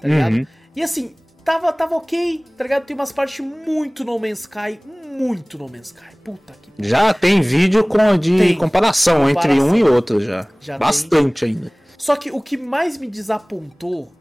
tá ligado? Uhum. E assim, tava, tava ok, tá ligado? Tem umas partes muito No Man's Sky, muito No Man's Sky. Puta que Já tem vídeo com, de Tem. comparação, entre Comparação. um e outro já. Já Bastante ainda. Só que o que mais me desapontou.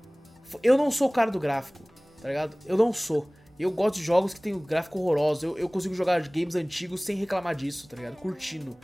Eu não sou o cara do gráfico, tá ligado? Eu não sou. Eu gosto de jogos que tem um gráfico horroroso. Eu, eu consigo jogar games antigos sem reclamar disso, tá ligado? Curtindo,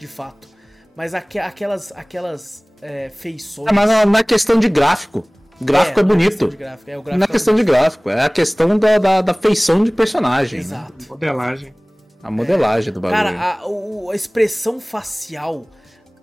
de fato. Mas aque- aquelas, aquelas é, feições. É, mas é questão de gráfico. Gráfico é, questão bonito. de gráfico, é, gráfico é questão de gráfico, é a questão da, da, da feição de personagem. né? Exato. Modelagem. A modelagem do bagulho. Cara, a, o- a expressão facial,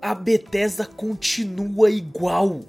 a Bethesda continua igual.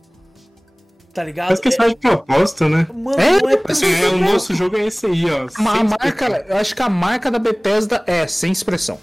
Tá ligado? Mas que é de propósito, né? É- mano, É, não é Assim, é, o nosso jogo é esse aí, ó. a marca, eu acho que a marca da Bethesda é sem expressão.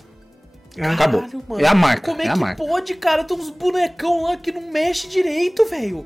Ah, Acabou. Caralho, mano. É a marca, Como é, é a que marca. pode, cara? Tem uns bonecão lá que não mexe direito, velho.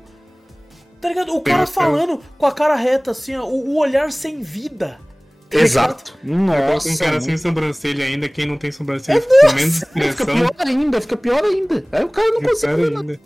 Tá ligado? O cara falando com a cara reta, assim, ó, o, olhar sem vida. tá Exato. Nossa. um cara muito. sem sobrancelha ainda, quem não tem sobrancelha fica com menos Fica expressão. pior ainda, fica pior ainda. Aí o cara não consegue ver ainda.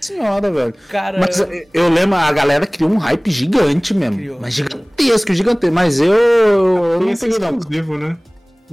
senhora, velho. Cara, Mas eu lembro, a galera criou um hype gigante mesmo. Criou. Mas gigantesco, gigantesco. Mas eu, eu não Esse é peguei não. exclusivo, né?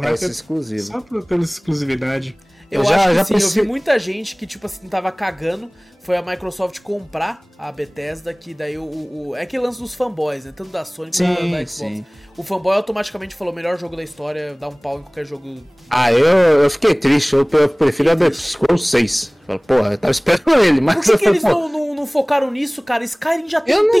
O É é exclusivo. só por- pela exclusividade. eu, eu já- acho que já sim, eu pensei- vi muita gente que, tipo assim, tava cagando. Foi a Microsoft comprar a Bethesda, que daí o. o- é que lance dos fanboys, né? Tanto da Sony quanto da Xbox. sim. O fanboy automaticamente falou: melhor jogo da história, dá um pau em qualquer jogo. Ah, eu, eu fiquei triste. Eu, eu prefiro a The Scrolls 6. Falei, Porra, eu tava esperando ele, mas Por que, eu que eles não, não, não focaram nisso, cara? Skyrim já tem Eu um tempão,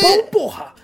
sei. porra!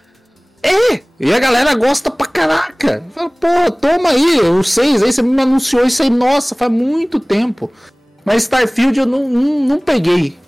É! E a galera gosta pra caraca. Fala, pô, toma aí, o 6 aí, você me anunciou isso aí, nossa, faz muito tempo. Mas Starfield eu não, não, não peguei.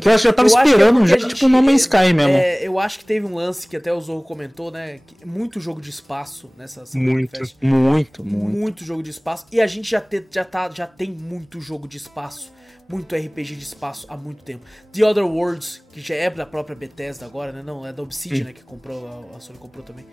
Que eu acho que eu tava é esperando a gente- tipo, No Man's Sky mesmo. É, eu acho que teve um lance que até o Zorro comentou, né? que muito jogo de espaço nessa Muito. Muito, muito. Muito jogo de espaço. E a gente já, te, já, tá, já tem muito jogo de espaço. Muito RPG de espaço há muito tempo. The Other Worlds, que já é da própria Bethesda agora, né? Não, é da Obsidian, né? Que comprou, a, Sony comprou também.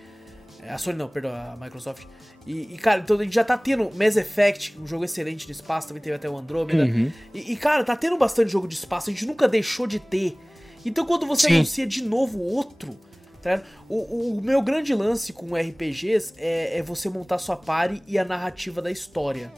É, A Sony não, perdão, a Microsoft. E, e, cara, então a gente já tá tendo Mass Effect, um jogo excelente de espaço, também teve até o Andromeda. Uhum. E, e, cara, tá tendo bastante jogo de espaço, a gente nunca deixou de ter. Então quando você Sim. anuncia de novo outro, tá o, o meu grande lance com RPGs é, é você montar sua party e a narrativa da história.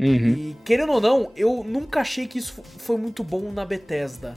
Uhum. E querendo ou não, eu nunca achei que isso fo- foi muito bom na Bethesda.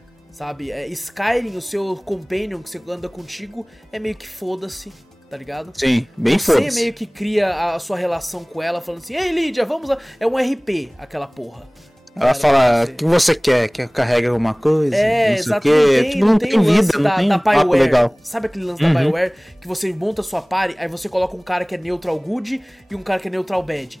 Sabe? É, Skyrim, o seu companion que você anda contigo, é meio que foda-se, tá ligado? Sim, bem Você foda meio que cria a, sua relação com ela, falando assim: Ei, Lídia, vamos lá. É um RP, aquela porra. Ela fala, você- o que você quer? Quer carregar alguma coisa? É, não sei exato. o Não quê. tem, Tipo, não tem o lance da, tem da papo Bioware. legal. Sabe aquele lance Uhum. da Bioware? Que você monta sua party, aí você coloca um cara que é neutral good e um cara que é neutral bad.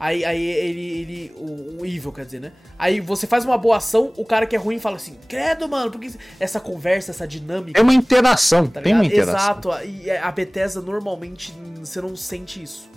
Aí, aí ele, ele. O, o evil, quer dizer, né? Aí você faz uma boa ação, o cara que é ruim fala assim: Credo, mano, porque essa conversa, essa dinâmica. Tem uma interação, Tá tem uma interação. Exato, e a Bethesda normalmente hum, você não sente isso.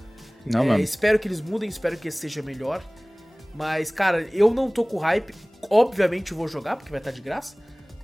Não, É, mano. espero que eles mudem, espero que seja melhor. Mas, cara, eu não tô com hype. Obviamente eu vou jogar, porque vai estar de graça.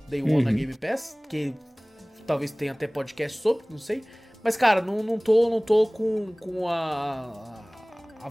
Day One na Uhum. Game Pass. Que talvez tenha até podcast sobre, não sei. Mas, cara, não, não tô, não tô com, com a,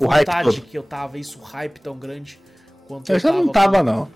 a O vontade que eu tava, isso, o hype tão grande quanto Eu já não com- tava, não.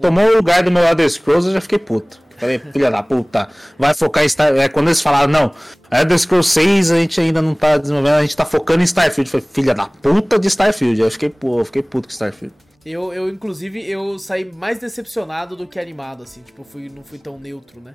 Tomou o lugar do meu Elder Scrolls, eu já fiquei puto. Falei, filha da puta, vai focar em Star... É, quando eles falaram, não, Elder Scrolls 6 a gente ainda não tá desenvolvendo, a gente tá focando em Starfield. Eu Falei, filha da puta de Starfield. Aí eu fiquei, pô, eu fiquei puto com Starfield. Eu, eu, inclusive, eu saí mais decepcionado do que animado, assim. Tipo, eu fui, não fui tão neutro, né?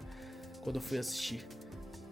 Quando eu fui assistir.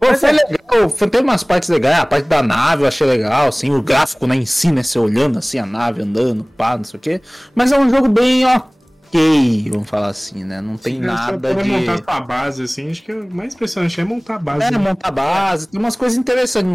Pô, Mas foi é. legal, foi, teve umas partes legais, a parte da nave eu achei legal, assim, o gráfico né, em si, né, você olhando assim, a nave andando, pá, não sei o quê. Mas é um jogo bem ok, vamos falar assim, né, não tem nada Pra de... montar sua base, assim, acho que o mais impressionante é montar a base. É, né? montar base, tem umas coisas interessantes.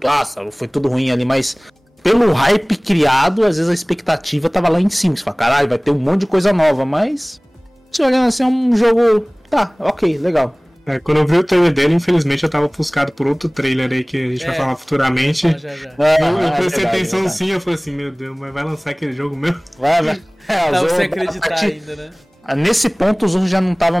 Nossa, foi tudo ruim ali, mas pelo hype criado, às vezes a expectativa tava lá em cima. Você fala, caralho, vai ter um monte de coisa nova, mas. Se olhando assim, é um jogo. Tá, ok, legal. É, quando eu vi o trailer dele, infelizmente eu tava ofuscado por outro trailer aí que a gente É. vai falar futuramente. Ah, já, já. É, Eu, eu é prestei verdade, atenção verdade. sim, eu falei assim, meu Deus, mas vai lançar aquele jogo mesmo? Vai, vai. É, Pra Zorro- você acreditar ainda, né? Ah, Nesse ponto, o Zorro já não tava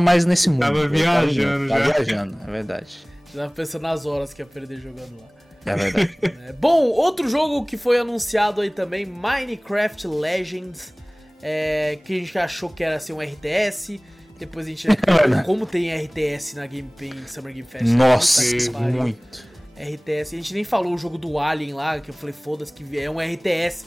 mais nesse mundo. Tava Ele viajando tava já. viajando, é verdade. Já tava pensando nas horas que ia perder jogando lá. É verdade. É, bom, outro jogo que foi anunciado aí também, Minecraft Legends, é, que a gente achou que era assim, um RTS. Depois a gente vai ver como tem RTS na Game Pass, Summer Game Fest. Nossa, pariu. muito. RTS. A gente nem falou o jogo do Alien lá, que eu falei, foda-se, que é um RTS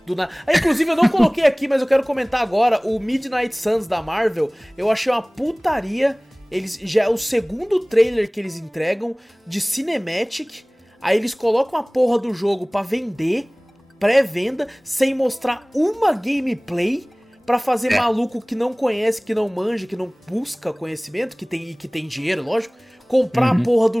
do na... ah, Inclusive, eu não coloquei aqui, mas eu quero comentar agora. O Midnight Suns da Marvel, eu achei uma putaria. Eles já é o segundo trailer que eles entregam de Cinematic. Aí eles colocam a porra do jogo pra vender, pré-venda, sem mostrar uma gameplay. Pra fazer É. maluco que não conhece, que não manja, que não busca conhecimento, que tem, e que tem dinheiro, lógico, comprar a porra do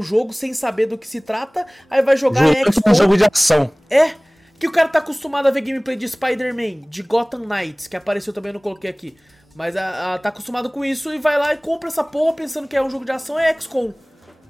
jogo sem saber do que se trata, aí vai jogar Jogo, XCOM. um jogo de ação. É, que o cara tá acostumado a ver gameplay de Spider-Man, de Gotham Knights, que apareceu também, eu não coloquei aqui. Mas a, a- tá acostumado com isso e vai lá e compra essa porra pensando que é um jogo de ação, é XCOM.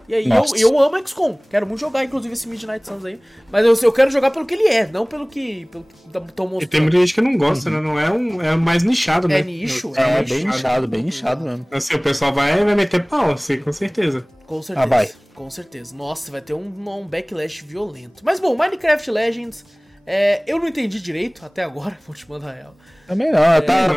E aí, eu, Nossa. eu amo XCOM. Quero muito jogar, inclusive, esse Midnight Suns aí. Mas eu, eu quero jogar pelo que ele é, não pelo que pelo que tão E tem mostrando. muita gente que não gosta, né? Não é um. É mais nichado, né? É nicho, É, é bem nichado. bem inchado mesmo. Assim, o pessoal vai, vai meter pau, assim, com certeza. Com certeza. Ah, vai. Com certeza. Nossa, vai ter um, um backlash violento. Mas bom, Minecraft Legends, é, eu não entendi direito até agora, vou te mandar real. Também não. Eu tava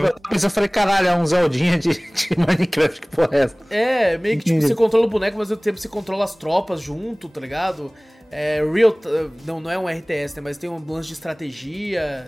não. eu falei, caralho, é um Zeldinha de, de Minecraft, que porra é essa? É, meio que tipo, você controla o boneco, mas ao mesmo tempo você controla as tropas junto, tá ligado? É real. t- Não, não é um RTS, né? Mas tem um lance de estratégia.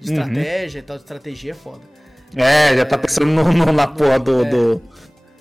De Uhum. estratégia e tal. De estratégia é foda. É, já tá pensando no, no- na porra do, É. do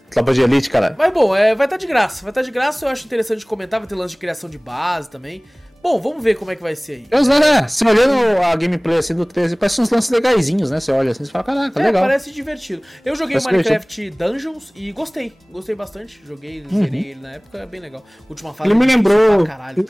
Tropa de Elite, caralho. Mas bom, é, vai estar de graça. Vai estar de graça, eu acho interessante comentar. Vai ter lance de criação de base também. Bom, vamos ver como é que vai ser aí. Eu, né, você olhando a gameplay assim do 13, parece uns lances legaisinhos, né? Você olha assim e fala, caraca, É, legal. parece divertido. Eu joguei Parece Minecraft Dungeons e gostei. Gostei bastante. Joguei, Uhum. zerei ele na época, é bem legal. Última fase. Ele me é lembrou- Caralho.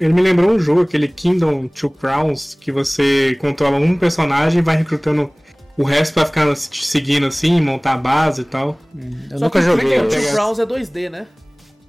Ele me lembrou um jogo, aquele Kingdom Two Crowns, que você controla um personagem e vai recrutando o resto pra ficar te seguindo assim, montar a base e tal. Eu Só nunca que joguei. o eu- Two Crowns é 2D, né?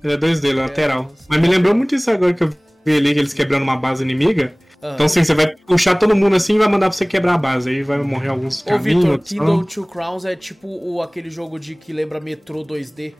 Ele é 2D, lateral. nossa. Mas me lembrou muito isso agora que eu vi ali, que eles quebrando uma base inimiga. Ah. Então assim, você vai puxar todo mundo assim e vai mandar pra você quebrar a base. Aí vai morrer alguns Ô, caminhos. Vitor, Kingdom. Two Crowns é tipo o, aquele jogo de que lembra Metro 2D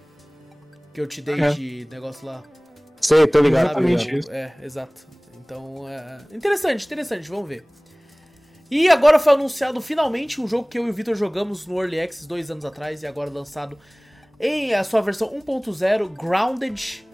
que eu te dei É. de negócio lá. Sei, tô ligado. Exatamente. isso. É, exato. Então, é... interessante, interessante, vamos ver. E agora foi anunciado finalmente um jogo que eu e o Vitor jogamos no Early Access dois anos atrás e agora lançado em a sua versão 1.0, Grounded.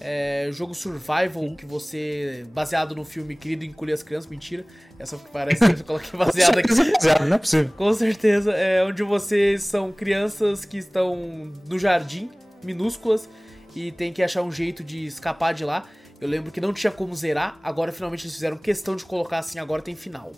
É, jogo survival que você. baseado no filme Querido Encolher as Crianças, mentira. É só porque parece que eu coloquei baseado aqui. Baseado, não é possível. Com certeza, é onde vocês são crianças que estão no jardim, minúsculas, e tem que achar um jeito de escapar de lá. Eu lembro que não tinha como zerar, agora finalmente eles fizeram questão de colocar assim, agora tem final.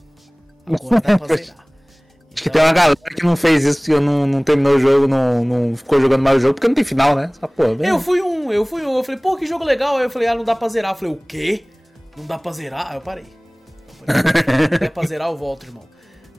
Agora dá pra zerar. Acho que tem uma galera que não fez isso porque não, não terminou o jogo, não, não ficou jogando mais o jogo, porque não tem final, né? Essa porra, vem. Eu fui um, eu fui um, eu falei, pô, que jogo legal. Aí eu falei, ah, não dá pra zerar. Eu falei, o quê? Não dá pra zerar? Aí eu parei. Eu parei. Se der pra zerar, eu volto, irmão.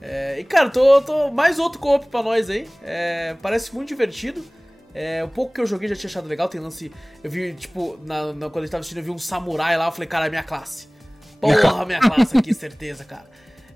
É, e cara, tô, tô mais outro co-op pra nós aí. É, parece muito divertido. É, o pouco que eu joguei já tinha achado legal. Tem lance. Eu vi, tipo, na, na- quando a gente tava assistindo, eu vi um samurai lá. Eu falei, cara, é minha classe. Porra, minha classe aqui, certeza, cara.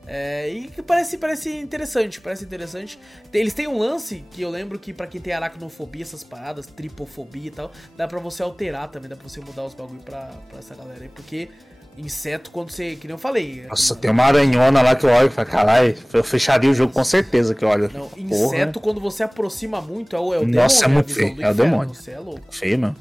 É, e que parece, parece interessante, parece interessante. Eles têm um lance que eu lembro que pra quem tem aracnofobia, essas paradas, tripofobia e tal, dá pra você alterar também, dá pra você mudar os bagulho pra, pra essa galera aí, porque inseto, quando você. Que nem eu falei. Nossa, tem uma aranhona lá que eu olho e falo, caralho, eu fecharia o jogo com certeza que eu olho. Não, Porra, inseto, quando você aproxima muito, é o, é o Nossa, é demônio, muito a visão feio, do é o demônio. Você é louco. Feio, mano.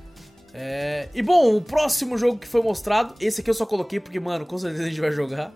É, e bom, o próximo jogo que foi mostrado, esse aqui eu só coloquei porque, mano, com certeza a gente vai jogar.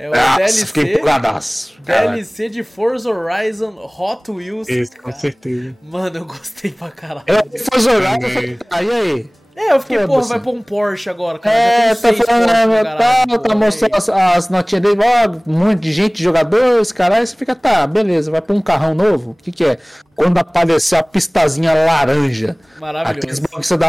É o Nossa, fiquei DLC. empolgadaço. Caralho. DLC de Forza Horizon Hot Wheels. Esse, com Cara, certeza. Mano, eu gostei pra caralho. Eu fui jogar, eu falei, ah, e aí? É, eu fiquei, porra, vai pôr um Porsche agora, cara. É, tá falando, Porsche no tá, tá mostrando as, as notinhas dele, ó, um monte de gente, jogadores, caralho, você fica, tá, beleza, vai pra um carrão novo? O que que é? Quando aparecer a pistazinha laranja, aqueles Maravilhoso. bagulho que você dá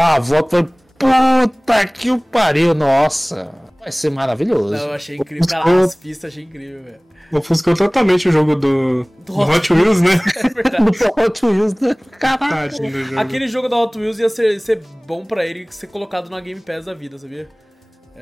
uma volta, puta que o pariu, nossa, vai ser maravilhoso. Não, eu achei incrível. Cara, as pistas achei incrível, velho. Ofuscou totalmente o jogo do, Do do Hot Wheels, né? É verdade. No Hot Wheels, né? Do jogo. Aquele jogo da Hot Wheels ia ser, ser bom pra ele ser colocado na Game Pass da vida, sabia?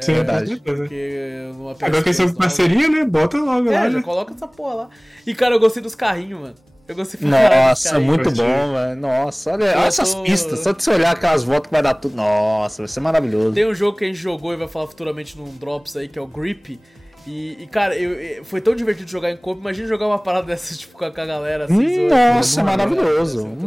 Sim, verdade. com certeza. Porque numa Agora que eles são PS3 nova- parceria, né? Bota logo É, lá. já né? coloca essa porra lá. E, cara, eu gostei dos carrinhos, mano. Eu gostei Nossa, muito bom, velho. Nossa, olha, olha essas tô- pistas. Só de você olhar aquelas voltas que vai dar tudo. Nossa, vai ser maravilhoso. Tem um jogo que a gente jogou e vai falar futuramente num Drops aí, que é o Grip. E, e, cara, eu, eu- foi tão divertido jogar em coop. Imagina jogar uma parada dessas, tipo, com a, com a galera assim. Zoando. Nossa, Mano, maravilhoso. vai ser muito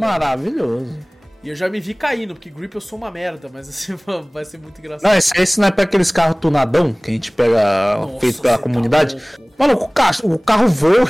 Maravilhoso. E eu já me vi caindo, porque grip eu sou uma merda, mas assim, vai ser muito engraçado. Não, esse, esse não é pra aqueles carros tunadão que a gente pega Nossa, feito pela tá comunidade. louco. Mano, o carro, o carro voa.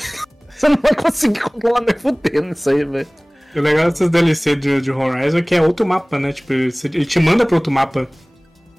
Você não vai conseguir controlar nem fudendo isso aí, velho. O legal dessas DLC de, de Horizon é que é outro mapa, né? Tipo, ele te manda pra outro mapa.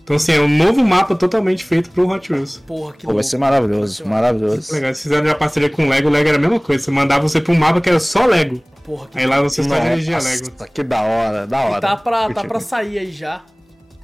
Então, assim, é um novo mapa totalmente feito pro Hot Wheels. Porra, que Pô, vai ser maravilhoso, maravilhoso. Legal, eles fizeram já parceria com o Lego, o Lego era a mesma coisa. Você mandava você pra um mapa que era só Lego. Porra, que Aí lá você só dirigia Lego. Nossa, que da hora, da hora. E tá pra, tá pra sair aí já.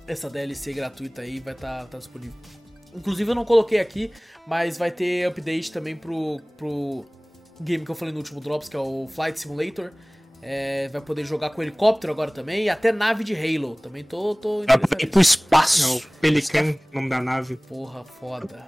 Essa DLC gratuita aí vai estar tá, tá disponível. Inclusive eu não coloquei aqui, mas vai ter update também pro, pro game que eu falei no último Drops, que é o Flight Simulator. É, vai poder jogar com helicóptero agora também, e até nave de Halo. Também tô, tô interessado. pro É espaço. o Pelican, nome da nave. Porra, foda.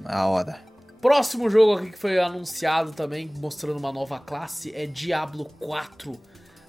Da hora. Próximo jogo aqui que foi anunciado também, mostrando uma nova classe, é Diablo 4.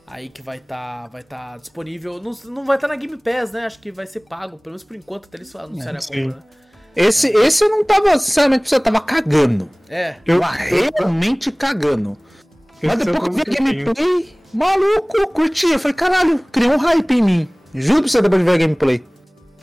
Aí que vai estar vai tá disponível. Não, não vai estar na Game Pass, né? Acho que vai ser pago, pelo menos por enquanto, até eles anunciarem a sim. compra, né? Esse, esse eu não tava, sinceramente, você tava cagando. É, Eu, Tava realmente cagando. Mas depois que eu vi a gameplay, maluco, eu curti. Eu falei, caralho, criou um hype em mim. Juro pra você depois de ver a gameplay.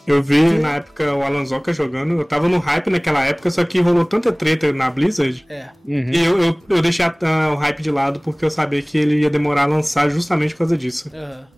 Eu vi na época o Alan Zoka jogando, eu tava no hype naquela época, só que rolou tanta treta na Blizzard. é. E eu, eu, eu deixei a- o hype de lado porque eu sabia que ele ia demorar a lançar justamente por causa disso. aham.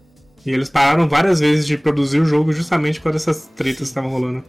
E eles pararam várias vezes de produzir o jogo justamente por essas tretas que estavam rolando.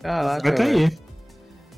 Caraca. Mas tá aí.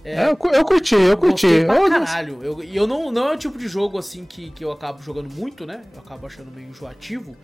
É, eu, cu- eu curti, eu curti. Eu- caralho. Eu- E eu, não, não é o tipo de jogo assim que, que eu acabo jogando muito, né? Eu acabo achando meio enjoativo.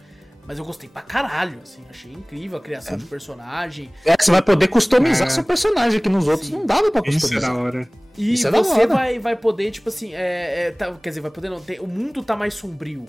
Mas eu gostei pra caralho, assim. Achei incrível a criação de personagem. É, você vai poder customizar É. seu personagem, que nos outros Sim. não dava pra Isso é customizar. da hora. E Isso é da você hora. vai, vai poder, tipo assim, é, é, tá- quer dizer, vai poder não. Tem, o mundo tá mais sombrio.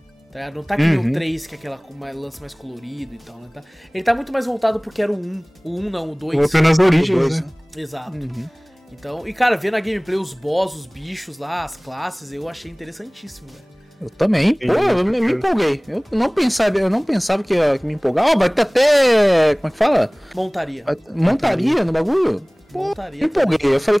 Tá? Não tá que nem Uhum. o 3, que é aquela com mais, lance mais colorido e tal, né? Tá? Ele tá muito mais voltado porque era o 1. O 1 não, o 2. Voltando às origens, dois, né? Exato. Uhum. Então, e cara, vendo a gameplay, os boss, os bichos lá, as classes, eu achei interessantíssimo, velho. Eu também. Pô, eu me, me empolguei. Eu não pensava, eu não pensava que ia que me empolgar. Ó, vai ter até. Como é que fala? Montaria. Ter- montaria no bagulho? Pô, Montaria me empolguei. Eu falei,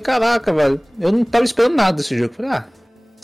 caraca, velho. Eu não tava esperando nada desse jogo. Eu falei, ah,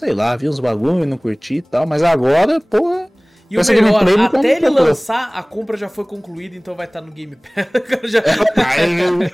sei lá, vi uns bagulho, não curti e tal. Mas agora, porra. E o melhor, até ele comprou. lançar, a compra já foi concluída, então vai estar no Game Pass. Já- Aí,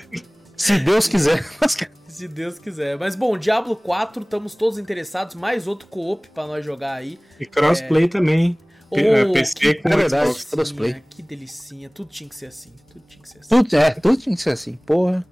Se Deus quiser. Se Deus quiser. Mas bom, Diablo 4, estamos todos interessados. Mais outro co-op pra nós jogar aí. e crossplay também. Oh, É, PC com é verdade. Xbox. crossplay. Que delicinha. Tudo tinha que ser assim. Tudo tinha que ser assim. Tudo, é, tudo tinha que ser assim, porra.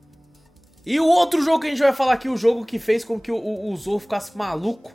E o outro jogo que a gente vai falar aqui, o jogo que fez com que o, o, o Zorro ficasse maluco.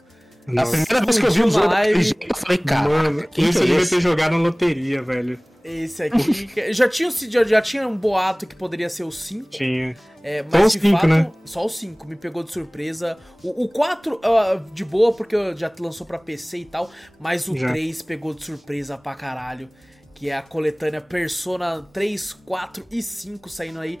A Nossa. primeira vez que eu vi o na daquele live. jeito, eu falei, cara, Mano, quem que esse é eu devia esse? ter jogado na loteria, velho. Esse aqui. já, tinha, já, tinha um boato que poderia ser o 5. Tinha. É, Só mas o de cinco, fato, né? só o 5 me pegou de surpresa. O, o 4, ah, de boa, porque já lançou pra PC e tal, mas o Já. 3 pegou de surpresa pra caralho. Que é a coletânea Persona 3, 4 e 5 saindo aí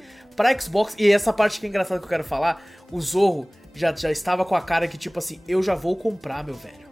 pra Xbox. E essa parte que é engraçada que eu quero falar: o Zorro já, já estava com a cara que, tipo assim, eu já vou comprar, meu velho.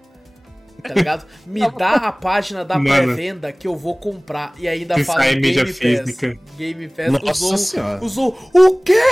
Tá ligado? Me dá a página da pré-venda que eu vou comprar. E ainda Se fala Game mídia Pass. física. Game Pass. Nossa Zorro, Senhora. o Zorro, o quê?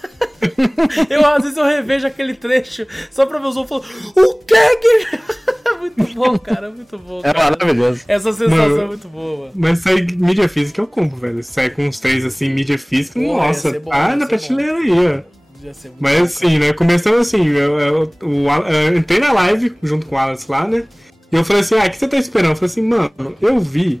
eu, às vezes eu revejo aquele trecho só pra ver o Zorro falando, o quê que... muito bom, cara, muito bom. É cara. maravilhoso. Essa sensação Mano. é muito boa, mano. Mas sair mídia física eu compro, velho. Se sair com uns três assim, mídia física, Pô, nossa, bom, tá ia na prateleira aí, ó. Ia ser muito Mas assim, né? Começando assim, eu, eu, Al- eu entrei na live junto com o Alex lá, né? E eu falei assim, ah, o que você tá esperando? Eu falei assim, mano, eu vi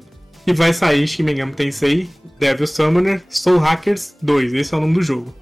que vai sair Shin Megami Tensei, Devil Summoner, Soul Hackers 2. Esse é o nome do jogo.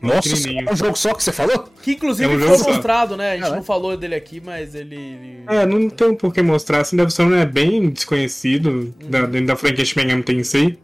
Nossa, é um jogo só que você falou? Que inclusive É um foi mostrado, né? A gente Caralho. não falou dele aqui, mas ele. ele- É, não tem por que mostrar, assim, Devil Summoner é bem desconhecido da, dentro da franquia Shin Megami Tensei.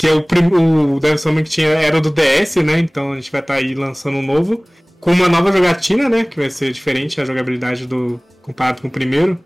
Que é o, prim- o Devil Summoner que tinha, era do DS, né? Então a gente vai estar aí lançando um novo. Com uma nova jogatina, né? Que vai ser diferente a jogabilidade do comparado com o primeiro.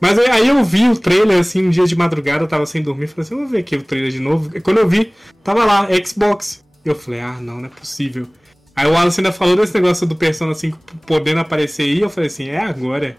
Mas aí, eu vi o trailer, assim, um dia de madrugada, eu tava sem dormir, falei assim, vou ver aqui o trailer de novo. E quando eu vi, tava lá, Xbox. Eu falei, ah, não, não é possível. Aí o Wallace ainda falou desse negócio do Persona 5 podendo aparecer aí, eu falei assim, é agora.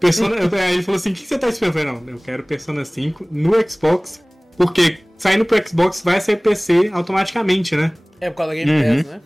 Persona, aí ele falou assim, o que você tá esperando? Eu falei, não, eu quero Persona 5 no Xbox, porque saindo pro Xbox vai sair PC automaticamente, né? É por causa da Game Uhum. Pass, né?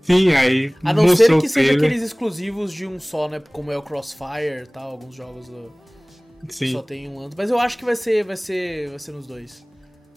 Sim, aí A não ser mostrou que seja trailer. aqueles exclusivos de um só, né? Como é o Crossfire e tal, alguns jogos que Sim, só tem um ano. Mas eu acho que vai ser, vai ser, vai ser nos dois.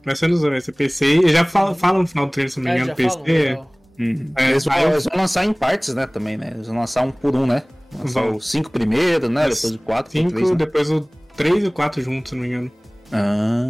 vai ser nos vai ser PC. E já fala, fala no final do trailer, se não me É, engano, PC. falam. Uhum. É, eles, vão, eu- eles vão lançar em partes, né, também, né? Eles vão lançar um por um, né? Lançar Vão. os cinco primeiro, né? Depois o quatro, Cinco, depois três, né? depois o 3 e o 4 juntos, se não me engano. Ah,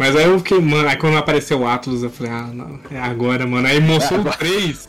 Mas aí eu fiquei, mano, aí quando apareceu o Atlas, eu falei, ah, não, é agora, mano. Aí mostrou É o 3.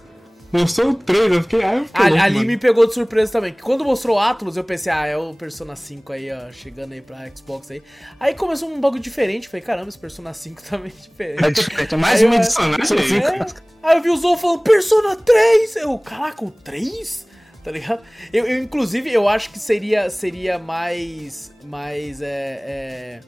Mostrou o 3, eu fiquei, aí eu fiquei A- louco, ali mano. me pegou de surpresa também. que Quando mostrou o Atlas, eu pensei, ah, é o Persona 5 aí, ó, chegando aí pra Xbox aí. Aí começou um bagulho diferente. Falei, caramba, esse Persona 5 também é diferente. é diferente. É mais Aí uma edição, né? É. Aí eu vi o Zou falando Persona 3! Eu, caraca, o 3? Tá ligado? Eu, eu, inclusive, eu acho que seria, seria mais. Mais. É, é,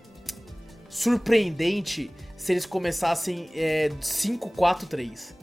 surpreendente se eles começassem é, 5, 4, 3.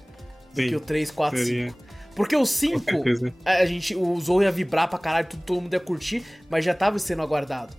Do que o 3, 4, seria. 5. Porque o Com 5, certeza. a gente, o Zou ia vibrar pra caralho, tudo, todo mundo ia curtir, mas já tava sendo aguardado.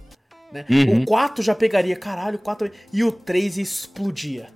Né? Uhum. O 4 já pegaria, caralho, o 4 e o 3 explodia.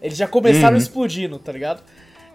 Eles já começaram Uhum. explodindo, tá ligado?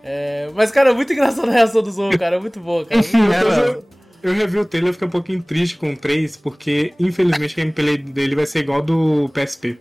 É, mas, cara, é muito engraçado a reação do Zou, cara. É muito boa, cara. Muito Mas boa. eu, eu revi o trailer e fiquei um pouquinho triste com o 3, porque infelizmente a gameplay dele vai ser igual do PSP.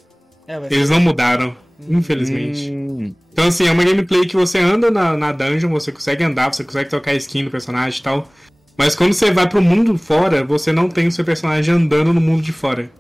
É, Eles não mudaram, infelizmente. Hum, Então, assim, é uma gameplay que você anda na, na dungeon, você consegue andar, você consegue trocar skin do personagem e tal. Mas quando você vai pro mundo fora, você não tem o seu personagem andando no mundo de fora.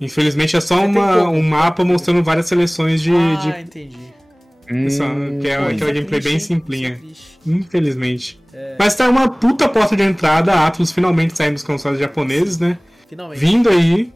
Infelizmente é só uma, um mapa mostrando várias seleções de. Ah, de- entendi. Só hum. que é Pô, isso aquela é gameplay triste, bem simplinha. É. Infelizmente. Mas tá uma puta porta de entrada, a Atlus finalmente saindo dos consoles japoneses, né? Finalmente. Vindo aí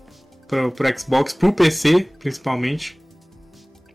pro, pro Xbox, pro PC, principalmente.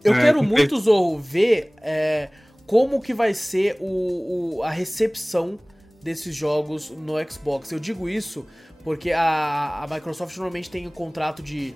Eu É, quero muito, Zorro, ver é, como que vai ser o, o- a recepção desses jogos no Xbox. Eu digo isso porque a, a Microsoft normalmente tem um contrato de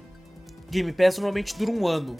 Game Pass, normalmente dura um ano.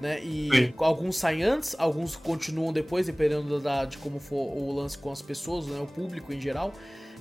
Né? E Sim. alguns saem antes, alguns continuam depois, dependendo da, de como for o lance com as pessoas, né? o público em geral.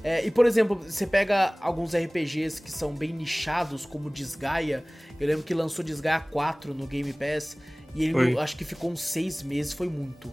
É, e por exemplo, você pega alguns RPGs que são bem nichados, como Desgaia. Eu lembro que lançou Desgaia 4 no Game Pass. E ele Foi. acho que ficou uns seis meses, foi muito.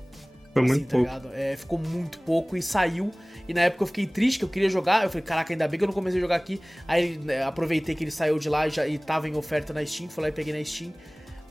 Foi assim, muito tá pouco. É, ficou muito pouco e saiu. E na época eu fiquei triste, que eu queria jogar. Eu falei, caraca, ainda bem que eu não comecei a jogar aqui. Aí né, aproveitei que ele saiu de lá e, já, e tava em oferta na Steam, fui lá e peguei na Steam.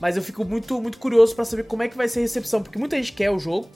Mas eu fico muito, muito curioso pra saber como é que vai ser a recepção, porque muita gente quer o jogo,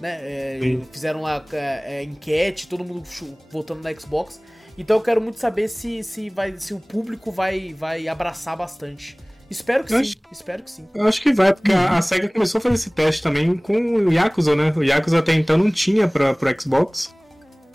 né? É, fizeram lá é, é, enquete, todo mundo votando na Xbox. Então eu quero muito saber se, se, vai, se o público vai, vai abraçar bastante. Espero que Eu sim, acho- espero que sim. Eu acho que vai, porque Uhum. a, a SEGA começou a fazer esse teste também com o Yakuza, né? O Yakuza até então não tinha pra, pro Xbox.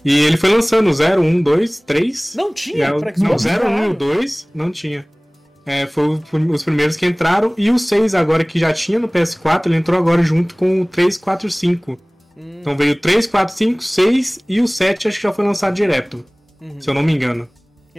E ele foi lançando o 0, 1, 2, 3. Não tinha o- pra não, Xbox? 0, 1 e caralho. o 2 não tinha. É, foi os primeiros que entraram. E o 6 agora que já tinha no PS4, ele entrou agora junto com o 3, 4, 5. Hum. Então veio o 3, 4, 5, 6 e o 7 acho que já foi lançado direto. Uhum. Se eu não me engano.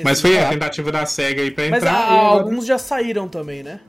Mas foi a tentativa da SEGA aí pra Mas entrar. a- e agora- alguns já saíram também, né?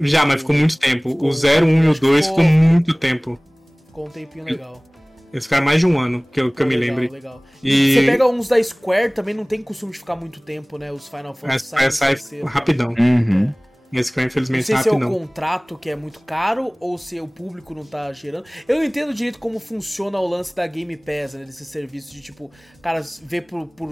Já, mas ficou muito tempo. Ficou- o 0, 1 e o acho que 2 ficou- ficou muito tempo. Ficou um tempinho legal. Eles ficaram mais de um ano, que eu, que eu me legal, lembre. Legal. E- Você pega uns da Square, também não tem costume de ficar muito tempo, né? Os Final Mas Fantasy sai, sai terceiro. rapidão. Uhum. Esse foi Não infelizmente sei se é o rapidão. contrato que é muito caro ou se o público não tá gerando. Eu não entendo direito como funciona o lance da Game Pass, né? Desse serviço de tipo, cara, ver por, por,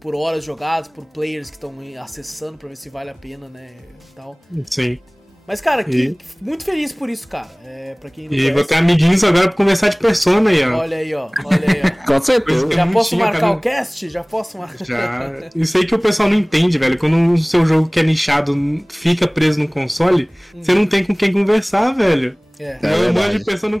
por horas jogadas, por players que estão acessando pra ver se vale a pena, né? Tal. Sim. Mas, cara, que- muito feliz por isso, cara. É, pra quem não E vou ter amiguinhos agora pra conversar de persona aí, ó. olha aí, ó. Olha aí, ó. Com certeza. Já posso tinha, marcar cara. o cast? Já posso marcar? Já. Isso aí que o pessoal não entende, velho. Quando o seu jogo que é nichado fica preso no console, você não tem com quem conversar, velho. É. É eu manjo de Persona, não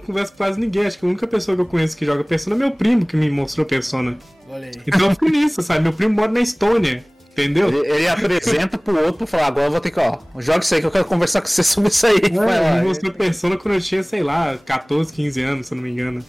converso com quase ninguém. Acho que a única pessoa que eu conheço que joga Persona é meu primo, que me mostrou Persona. Olha aí. Então eu fico nisso, sabe? Meu primo mora na Estônia, entendeu? Ele, ele apresenta pro outro pra falar, agora eu vou ter que, ó, joga isso aí que eu quero conversar com você sobre isso aí. Vai É, me mostrou Persona quando eu tinha, sei lá, 14, 15 anos, se eu não me engano.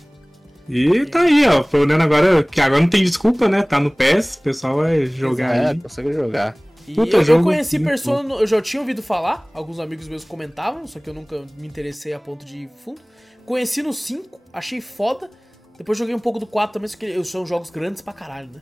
E tá aí, ó. Tô olhando agora, que agora não tem desculpa, né? Tá no PES, o pessoal vai jogar É, aí. consegue jogar. E Puta eu, eu jogo conheci Persona, no- eu já tinha ouvido falar, alguns amigos meus comentavam, só que eu nunca me interessei a ponto de ir fundo. Conheci no 5, achei foda. Depois joguei um pouco do 4 também, só que eles são jogos grandes pra caralho, né?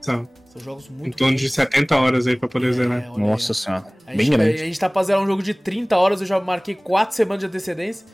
São São jogos em muito torno de grandes. 70 horas aí pra poder zerar. É, aí, Nossa ó. senhora. A Bem gente, grande. a gente tá pra zerar um jogo de 30 horas, eu já marquei 4 semanas de antecedência.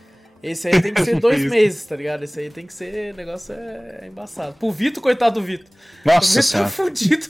Esse aí tem que ser dois meses, tá ligado? Esse aí tem que ser. O negócio é, embaçado. Pro Vitor, coitado do Vitor. O Nossa Vitor tá senhora, fudido.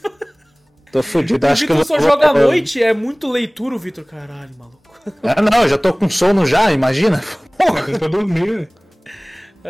tô fudido. O Acho que eu Vitor vou... só joga à noite, é muito leitura o Vitor. Caralho, maluco. Ah, não, eu já tô com sono já, imagina. Porra. Tá pra dormir, né?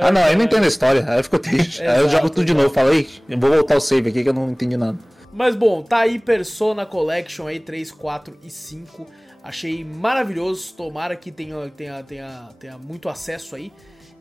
Ah, não, aí não entendo a história. Aí eu fico triste. aí eu Exato, jogo tudo de novo. Falei, eu vou voltar o save aqui que eu não entendi nada. Mas bom, tá aí Persona Collection aí 3, 4 e 5. Achei maravilhoso. Tomara que tenha, tenha, tenha, tenha muito acesso aí.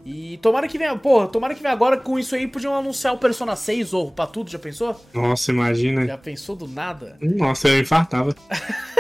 E tomara que venha, pô, tomara que venha agora com isso aí. Podiam anunciar o Persona 6 ou pra tudo, já pensou? Nossa, imagina. Já pensou do nada? Nossa, eu infartava.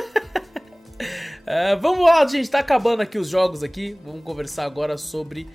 É, vamos lá, gente, tá acabando aqui os jogos aqui. Vamos conversar agora sobre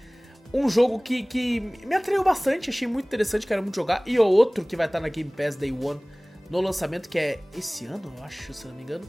um jogo que, que me atraiu bastante, achei muito interessante, quero muito jogar. E o outro que vai estar na Game Pass Day One no lançamento, que é esse ano, eu acho, se não me engano,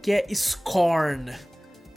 que é Scorn.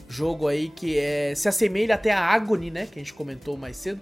Jogo aí que é, se assemelha até a Agony, né, que a gente comentou mais cedo.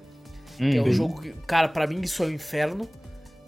Que é um Uhum. jogo que, cara, pra mim isso é o inferno.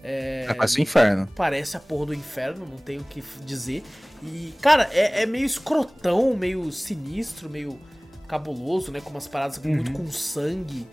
É, É quase um inferno. parece a porra do inferno, não tenho o que dizer. E, cara, é, é meio escrotão, meio sinistro, meio cabuloso, né? Com umas paradas muito com sangue.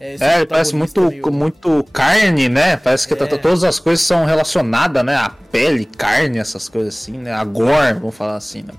Esse É, ele parece muito, meio- com muito carne, né? Parece que É. tá- todas as coisas são relacionadas, né? A pele, carne, essas coisas assim, né? A gore, vamos falar assim, né?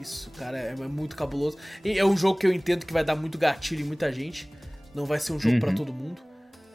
Isso, cara, é, é muito cabuloso. E é um jogo que eu entendo que vai dar muito gatilho em muita gente. Não vai ser um jogo pra todo mundo.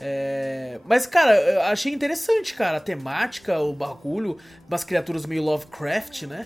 É, Mas, cara, eu achei interessante, cara. A temática, o bagulho, umas criaturas meio Lovecraft, né?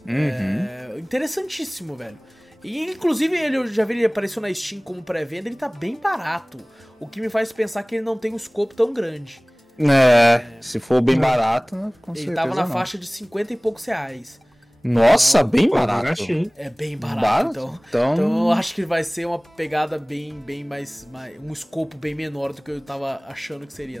É, interessantíssimo, velho. E inclusive ele, eu já vi ele apareceu na Steam como pré-venda, ele tá bem barato. O que me faz pensar que ele não tem um escopo tão grande. É, se for bem barato, né? Com ele tava na não. faixa de 50 e poucos reais. Nossa, bem Pô, barato. É bem barato, Barato? então. Então- Então eu acho que vai ser uma pegada bem, bem mais, mais- um escopo bem menor do que eu tava achando que seria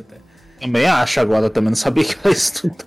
até. Também acho agora, também não sabia que era isso tudo.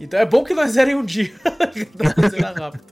Então é bom que nós zerem um dia. Zerar rápido.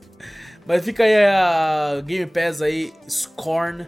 Mas fica aí a Game Pass aí, Scorn.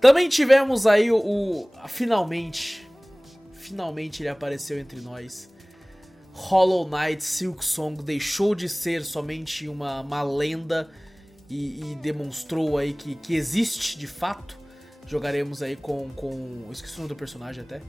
Também tivemos aí o, o- finalmente, finalmente ele apareceu entre nós. Hollow Knight Silk Song deixou de ser somente uma, uma lenda e, e demonstrou aí que, que existe de fato. Jogaremos aí com, com. Eu esqueci o nome do personagem até.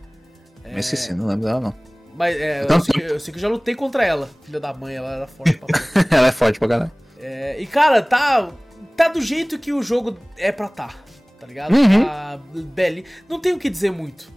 Mas esqueci, não lembro dela, não. Mas é, eu, Então sei que, eu sei que eu já lutei contra ela. Filha da mãe, ela era forte pra ela é forte pra caralho. É, e cara, tá. Tá do jeito que o jogo é pra tá. Tá ligado? Uhum. Tá beli. Não tem o que dizer muito.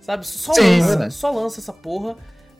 Sabe? Só Sim, lança. verdade. Só lança essa porra.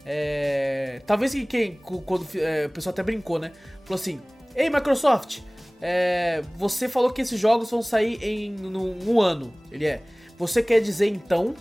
É, talvez que quem. Quando é, o pessoal até brincou, né? Falou assim: Ei, Microsoft, é, você falou que esses jogos vão sair em um ano. Ele é. Você quer dizer então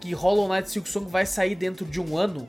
que Hollow Knight Silk Song vai sair dentro de um ano?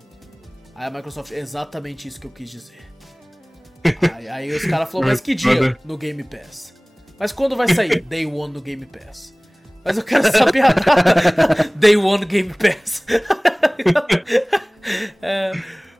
Aí a Microsoft, é exatamente isso que eu quis dizer. Aí, aí os caras falaram, mas que dia? Foda. No Game Pass. Mas quando vai sair? Day One no Game Pass. Mas eu quero saber a data. Day One Game Pass. É,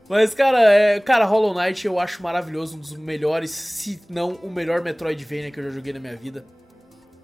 mas, cara, é, cara, Hollow Knight eu acho maravilhoso, um dos melhores, se não o melhor Metroidvania que eu já joguei na minha vida.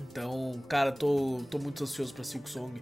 Então, cara, tô, tô muito ansioso pra Silk Song.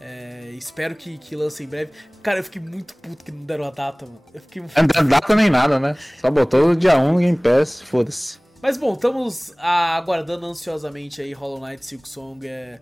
É, espero que, que lance em breve. Cara, eu fiquei muito puto que não deram a data, mano. Eu fiquei Não dá data nem nada, né? Só botou o dia 1 no Game Pass, foda-se. Mas bom, estamos aguardando ansiosamente aí Hollow Knight Silk Song. É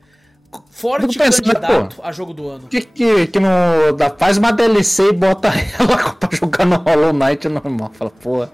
forte pensando, né, candidato a jogo do ano. Que, que, que não dá, faz uma DLC e bota ela pra jogar no Hollow Knight normal? Fala, porra.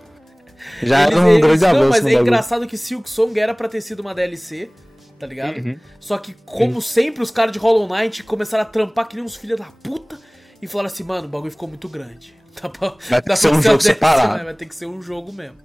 Já Eles- era um eles- grande Não, avanço mas é bagulho. engraçado que Silk Song era pra ter sido uma DLC, tá ligado? Uhum. Só que, como sempre, os caras de Hollow Knight começaram a trampar que nem uns filhos da puta e falaram assim, mano, o bagulho ficou muito grande. Dá pra, Vai ter dá que ser pra um jogo separado. né? Vai ter que ser um jogo mesmo.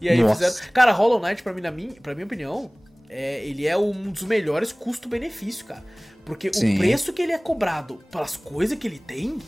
E aí Nossa. fizeram. Cara, Hollow Knight, pra mim, na minha, pra minha opinião, é, ele é um dos melhores custo-benefício, cara. Porque Sim. o preço que ele é cobrado pelas coisas que ele tem.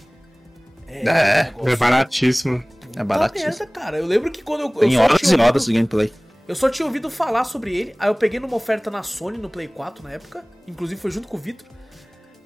É, É, um negócio É baratíssimo. É baratíssimo. merda, cara. Eu lembro que quando eu. eu Tem só horas e horas de gameplay. Eu só tinha ouvido falar sobre ele, aí eu peguei numa oferta na Sony, no Play 4 na época, inclusive foi junto com o Vitor.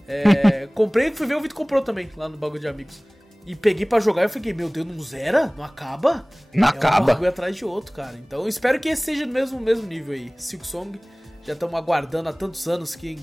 É, comprei e fui ver o Vitor comprou também, lá no bagulho de amigos. E peguei pra jogar e eu fiquei, meu Deus, não zera? Não acaba? Não é acaba. um bagulho atrás de outro, cara. Então eu espero que esse seja no mesmo, mesmo nível aí. Silk Song, já estamos aguardando há tantos anos que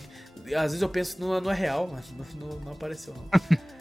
às vezes eu penso que não, é- não é real, mas não, não- não apareceu não.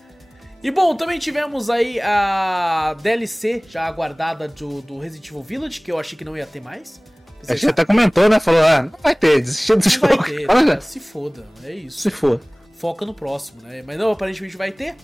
E bom, também tivemos aí a DLC já aguardada do, do Resident Evil Village, que eu achei que não ia ter mais. A gente até comentou, né? Falou, ah, não vai ter, desistiu do Não jogo. vai ter, Olha, cara, se foda, é isso. se for. foca no próximo, né? Mas não, aparentemente vai ter.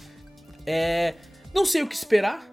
É, não sei o que esperar.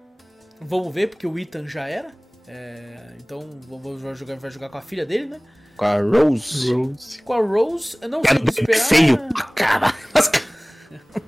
Vamos ver, porque o Ethan já era. É, então vamos jogar, vai jogar com a filha dele, né? Com a Rose. Rose. Com a Rose, eu não sei Cara, o que esperar. feio pra caralho.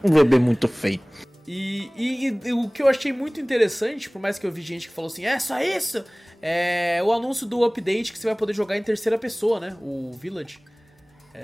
Um bebê muito feio. E, e- e o que eu achei muito interessante, por mais que eu vi gente que falou assim, é só isso, é o anúncio do update que você vai poder jogar em terceira pessoa, né? O Village.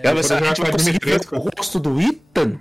Se a jogar vai conseguir ver o rosto do Ethan.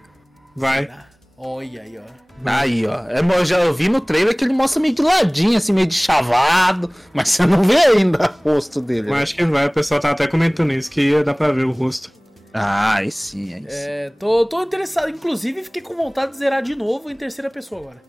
Vai. Ah, olha aí, ó. Aí, ó. É, Eu já vi no trailer que ele mostra meio de ladinho, assim, meio de chavado. Mas você não vê ainda o rosto dele. Eu né? acho que vai, o pessoal tá até comentando isso, que ia dar pra ver o rosto. Ah, aí sim, aí sim. É, tô, tô interessado, inclusive fiquei com vontade de zerar de novo em terceira pessoa agora.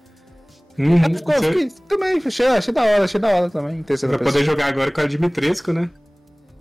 É, ficou- você fiquei- também, achei, achei da hora, achei da hora também. em Terceira vai pessoa. poder jogar agora com a Dimitrescu, né?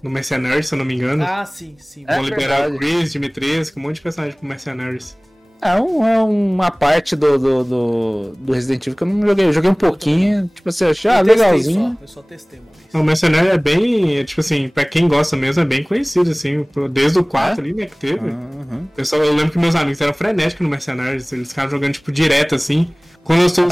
No Mercenaries, se eu não me engano. Ah, sim, sim. É Vão liberar verdade. o Chris, Dimitrescu, um monte de personagem pro Mercenaries. É, um- é uma parte do, do, do, do Resident Evil que eu não joguei. Eu joguei um pouquinho, tipo assim, achei ah, Eu legalzinho. Só, eu só testei uma vez. O Mercenaries é bem, é, tipo assim, pra quem gosta mesmo, é bem conhecido, assim, desde o 4 É? ali, né, que teve. Uhum. Pessoal, eu lembro que meus amigos eram frenéticos no Mercenaries, eles ficavam jogando, tipo, direto, assim. Quando eu sou o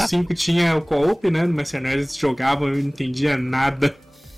5 tinha o co-op, né, no Mercenaries, eles jogavam, eu não entendia nada.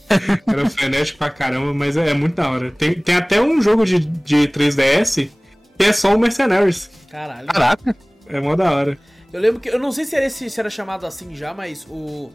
Era frenético pra caramba, mas é, é muito da hora. Tem, tem até um jogo de, de 3DS que é só o Mercenaries. Caralho. Caraca. É mó da hora. Eu lembro que. Eu não sei se era, esse, se era chamado assim já, mas o.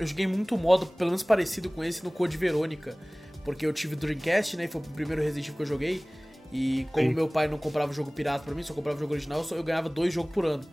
Eu joguei muito modo, pelo menos parecido com esse, no Code Verônica. Porque eu tive Dreamcast, né? e Foi o primeiro Resident Evil que eu joguei. E como Sim. meu pai não comprava jogo pirata pra mim, só comprava jogo original, eu, só, eu ganhava dois jogos por ano.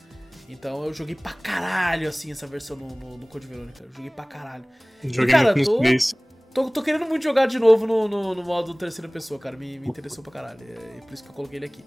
Então eu joguei pra caralho, assim, essa versão no, no, no Code Verônica. Eu joguei pra caralho. Joguei cara, muito tô-. Tô, tô querendo muito jogar de novo no, no, no modo terceira pessoa, cara. Me, me interessou pra caralho. É, por isso que eu coloquei ele aqui.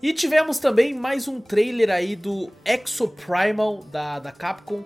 E tivemos também mais um trailer aí do Exoprimal da, da Capcom.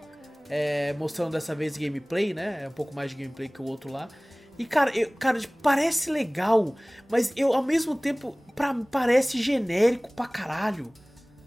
é, mostrando dessa vez gameplay, né? É um pouco mais de gameplay que o outro lá. E, cara, eu, cara, parece legal, mas eu, ao mesmo tempo, pra, parece genérico pra caralho.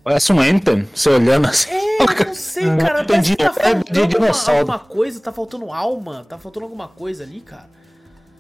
Parece um Anthem, você olhando assim. É, eu não sei, cara. Parece que tá é de faltando dinossauro. alguma coisa, tá faltando alma, tá faltando alguma coisa ali, cara.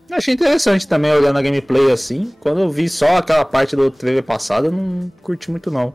Eu achei interessante também olhando a gameplay assim. Quando eu vi só aquela parte do trailer passado, eu não curti muito não.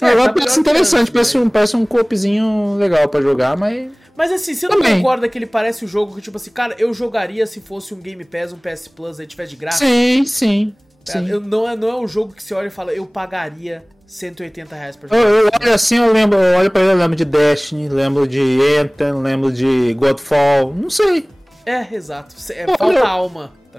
É, Agora tá parece interessante, parece, né? um, parece um coopzinho legal pra jogar, mas. Mas assim, você não Também. concorda que ele parece o jogo que, tipo assim, cara, eu jogaria se fosse um Game Pass, um PS Plus, aí tivesse de graça? Sim, sim. Cara, sim. eu- não, é, não é um jogo que você olha e fala, eu pagaria 180 reais pra Eu, jogar. eu olho assim, eu lembro, eu olho pra ele, eu lembro de Destiny, lembro de Anthem, lembro de Godfall, não sei. É, exato. É, Pô, falta eu- alma, tá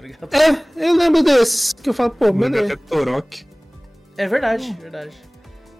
ligado? É, eu lembro desses, que eu falo, pô, beleza. até Torok. É verdade, verdade.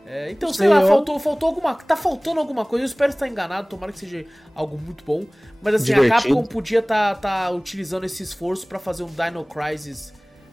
É, então, sei Sei, lá, eu- faltou, faltou alguma. Tá faltando alguma coisa. Eu espero estar enganado, tomara que seja algo muito bom. Mas assim, a Divertido. Capcom podia estar tá, utilizando esse esforço pra fazer um Dino Crisis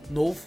novo.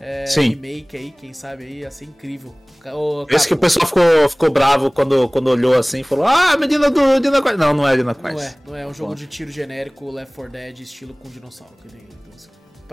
É, Sim. remake aí, quem sabe aí, ia ser incrível. Ô, Esse que o pessoal ficou, ficou bravo quando, quando olhou assim e falou, ah, menina do Dina Quest. Não, não é Dina Quest. Não é, não é um jogo Bom. de tiro genérico Left 4 Dead estilo com dinossauro. Que nem, Pa-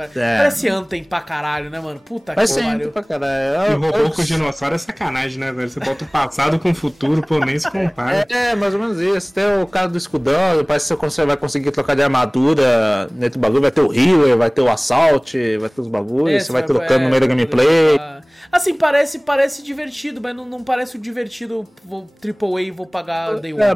É. Parece Anthem pra caralho, né, mano? Puta que pariu. pra E caralho. robô com dinossauro é sacanagem, né, velho? Você bota o passado com o futuro, pô, nem se compara. É, mais ou menos isso. Tem o cara do escudão, parece que você vai conseguir trocar de armadura dentro do bagulho. Vai ter o healer, vai ter o assault, vai ter os bagulhos, É, você vai é, trocando no meio da gameplay. trocar. Assim, parece, parece divertido, mas não, não parece o divertido vou, AAA e vou pagar Day One. É,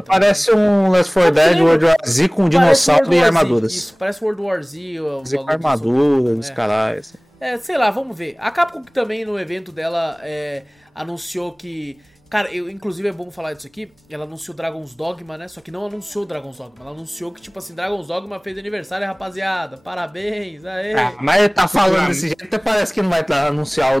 parece um Left 4 Sabe que Dead? World War Z com Parece dinossauro e Z, armaduras. Isso, parece World War Z. Z com bagulho do armadura, dos É. caralho. assim. É, sei lá, vamos ver. A Capcom também no evento dela é, anunciou que. Cara, eu, inclusive é bom falar disso aqui. Ela anunciou Dragon's Dogma, né? Só que não anunciou Dragon's Dogma. Ela anunciou que, tipo assim, Dragon's Dogma fez aniversário, rapaziada. Parabéns, aê. Ah, mas ele tá falando desse jeito, até parece que não vai tá- anunciar o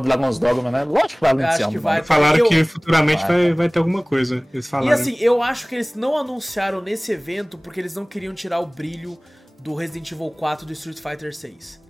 Dragon's Dogma, né? Lógico que vai acho anunciar. que um vai. Falaram Eu- que futuramente Vai, vai, vai ter alguma coisa. Eles E falaram. assim, eu acho que eles não anunciaram nesse evento porque eles não queriam tirar o brilho do Resident Evil 4 do Street Fighter 6.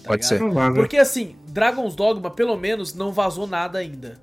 tá Pode ligado? ser. Porque assim, Dragon's Dogma, pelo menos, não vazou nada ainda.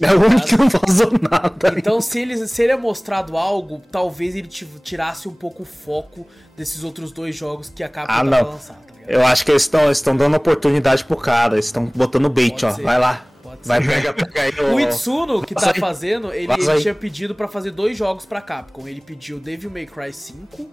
É o único que não vazou nada. Então, se ele, se ele é mostrado algo, talvez ele ti- tirasse um pouco o foco desses outros dois jogos que a Capcom Ah, não. pra lançar, tá? Eu acho que eles estão dando oportunidade pro cara, eles estão botando bait, Pode ó. ser. Vai lá. Pode Vai, ser. pega, pega aí O o. Itsuno, que tá fazendo, ele, ele tinha pedido pra fazer dois jogos pra Capcom. Ele pediu Devil May Cry 5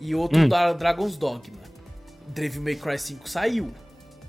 e outro Hum. da Dragon's Dogma. Devil May Cry 5 saiu,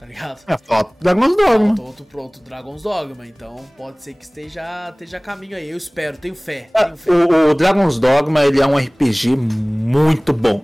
tá ligado? É, falta Dragon's Dogma. Falta outro, outro Dragon's Dogma, então pode ser que esteja, esteja a caminho aí. Eu espero, tenho fé. Ah, Tenho fé. O, o Dragon's Dogma, ele é um RPG muito bom.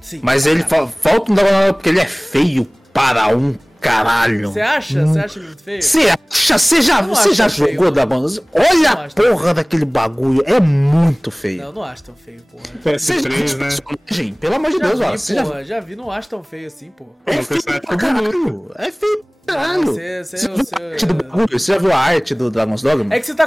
Sim, Mas ele fa- falta um Dragon's Dogma porque ele é feio para um caralho. Você acha? Você acha muito feio? Você acha? Você já, você já tão feio, jogou mano. Dragon's Olha a porra daquele bagulho. É muito feio. Não, não acho tão feio, porra. Você já viu PS3, os né? personagens? Pelo amor de Já Deus, vi, ó. Você já porra, já vi, não acho tão feio assim, porra. É O feio. É feio caralho. Você- você- Você viu você-? Você já viu a arte do Dragon's Dogma? É que você tá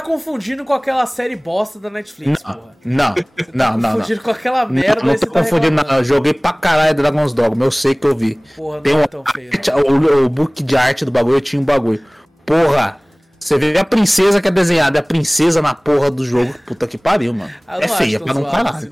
confundindo com aquela série bosta da Netflix, porra. Não, não, não, não. Confundindo com aquela merda Não, não você tô tá confundindo, não. Eu joguei pra caralho Dragon's Dogma. Eu sei que eu vi. Porra, não Tem é tão feio, arte- o, o book de arte do bagulho tinha um bagulho. Porra, você vê a princesa que é desenhada, é a princesa na porra do jogo. Puta que pariu, mano. Ah, é feia pra não caralho.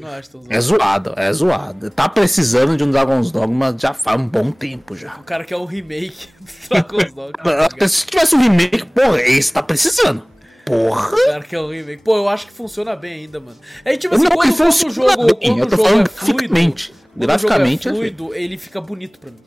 É zoado, é zoado. Tá precisando de um Dragon's Dogma já faz um bom tempo já. O cara quer um remake do Dragon's Dogma. tá se tivesse um remake, porra, esse tá precisando. Porra. O cara quer um remake. Pô, eu acho que funciona bem ainda, mano. É tipo assim, Não, quando, quando o jogo, bem, quando eu o tô jogo falando é fluido, graficamente. quando é jogo é fluido, ele fica bonito pra mim.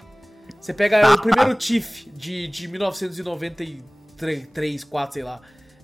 Você pega Ah. o primeiro TIFF de, de 1993, 4, sei lá.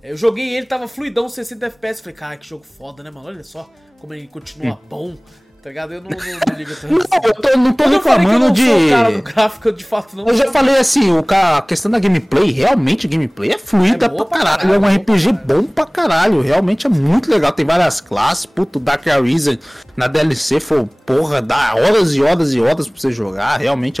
É, Eu joguei ele, tava fluidão, 60 FPS. Falei, cara, que jogo foda, né, mano? Olha só como ele continua bom. Tá ligado? Eu não, não, não ligo tanto. Não, assim. eu tô, não tô Quando eu falei que eu reclamando não de. sou o cara do gráfico, eu de fato não Eu já falei assim, o a questão da gameplay, realmente a gameplay é fluida É pra caralho. caralho, É um pra RPG bom pra caralho. Realmente é muito legal. Tem várias classes. Puto, Dark Arisen na DLC foi, porra, dá horas e horas e horas pra você jogar. Realmente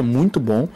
é muito bom.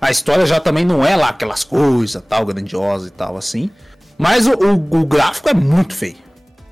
A história já também não é lá aquelas coisas tal, grandiosa e tal assim. Mas o, o- o gráfico é muito feio.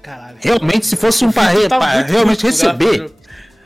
Caralho. Realmente, se fosse um pra, Tá realmente o gráfico receber,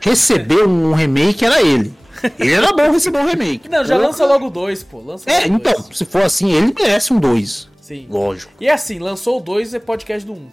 receber um remake era ele. Ele era bom receber um remake. Não, já lança logo dois, pô. Lança É, então, dois. se for assim, ele merece um 2. Sim. Lógico. E assim, lançou o 2 é podcast do 1. Um.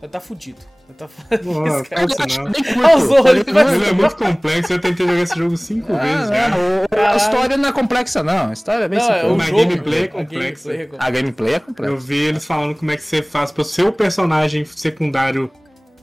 Vai tá fudido. Tá Esse cara- Ah, Ele é muito complexo, eu tentei jogar esse jogo cinco vezes já. a história não é complexa, não. A história é bem Não, é o simples. Mas a jogo, gameplay é a complexa. é A gameplay é Eu complexa. vi eles falando como é que você faz pro seu personagem secundário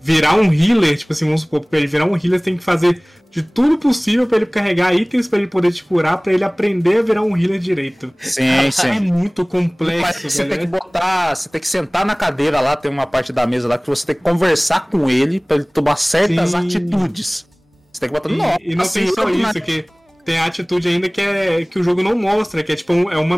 virar um healer, tipo assim, vamos supor, pra ele virar um healer, você tem que fazer de tudo possível pra ele carregar itens pra ele poder te curar, pra ele aprender a virar um healer direito. Sim, É sim. muito Mas complexo, você tem que botar, você tem que sentar na cadeira lá, tem uma parte da mesa lá que você tem que conversar com ele pra ele tomar certas Sim. atitudes. Você tem que botar E, Nossa, e não tem só isso, que tem a atitude ainda que, é, que o jogo não mostra, que é tipo é uma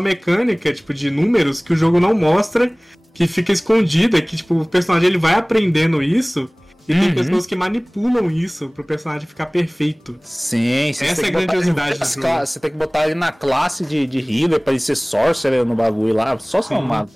mecânica tipo de números que o jogo não mostra, que fica escondida, que tipo, o personagem ele vai aprendendo isso, e tem Uhum. pessoas que manipulam isso pro personagem ficar perfeito. Sim, sim. Essa tem é a botar grandiosidade nas do jogo. Você tem que botar ele na classe de, de healer pra ele ser sorcerer no bagulho lá. Só Uhum. amado.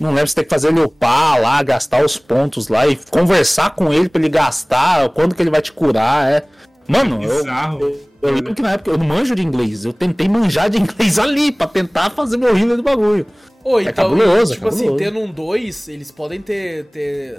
Não lembro, você tem que fazer ele upar lá, gastar os pontos lá e conversar com ele pra ele gastar, quando que ele vai te curar, é. Mano, eu, Bizarro. eu, eu lembro que na época eu não manjo de inglês. Eu tentei manjar de inglês ali pra tentar fazer meu healer do bagulho. Ô, então, cabuloso, é tipo assim, cabuloso. tendo um 2, eles podem ter, ter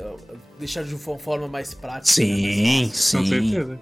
deixado de uma forma mais prática. Sim, Com sim. certeza.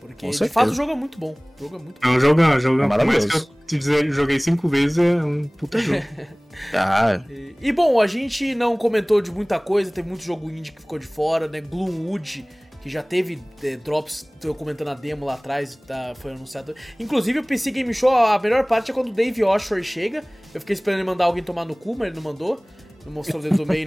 Porque com de certeza. fato o jogo é muito bom. O jogo é muito bom. É um jogão, é um jogão. É Por mais maravilhoso. que eu te dizer, joguei cinco vezes, é um puta jogo. Ah, E, e, bom, a gente não comentou de muita coisa, teve muito jogo indie que ficou de fora, né? Gloomwood, que já teve é, drops, tô comentando a demo lá atrás, tá, foi anunciado. Inclusive o PC Game Show, a melhor parte é quando o Dave Oshore chega. Eu fiquei esperando ele mandar alguém tomar no cu, mas ele não mandou. Não mostrou o dedo do meio em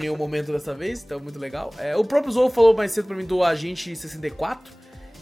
nenhum momento dessa vez, então muito legal. É, o próprio Zou falou mais cedo pra mim do Agente 64,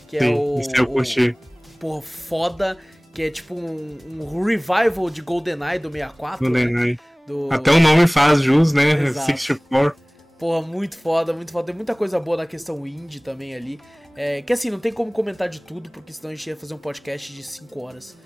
que é Sim, o. isso eu o- curti. porra, foda, que é tipo um, um revival de GoldenEye do 64. né? GoldenEye. Do... Até o nome faz jus, né? Exato. 64. Porra, muito foda, muito foda. Tem muita coisa boa na questão indie também ali. É, que assim, não tem como comentar de tudo, porque senão a gente ia fazer um podcast de 5 horas.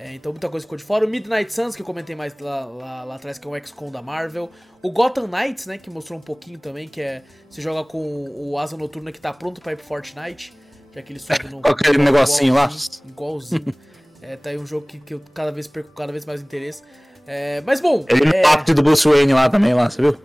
É, então muita coisa ficou de fora. O Midnight Suns, que eu comentei mais lá, lá, lá atrás, que é um XCOM da Marvel. O Gotham Knights, né, que mostrou um pouquinho também, que é... Você joga com o Asa Noturna que tá pronto pra ir pro Fortnite, já que ele sobe no... Aquele negocinho lá. Igualzinho. é, tá aí um jogo que, que eu cada vez perco cada vez mais interesse. É, mas bom... ele é... lápide do Bruce Wayne lá também, lá, você viu?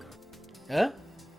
Hã?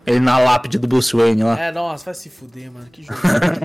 Ele na lápide do Bruce Wayne lá. É, nossa, vai se fuder, mano. Que jogo.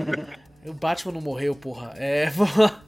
o Batman não morreu, porra. É, vamos lá.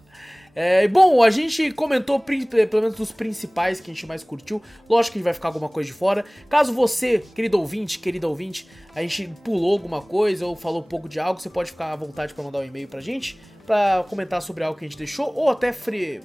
É, bom, a gente comentou pelo menos dos principais que a gente mais curtiu. Lógico que vai ficar alguma coisa de fora. Caso você, querido ouvinte, querido ouvinte, a gente pulou alguma coisa ou falou um pouco de algo, você pode ficar à vontade para mandar um e-mail pra gente para comentar sobre algo que a gente deixou ou até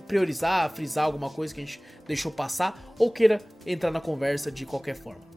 priorizar, frisar alguma coisa que a gente deixou passar ou queira entrar na conversa de qualquer forma.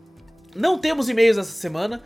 Não temos e-mails essa semana.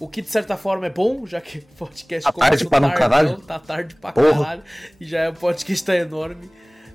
O que de certa forma é bom, já que o podcast tá tarde pra não caralho. tá tarde pra Porra. caralho. E já é um podcast tá enorme.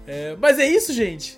É, mas é isso, gente.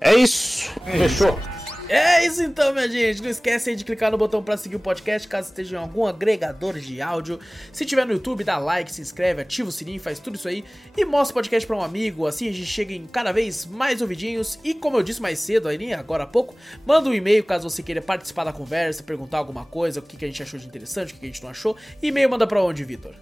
É isso. É Fechou. Isso. É isso então, minha gente. Não esquece de clicar no botão para seguir o podcast caso esteja em algum agregador de áudio. Se tiver no YouTube, dá like, se inscreve, ativa o sininho, faz tudo isso aí e mostra o podcast para um amigo. Assim a gente chega em cada vez mais ouvidinhos. E como eu disse mais cedo, aí, agora há pouco, manda um e-mail caso você queira participar da conversa, perguntar alguma coisa, o que, que a gente achou de interessante, o que, que a gente não achou. E-mail manda para onde, Vitor?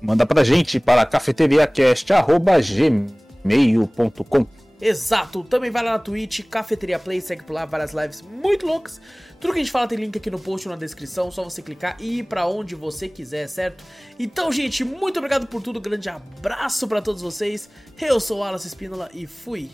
Manda pra gente para cafeteriacast.gmail.com Exato, também vai lá na Twitch, Cafeteria Play, segue por lá várias lives muito loucas. Tudo que a gente fala tem link aqui no post ou na descrição, só você clicar e ir pra onde você quiser, certo? Então, gente, muito obrigado por tudo, grande abraço para todos vocês. Eu sou o Alas Espínola e fui.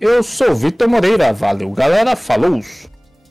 Eu sou Vitor Moreira, valeu galera, falou!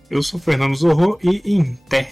Eu sou Fernando Zorro e em té.